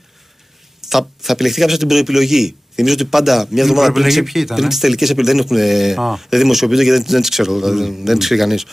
θα, θα επιλεχθεί κάποιος από την προεπιλογή. Θυμίζω ότι πάντα μια εβδομάδα πριν, προεπιλογή τις- ποιοι ήταν, πριν ε; τις τελικές επιλογές δεν, έχουν, Α. δεν δημοσιοποιούνται και δεν, δεν τις ξέρω. δηλαδή, δεν, δεν τις ξέρει κανείς.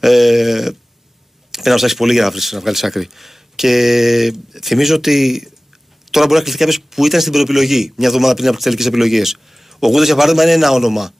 Ε, πρέπει να ψάξει πολύ για να, βρεις, να βγάλεις άκρη. Και θυμίζω ότι τώρα μπορεί να κληθεί κάποιος που ήταν στην προεπιλογή μια εβδομάδα πριν από τις τελικές επιλογές. Ο Γούτας, για παράδειγμα, είναι ένα όνομα.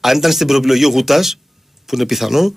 Αν ήταν στην προεπιλογή ο Γούτας, που είναι πιθανό,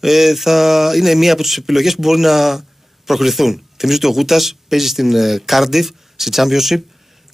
ε, θα είναι μία από τις επιλογές που μπορεί να προκριθούν. Θυμίζω ότι ο Γούτας παίζει στην ε, Cardiff, στη Championship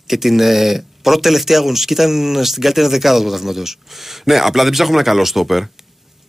και την ε, πρώτη τελευταία αγωνιστική ήταν στην καλύτερη δεκάδα του πρωταθλήματος. Ναι, απλά δεν ψάχνουμε ένα καλό στόπερ.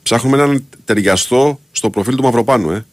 Ψάχνουμε έναν ταιριαστό στο προφίλ του Μαυροπάνου, ε.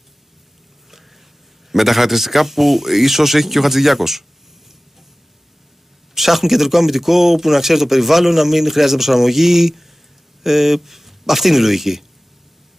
Με τα χαρακτηριστικά που ίσως έχει και ο Χατζηδιάκος. Ψάχνουν κεντρικό αμυντικό που να ξέρει το περιβάλλον, να μην χρειάζεται προσαρμογή. Ε, αυτή είναι η λογική.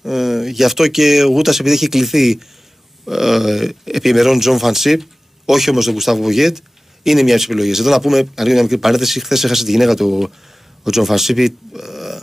Ε, γι' αυτό και ο Γούτας, επειδή έχει κληθεί ε, επί ημερών Τζον Φαν'τ Σιπ, όχι όμως τον Γουστάβο Πογέτ, είναι μια από τις επιλογές. Εδώ να πούμε, αν είναι μια μικρή παρένθεση, χθες έχασε τη γυναίκα του ο Τζον Φαν'τ Σιπ. Ε,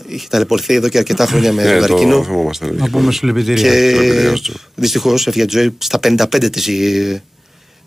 είχε ταλαιπωρηθεί εδώ και αρκετά χρόνια με Ναι, τον το καρκίνο. θυμόμαστε, ναι. Να πούμε συλλυπητήρια. Και Συλλυπητήρια στο. δυστυχώς έφυγε τη ζωή στα 55 της η,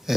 ε,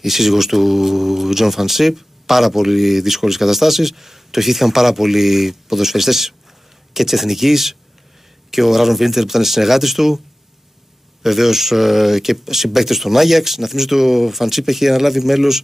η σύζυγος του Τζον Φαν'τ Σιπ. Πάρα πολύ δύσκολες καταστάσεις. Το ευχήθηκαν πάρα πολλοί ποδοσφαιριστές και της Εθνικής και ο Άρον Βίντερ που ήταν συνεργάτης του. Βεβαίως ε, και συμπαίκτες τον Άγιαξ. Να θυμίσω ότι ο Φαν'τ Σιπ έχει αναλάβει μέλος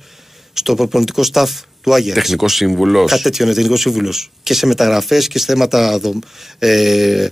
στο προπονητικό staff του Άγιαξ. Τεχνικός σύμβουλος. Κάτι τέτοιο είναι τεχνικός σύμβουλος. Και σε μεταγραφές και σε θέματα δο, ε,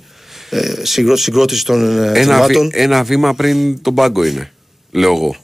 ε, συγκρό, συγκρότησης των ε, Ένα, βη- θυμάτων. ένα βήμα πριν τον πάγκο είναι. Λέω εγώ.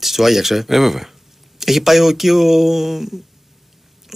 Της του Άγιαξ, ε. Ε, βέβαια. Έχει πάει ο, εκεί ο.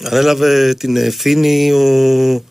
Ανέλαβε την ευθύνη ο.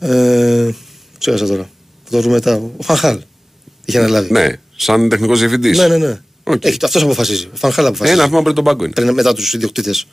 Ε, ξέχασα τώρα. Θα το βρούμε μετά. Ο Φανχάλ. Είχε αναλάβει. Ναι, σαν τεχνικός διευθυντής. ναι, ναι. ναι. Έχει, αυτός αποφασίζει. Ο Φανχάλ αποφασίζει. Ένα βήμα πριν τον πάγκο είναι. Πριν, μετά τους ιδιοκτήτες.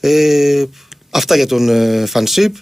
Ε, αυτά για τον ε, Φανσίπ.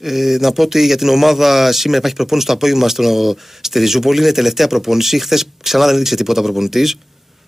Ε, να πω ότι για την ομάδα σήμερα υπάρχει προπόνηση το απόγευμα στο, στη Ριζούπολη. Είναι η τελευταία προπόνηση. Χθες ξανά δεν έδειξε τίποτα προπονητής.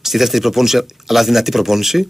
Στη δεύτερη προπόνηση, αλλά δυνατή προπόνηση.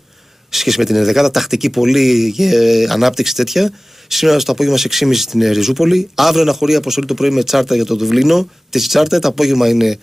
Σε σχέση με την Ενδεκάδα, τακτική πολύ και ε, ανάπτυξη τέτοια. Σήμερα στο απόγευμα σε 6.30 στην ε, Ριζούπολη. Αύριο ένα χωρί αποστολή το πρωί με τσάρτα για το Δουβλίνο. Τη τσάρτα. Το απόγευμα είναι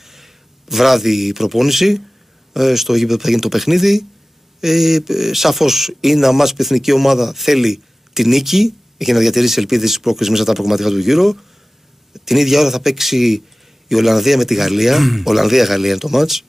βράδυ η προπόνηση. Ε, στο γήπεδο που θα γίνει το παιχνίδι. Ε, Σαφώς είναι ένα μάτς που η εθνική ομάδα θέλει τη νίκη για να διατηρήσει ελπίδες τη πρόκριση μέσα από τα προγραμματικά του γύρω. Την ίδια ώρα θα παίξει η Ολλανδία με τη Γαλλία. Ολλανδία-Γαλλία είναι το μάτς.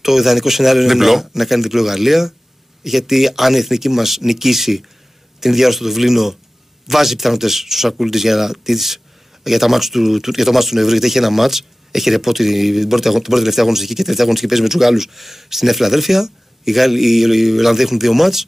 Το ιδανικό σενάριο είναι Διπλό. να, να κάνει διπλό Γαλλία. Γιατί αν η εθνική μας νικήσει την ίδια ώρα στο Δουβλίνο, βάζει πιθανότητες στους σακούλη τη για, τις- για, τα μάτς του, του, για το μάτς του Νοεμβρίου. Γιατί έχει ένα μάτς. Έχει ρεπό την την πρώτη, αγω- την πρώτη τελευταία αγωνιστική και την τελευταία αγωνιστική παίζει με τους Γάλλους στην Εφηλαδέλφια. Οι, Γάλλοι, οι, οι Ολλανδοί έχουν δύο μάτς.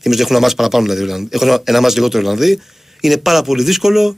Θυμίζω ότι έχουν ένα μάτς παραπάνω δηλαδή. οι Ολλανδοί. Έχουν ένα- ένα μάτς λιγότερο οι Ολλανδοί. Είναι πάρα πολύ δύσκολο.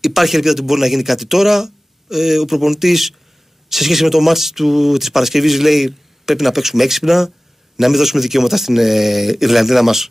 Υπάρχει ελπίδα ότι μπορεί να γίνει κάτι τώρα. Ε, ο προπονητής σε σχέση με το μάτς του, της Παρασκευής λέει πρέπει να παίξουμε έξυπνα, να μην δώσουμε δικαιώματα στην ε, Ιρλανδία να μας,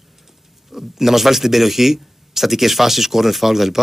να μας βάλει στην περιοχή, στατικές φάσεις, corner foul κτλ.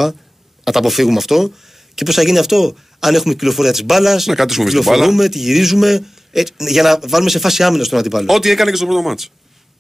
Να τα αποφύγουμε αυτό. Και πώς θα γίνει αυτό, αν έχουμε κυκλοφορία της μπάλας, Να κρατήσουμε στην κυκλοφορούμε, τη γυρίζουμε, ε, για να βάλουμε σε φάση άμυνας τον αντίπαλο. Ό,τι έκανε και στο πρώτο μάτς.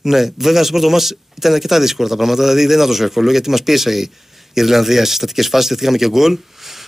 Ναι, βέβαια στο πρώτο μάτς ήταν αρκετά δύσκολα τα πράγματα. Δηλαδή δεν ήταν τόσο εύκολο γιατί μας πίεσε η η Ιρλανδία στις στατικές φάσεις. Δεχτήκαμε και γκολ.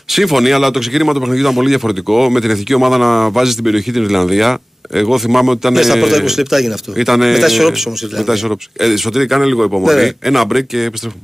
Σύμφωνοι, αλλά το ξεκίνημα του παιχνιδιού ήταν πολύ διαφορετικό. Με την εθνική ομάδα να βάζει στην περιοχή την Ιρλανδία. Εγώ θυμάμαι ότι ήταν. Ναι, στα πρώτα 20 λεπτά έγινε αυτό. Ήτανε... Μετά ισορρόπησε όμως η Ιρλανδία. Μετά ισορρόπησε. Ε, Σωτήρη, κάνε λίγο υπομονή. Ναι, ναι. Ένα break και επιστρέφουμε.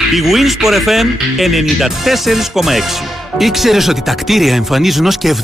Η Winsport FM 94,6 Ήξερες ότι τα κτίρια εμφανίζουν ως και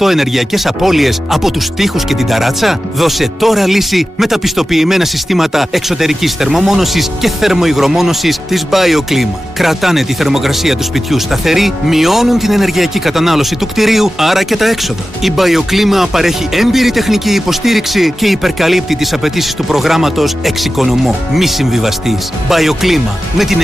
70% ενεργειακές απώλειες από τους τοίχους και την ταράτσα; Δώσε τώρα λύση με τα πιστοποιημένα συστήματα εξωτερικής θερμομόνωσης και θερμοϊγρομόνωσης της BioClima. Κρατάνε τη θερμοκρασία του σπιτιού σταθερή, μειώνουν την ενεργειακή κατανάλωση του κτηρίου, άρα και τα έξοδα. Η BioClima παρέχει έμπειρη τεχνική υποστήριξη και υπερκαλύπτει τις απαιτήσεις του προγράμματος Εξοικονομώ. Μη συμβιβαστής. BioClima με την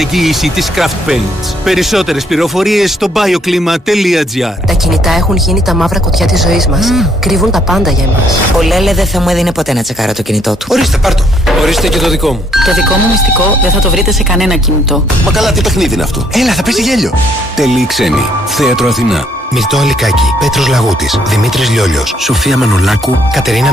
εγγύηση της Craft Paints. Περισσότερες πληροφορίες στο bioclima.gr Τα κινητά έχουν γίνει τα μαύρα κουτιά της ζωής μας. Κρύβουν τα πάντα για εμάς. Ο Λέλε δεν θα μου έδινε ποτέ να τσεκάρω το κινητό του. Ορίστε, πάρτο. Ορίστε και το δικό μου. Το δικό μου μυστικό δεν θα το βρείτε σε κανένα κινητό. Μα καλά, τι παιχνίδι είναι αυτό; Έλα, θα πέσει γέλιο. Τελή ξένη. Θέατρο Αθηνά. Μυρτό Αλικάκη, Πέτρος Λαγούτης, Δημήτρης Λιόλιος, Σοφία Μανολάκου, Κατερίνα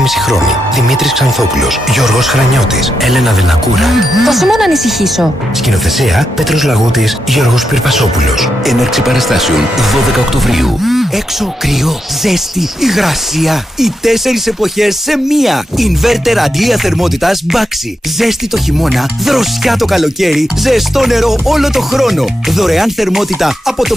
Μισηχρόνη, Δημήτρης Ξανθόπουλος, Γιώργος Χρανιώτης, Έλενα Δελακούρα. Πόσο μόνο ανησυχήσω. Σκηνοθεσία Πέτρος Λαγούτης, Γιώργος Πυρπασόπουλος. Έναρξη παραστάσεων 12 Οκτωβρίου. Έξω κρύο, ζέστη, υγρασία. Οι τέσσερις εποχές σε μία. Ινβέρτερ αντλία θερμότητας Baxi. Ζέστη το χειμώνα, δροσιά το καλοκαίρι, ζεστό νερό όλο το χρόνο. Δωρεάν θερμότητα από το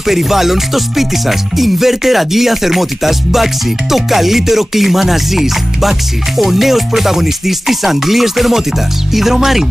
περιβάλλον στο σπίτι σας. Ινβέρτερ αντλία θερμότητας Baxi. Το καλύτερο κλίμα να ζεις. Baxi, ο νέος πρωταγωνιστής της αντλίας θερμότητας. Ιδρομάριν.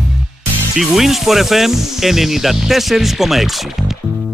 Η Winsport FM 94,6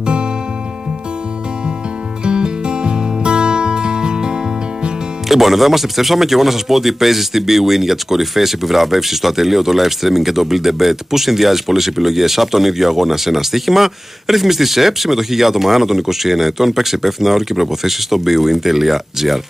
Λοιπόν, εδώ είμαστε, επιστρέψαμε και εγώ να σας πω ότι παίζει στην B-Win για τις κορυφαίες επιβραβεύσεις στο ατελείωτο live streaming και το Build a Bet που συνδυάζει πολλές επιλογές από τον ίδιο αγώνα σε ένα στοίχημα. Ρυθμιστή σε ΕΠ, συμμετοχή για άτομα άνω των 21 ετών. Παίξει υπεύθυνα όρου και προποθέσει στο bwin.gr.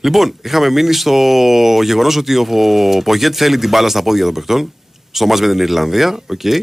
Λοιπόν, είχαμε μείνει στο γεγονός ότι ο Πογέτ θέλει την μπάλα στα πόδια των παιχτών στο μάτς με την Ιρλανδία. Okay.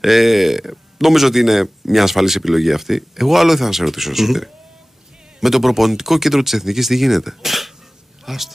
Ε, νομίζω ότι είναι μια ασφαλής επιλογή αυτή. Εγώ άλλο ήθελα να σε ρωτήσω, mm-hmm. Με το προπονητικό κέντρο της Εθνικής τι γίνεται; Άστα.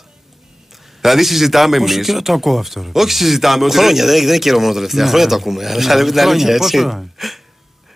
Δηλαδή συζητάμε εμείς. Πόσο καιρό το ακούω αυτό. Ρε. Όχι συζητάμε. Ότι Χρόνια, δεν, δεν είναι καιρό μόνο τελευταία. Ναι. Χρόνια το ακούμε. Αλλά Ναι, λέμε την αλήθεια, χρόνια, έτσι. πόσο;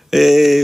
Ε,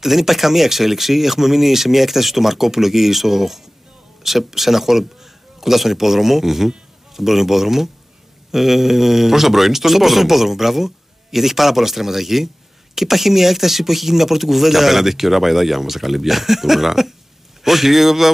δεν υπάρχει καμία εξέλιξη. Έχουμε μείνει σε μια έκταση στο Μαρκόπουλο εκεί στο, σε, σε ένα χώρο κοντά στον υπόδρομο. Στον πρώην υπόδρομο. Ε, Προς τον πρώην, στον στο- υπόδρομο. υπόδρομο, μπράβο. Γιατί έχει πάρα πολλά στρέμματα εκεί. Και υπάρχει μια έκταση που έχει γίνει μια πρώτη Και κουβέντα. απέναντι έχει και ωραία παϊδάκια μα τα καλύμπια. τρομερά. Όχι,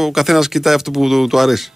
ο καθένας κοιτάει αυτό που του, του αρέσει.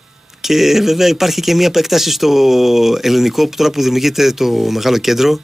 Και βέβαια υπάρχει και μια επέκταση στο ελληνικό που τώρα που δημιουργείται το μεγάλο κέντρο.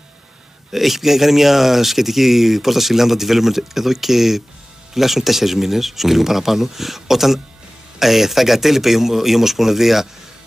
Έχει κάνει μια σχετική πρόταση Lambda Development εδώ και τουλάχιστον τέσσερις μήνες, mm. και λίγο παραπάνω. Όταν ε, θα εγκατέλειπε η, Ομο- η Ομοσπονδία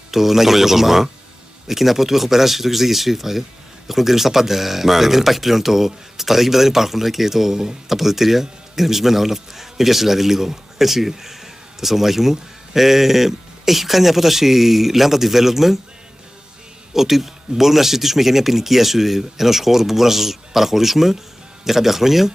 τον Άγιο Άγιο Κοσμά. Κοσμά. Εκεί να πω ότι έχω περάσει, το έχεις δει και εσύ, Φάε. Έχουν γκρεμίσει τα πάντα. ναι, δεν ναι. υπάρχει πλέον το. το τα γήπεδα δεν υπάρχουν ε, και το, τα αποδητήρια. Γκρεμισμένα όλα. Μην πιάσεις δηλαδή λίγο έτσι, το στομάχι μου. Ε, έχει κάνει μια πρόταση Lambda Development ότι μπορούμε να συζητήσουμε για μια ποινικίαση ενός χώρου που μπορούμε να σας παραχωρήσουμε για κάποια χρόνια.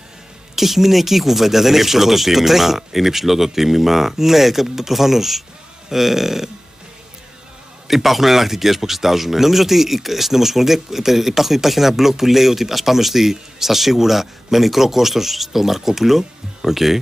Και έχει μείνει εκεί η κουβέντα. Δεν είναι, έχει υψηλό το προχωρήσει. Το τρέχει. τίμημα, είναι υψηλό το τίμημα. Ναι, προφανώς. Ε, Υπάρχουν εναλλακτικές που εξετάζουν. Νομίζω ότι στην Ομοσπονδία υπάρχει, υπάρχει ένα blog που λέει ότι ας πάμε στη, στα σίγουρα με μικρό κόστος στο Μαρκόπουλο. Okay.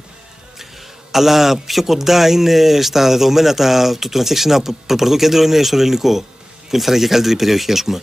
Αλλά πιο κοντά είναι στα δεδομένα τα, το, το να φτιάξεις ένα προπορικό κέντρο είναι στο ελληνικό. Που θα είναι και καλύτερη περιοχή, ας πούμε.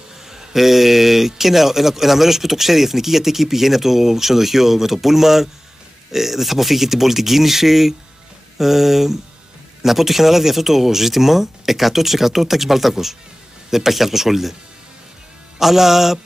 Ε, και ένα, ένα, ένα μέρος που το ξέρει η εθνική, γιατί εκεί πηγαίνει από το ξενοδοχείο με το Πούλμαν. Ε, δεν θα αποφύγει την πόλη την κίνηση. Ε, να πω ότι έχει αναλάβει αυτό το ζήτημα 100% τάξη Μπαλτάκος. Δεν υπάρχει άλλο που ασχολείται. Αλλά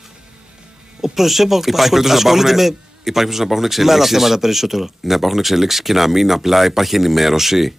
ο Προσέπα Υπάρχει περίπτωση να ασχολείται υπάρχουν, με, υπάρχει περίπτωση να υπάρχουν με άλλα εξελίξεις, θέματα περισσότερο. να υπάρχουν εξελίξεις και να μην απλά υπάρχει ενημέρωση.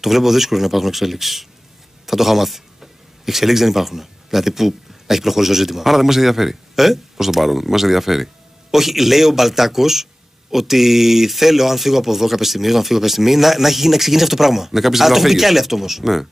Το βλέπω δύσκολο να υπάρχουν εξελίξεις. Θα το είχα μάθει. Εξελίξεις δεν υπάρχουν. Δηλαδή που να έχει προχωρήσει το ζήτημα. Άρα δεν μας ενδιαφέρει. Ε; Προς το παρόν, μας ενδιαφέρει. Όχι, λέει ο Μπαλτάκος ότι θέλω αν φύγω από εδώ κάποια στιγμή, όταν φύγω κάποια στιγμή, να, να, έχει, να ξεκινήσει αυτό το πράγμα. Ναι, κάποιος Αλλά δεν το θα έχουν πει φύγεις. και άλλοι αυτό όμως. Ναι.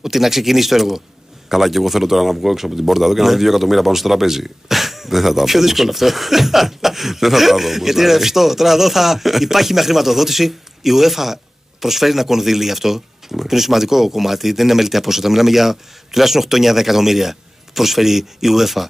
Ότι να ξεκινήσει το έργο. Καλά, και εγώ θέλω τώρα να βγω έξω από την πόρτα εδώ και να Ναι. δω δύο εκατομμύρια πάνω στο τραπέζι. δεν θα τα δω. Πιο όμως. δύσκολο αυτό. δεν θα τα δω. όμως. Γιατί είναι ρευστό. Τώρα εδώ θα υπάρχει μια χρηματοδότηση. Η UEFA προσφέρει ένα κονδύλι γι' αυτό. Που είναι σημαντικό κομμάτι. Δεν είναι μελιτέα ποσότητα. Μιλάμε για τουλάχιστον 8-9 εκατομμύρια που προσφέρει η UEFA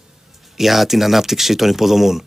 για την ανάπτυξη των υποδομών.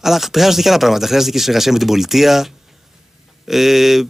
Αλλά χρειάζονται και άλλα πράγματα. Χρειάζεται και η συνεργασία με την πολιτεία. Ε,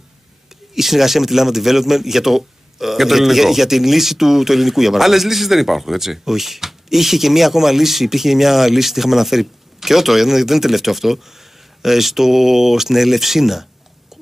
η συνεργασία με τη Lama Development για, το, ε, Για το για, ελληνικό. για, την λύση του, του ελληνικού για παράδειγμα. Άλλες λύσεις δεν υπάρχουν, έτσι. Όχι. Είχε και μία ακόμα λύση, υπήρχε μια λύση, τη είχαμε αναφέρει και εδώ το, δεν δεν είναι τελευταίο αυτό, ε, στο, στην Ελευσίνα,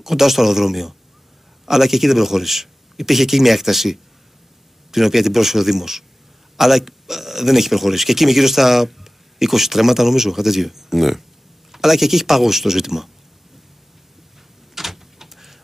κοντά στο αεροδρόμιο. Αλλά και εκεί δεν προχώρησε. Υπήρχε εκεί μια έκταση την οποία την πρόσφερε ο Δήμος. Αλλά ε, δεν έχει προχωρήσει. Και εκεί είμαι γύρω στα 20 τρέματα νομίζω, κάτι τέτοιο. Ναι. Αλλά και εκεί έχει παγώσει το ζήτημα.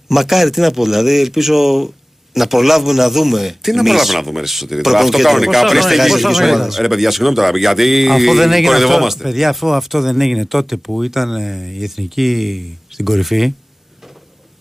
Μακάρι, τι να πω, δηλαδή, ελπίζω να προλάβουμε να δούμε. Τι να εμείς προλάβουμε να δούμε, ρε Σωτήρη. προπονητικό Αυτό κανονικά κέντρο. πριν Πόσα στεγεί η χρόνια, εθνική πόσα ομάδα. Ρε παιδιά, συγγνώμη τώρα, γιατί Αφού δεν έγινε αυτό, κοροϊδευόμαστε. παιδιά, αφού αυτό δεν έγινε τότε που ήταν ε, η εθνική στην κορυφή,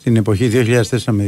την εποχή 2004 με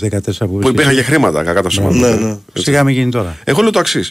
2014 που, Που υπήρχαν και χρήματα, κακά τα Ναι, ψέματα. ναι. Σιγά μην γίνει τώρα. Εγώ λέω το εξή.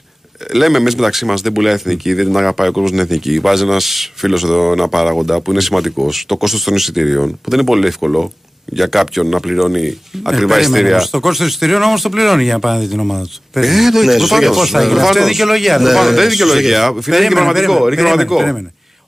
Λέμε εμείς μεταξύ μας δεν πουλάει εθνική, δεν την αγαπάει ο κόσμος την εθνική. Βάζει ένας φίλος εδώ ένα παράγοντα που είναι σημαντικός. Το κόστος των εισιτηρίων, που δεν είναι πολύ εύκολο για κάποιον να πληρώνει ακριβά Ε, περίμενε εισιτήρια. όμως. Το κόστο των εισιτηρίων όμως το πληρώνει για να πάει να δει την ομάδα του. Ε, εννοείται, Ναι, προφανώς. Πώς θα γίνει. Προφανώς. Αυτό είναι δικαιολογία. ρε. Προφανώς. Ναι, Δεν είναι δικαιολογία. σωστά. Φίλε, είναι Περίμενε, πραγματικό,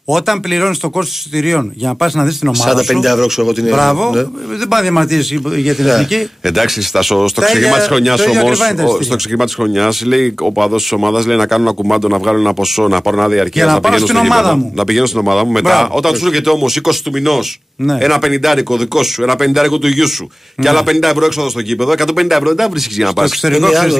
περίμενε, είναι πραγματικό. περίμενε. Όταν πληρώνεις το κόστος εισιτηρίων για να πας να δεις την ομάδα. 40-50 σου, ευρώ ξέρω εγώ την Μπράβο, ναι. δεν πάει να διαμαρτύρεσαι για την εθνική. Εντάξει, Στάσο, στο Τα ξεκίνημα ίδια- της χρονιάς το ίδιο όμως, ακριβά είναι τα εισιτήρια. στο ξεκίνημα της χρονιάς, λέει ο παδός της ομάδας λέει να κάνουν ένα κουμάντο, να βγάλουν ένα ποσό, να πάρουν άδεια αρκετά. Για να πάω στην ομάδα μου. Να πηγαίνω στην ομάδα μου. Μετά, Μπράβο. όταν του έρχεται όμως 20 του μηνός, Ναι. ένα πενιντάρικο δικό σου, ένα πενιντάρικο του γιού σου και άλλα 50 ευρώ έξοδο στο κήπεδο, 150 ευρώ δεν τα βρίσκεις για να Στο πας. εξωτερικό ξέρεις τι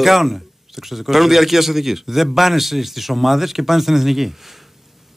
κάνουν. Στο εξωτερικό Παίρνουν ξέρεις. διαρκεία εθνικής. Δεν πάνε στις ομάδες και πάνε στην εθνική.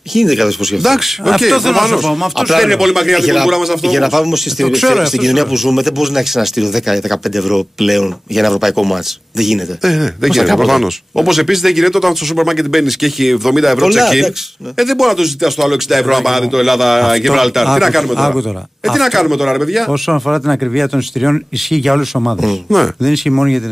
Γίνεται κάθε φορά αυτό. Εντάξει, οκ, Αυτό θέλω να σου προφανώς. πω. Με αυτό Απλά σου είναι λέω. πολύ μακριά από την Για να- κουλτούρα μας αυτό. Για να πάμε όμως Το στην, ξέρω, αυτό στην σου κοινωνία λέω. που ζούμε, δεν μπορείς να έχεις ένα εισιτήριο 10-15 ευρώ πλέον για ένα ευρωπαϊκό ματς. Δεν γίνεται. Ε, ναι, δεν Πώς θα γίνεται κάνουμε προφανώς. Όπως επίσης δεν γίνεται όταν στο σούπερ μάρκετ μπαίνεις και έχει 70 ευρώ Πολλά, check-in. εντάξει, ναι. Ε, δεν μπορεί να το ζητάς το άλλο 60 ευρώ να πάει να δει το Ελλάδα Γιβραλτάρ. Τι να άκου- κάνουμε άκου τώρα. Ε, τι να κάνουμε τώρα, ρε παιδιά; Όσον αφορά την ακριβία των εισιτηρίων, ισχύει για όλες τις ομάδες. Ναι. Δεν ισχύει μόνο για την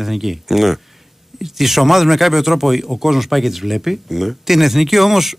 εθνική. Ναι. Τις ομάδες με κάποιο τρόπο ο κόσμος πάει και τις βλέπει. Ναι. Την εθνική όμως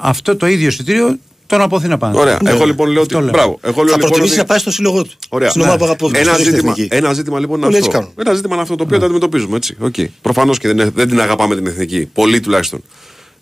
αυτό το ίδιο εισιτήριο τον αποθήνα πάνω. Ωραία. Εγώ λοιπόν λέω ότι. Αυτό λέω. Μπράβο. Εγώ λέω Θα λοιπόν προτιμήσει ότι- να πάει στο σύλλογό του. Ωραία. Στην ομάδα που αγαπώ. Ένα στην ζήτημα, εθνική. ένα ζήτημα λοιπόν είναι Όλοι έτσι αυτό. κάνουν. Ένα ζήτημα είναι αυτό το οποίο το αντιμετωπίζουμε έτσι. Okay. Προφανώς και δεν, δεν την αγαπάμε την εθνική. Πολύ τουλάχιστον.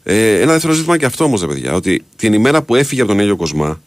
Ε, ένα δεύτερο ζήτημα και αυτό όμως, παιδιά. Ότι την ημέρα που έφυγε από τον Άγιο Κοσμά,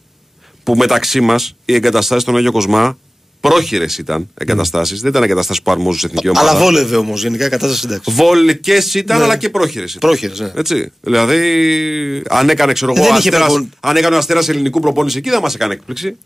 που μεταξύ μας οι εγκαταστάσεις στον Άγιο Κοσμά πρόχειρες ήταν εγκαταστάσεις, δεν ήταν εγκαταστάσεις που αρμόζουν σε εθνική ομάδα. Αλλά βόλευε όμως γενικά η κατάσταση εντάξει. Βολικές ήταν, Ναι. αλλά και πρόχειρες ήταν. Πρόχειρες, ναι. Έτσι. Δηλαδή, αν έκανε, ξέρω εγώ, Δεν είχε αστέρας, προπον- αν έκανε ο αστέρας ελληνικού προπόνηση εκεί, δεν μας έκανε έκπληξη.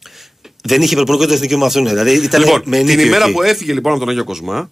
Δεν είχε προπονικό το εθνικό με αυτόν. Δηλαδή ήταν Λοιπόν, με την νίκη ημέρα εκεί. που έφυγε λοιπόν από τον Άγιο Κοσμά,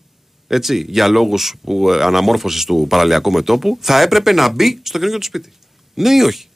έτσι, για λόγους αναμόρφωσης του παραλιακού μετόπου, θα έπρεπε να μπει στο καινούργιο του σπίτι. Ναι ή όχι;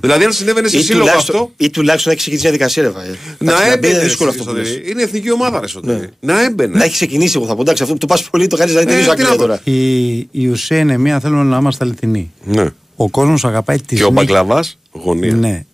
Δηλαδή, αν συνέβαινε σε Ή σύλλογο τουλάχιστον- αυτό. Ή τουλάχιστον να έχει ξεκινήσει μια διαδικασία, ρε Βάη. Να Εντάξει, μπει, έμπαινε. είναι δύσκολο αυτό που Σωτήρη. λες. Είναι εθνική ομάδα, ρε Σωτήρη. Ναι. Να έμπαινε. Να έχει ξεκινήσει, εγώ θα πω. Εντάξει, αυτό που το πας πολύ το κάνεις να είναι Ε, τελείω τι να άκρη πω. τώρα. Η, η ουσία είναι μία, θέλουμε να είμαστε αληθινοί. Ναι. Ο κόσμος αγαπάει τις Και ο Μπαγκλαβά, γωνία. Ναι.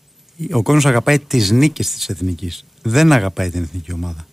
Ο κόσμος αγαπάει τις νίκες της εθνικής. Δεν αγαπάει την εθνική ομάδα.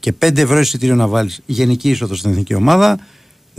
Και 5 ευρώ εισιτήριο να βάλεις γενική είσοδος στην εθνική ομάδα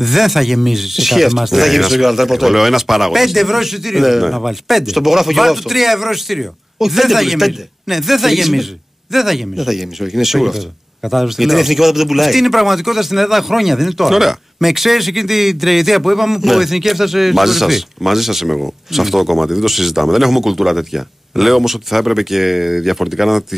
δεν θα γεμίζει σε Ισχύει κάθε αυτό. μάτς. Δεν θα γεμίσει ένας- το Γιβραλτάρ ποτέ. Εγώ λέω ένας παράγοντας. 5 ευρώ εισιτήριο Ναι. να βάλεις. 5. Στον υπογράφω κι εγώ αυτό. 3 ευρώ εισιτήριο. Όχι, δεν πέντε θα πλην γεμίζει. πέντε. Ναι, δεν θα Ρίξουμε. γεμίζει. Δεν θα γεμίζει. Δεν θα γεμίσει, όχι, είναι σίγουρο Στο αυτό. Γήπεδο. Κατάλαβες τι Γιατί είναι λέω. εθνική ομάδα που δεν πουλάει. Αυτή είναι η πραγματικότητα στην Ελλάδα χρόνια, δεν είναι τώρα. Ωραία. Με εξαίρεση εκείνη την τριετία που είπαμε που Ναι. η εθνική έφτασε στην Μαζί σας κορυφή. μαζί σας είμαι εγώ. Σε αυτό το κομμάτι. Δεν το συζητάμε. Δεν έχουμε κουλτούρα τέτοια. Λέω όμως ότι θα έπρεπε και διαφορετικά να τη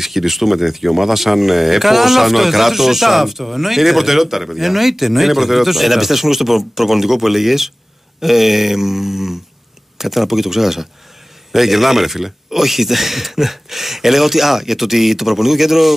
χειριστούμε την εθνική ομάδα σαν ε, έπο, Καλά, άλλο σαν αυτό, δεν το κράτος. συζητάω αυτό. Εννοείται. Είναι η προτεραιότητα, ρε παιδιά. Εννοείται, εννοείται. Είναι η προτεραιότητα. Δεν το Ε, να συζητάω. πιστέψουμε λίγο στο προ- προπονητικό που έλεγες. Ε, μ, κάτι να πω και το ξέχασα. Ε, γυρνάμε, ρε φίλε. Όχι. τε- Έλεγα ότι α, για το, ότι το προπονητικό κέντρο, ε,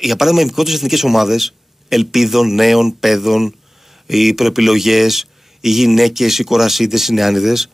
για παράδειγμα, οι μικρότερες εθνικές ομάδες ελπίδων, νέων, παιδών, οι προεπιλογές, οι γυναίκες, οι κορασίτες, οι νεάνιδες,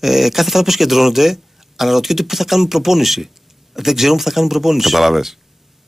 ε, κάθε φορά που συγκεντρώνονται, αναρωτιούνται πού θα κάνουν προπόνηση. Δεν ξέρουν πού θα κάνουν προπόνηση. Καταλαβέ.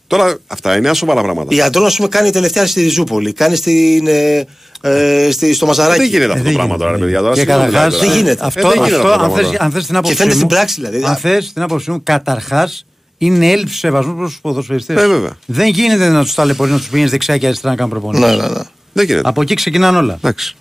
Τώρα αυτά είναι σοβαρά πράγματα. Η Αντρών, ας πούμε, κάνει τελευταία στη Ριζούπολη, κάνει στην, ε, ε, στη, στο Μαζαράκι. Δεν γίνεται αυτό δεν το πράγμα γίνεται. τώρα, ρε παιδιά. Τώρα, Και συγγνώμη, καταρχάς, δηλαδή, δεν τώρα. γίνεται. Ε, Αυτό, δεν γίνεται αυτό αυτά τα αν, θες, πράγματα. αν θες την άποψή φαίνεται μου, στην πράξη, δηλαδή. Αν θες την άποψή μου, καταρχάς είναι έλλειψη σεβασμού προς τους ποδοσφαιριστές. Ε, βέβαια. Δεν γίνεται να τους ταλαιπωρείς, να τους πηγαίνεις δεξιά και αριστερά να κάνουν προπόνηση. Ναι, ναι, ναι. Δεν γίνεται. Από εκεί ξεκινάνε όλα. Εντάξει.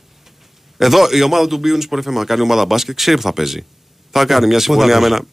Εδώ η ομάδα του Μπίουνι Sport FM να κάνει ομάδα μπάσκετ, ξέρει που θα παίζει. Θα κάνει μια Πού θα συμφωνία με παίζει; ένα.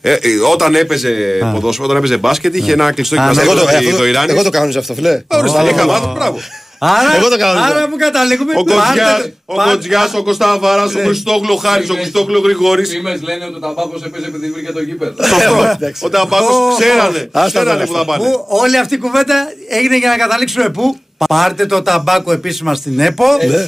Ε, ε, όταν έπαιζε Α. ποδόσφαιρο, όταν έπαιζε μπάσκετ, είχε ένα κλειστό Α, γυμναστήριο Εγώ το, ε, στο- αυτό το το- Ιράνι. εγώ το κάνω αυτό, φιλέ. Ορίστε, Μπράβο. είχα μάθει, μπράβο. Άρα, Εγώ το κάνω, άρα λοιπόν. που καταλήγουμε. Ο Κοντζιάς, πάρτε- ο πάρτε- Κοντζιάς, ο Κωστάβαρα, ο Χριστόγλου Χάρης, ο Χριστόγλου Γρηγόρης. Φήμες λένε ότι ο Ταμπάκος έπαιζε επειδή βρήκε το γήπεδο. Ο Ταμπάκος Ω, ξέρανε, άστα ξέρανε τώρα που θα πάνε. Που όλη αυτή η κουβέντα έγινε για να καταλήξουμε πού; Πάρτε το ταμπάκο επίσημα στην ΕΠΟ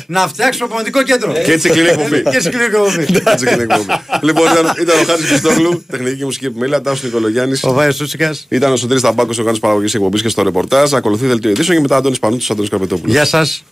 να φτιάξουμε απομονητικό κέντρο. Και έτσι κλείνει η εκπομπή. Και έτσι κλείνει η εκπομπή. Έτσι κλείνει η εκπομπή. Λοιπόν, ήταν, ήταν ο Χάρης Χριστόγλου, τεχνική και μουσική επιμέλεια, Τάσος Νικολογιάννης. Ο Βάιος Σούτσικα. Ήταν ο Σωτήρης Ταμπάκος, ο Γάνο Παραγωγής εκπομπής και στο ρεπορτάζ. Ακολουθεί δελτίο ειδήσεων και μετά Αντώνης Πανούτο, Αντώνης Καρπετόπουλος. Γεια σας.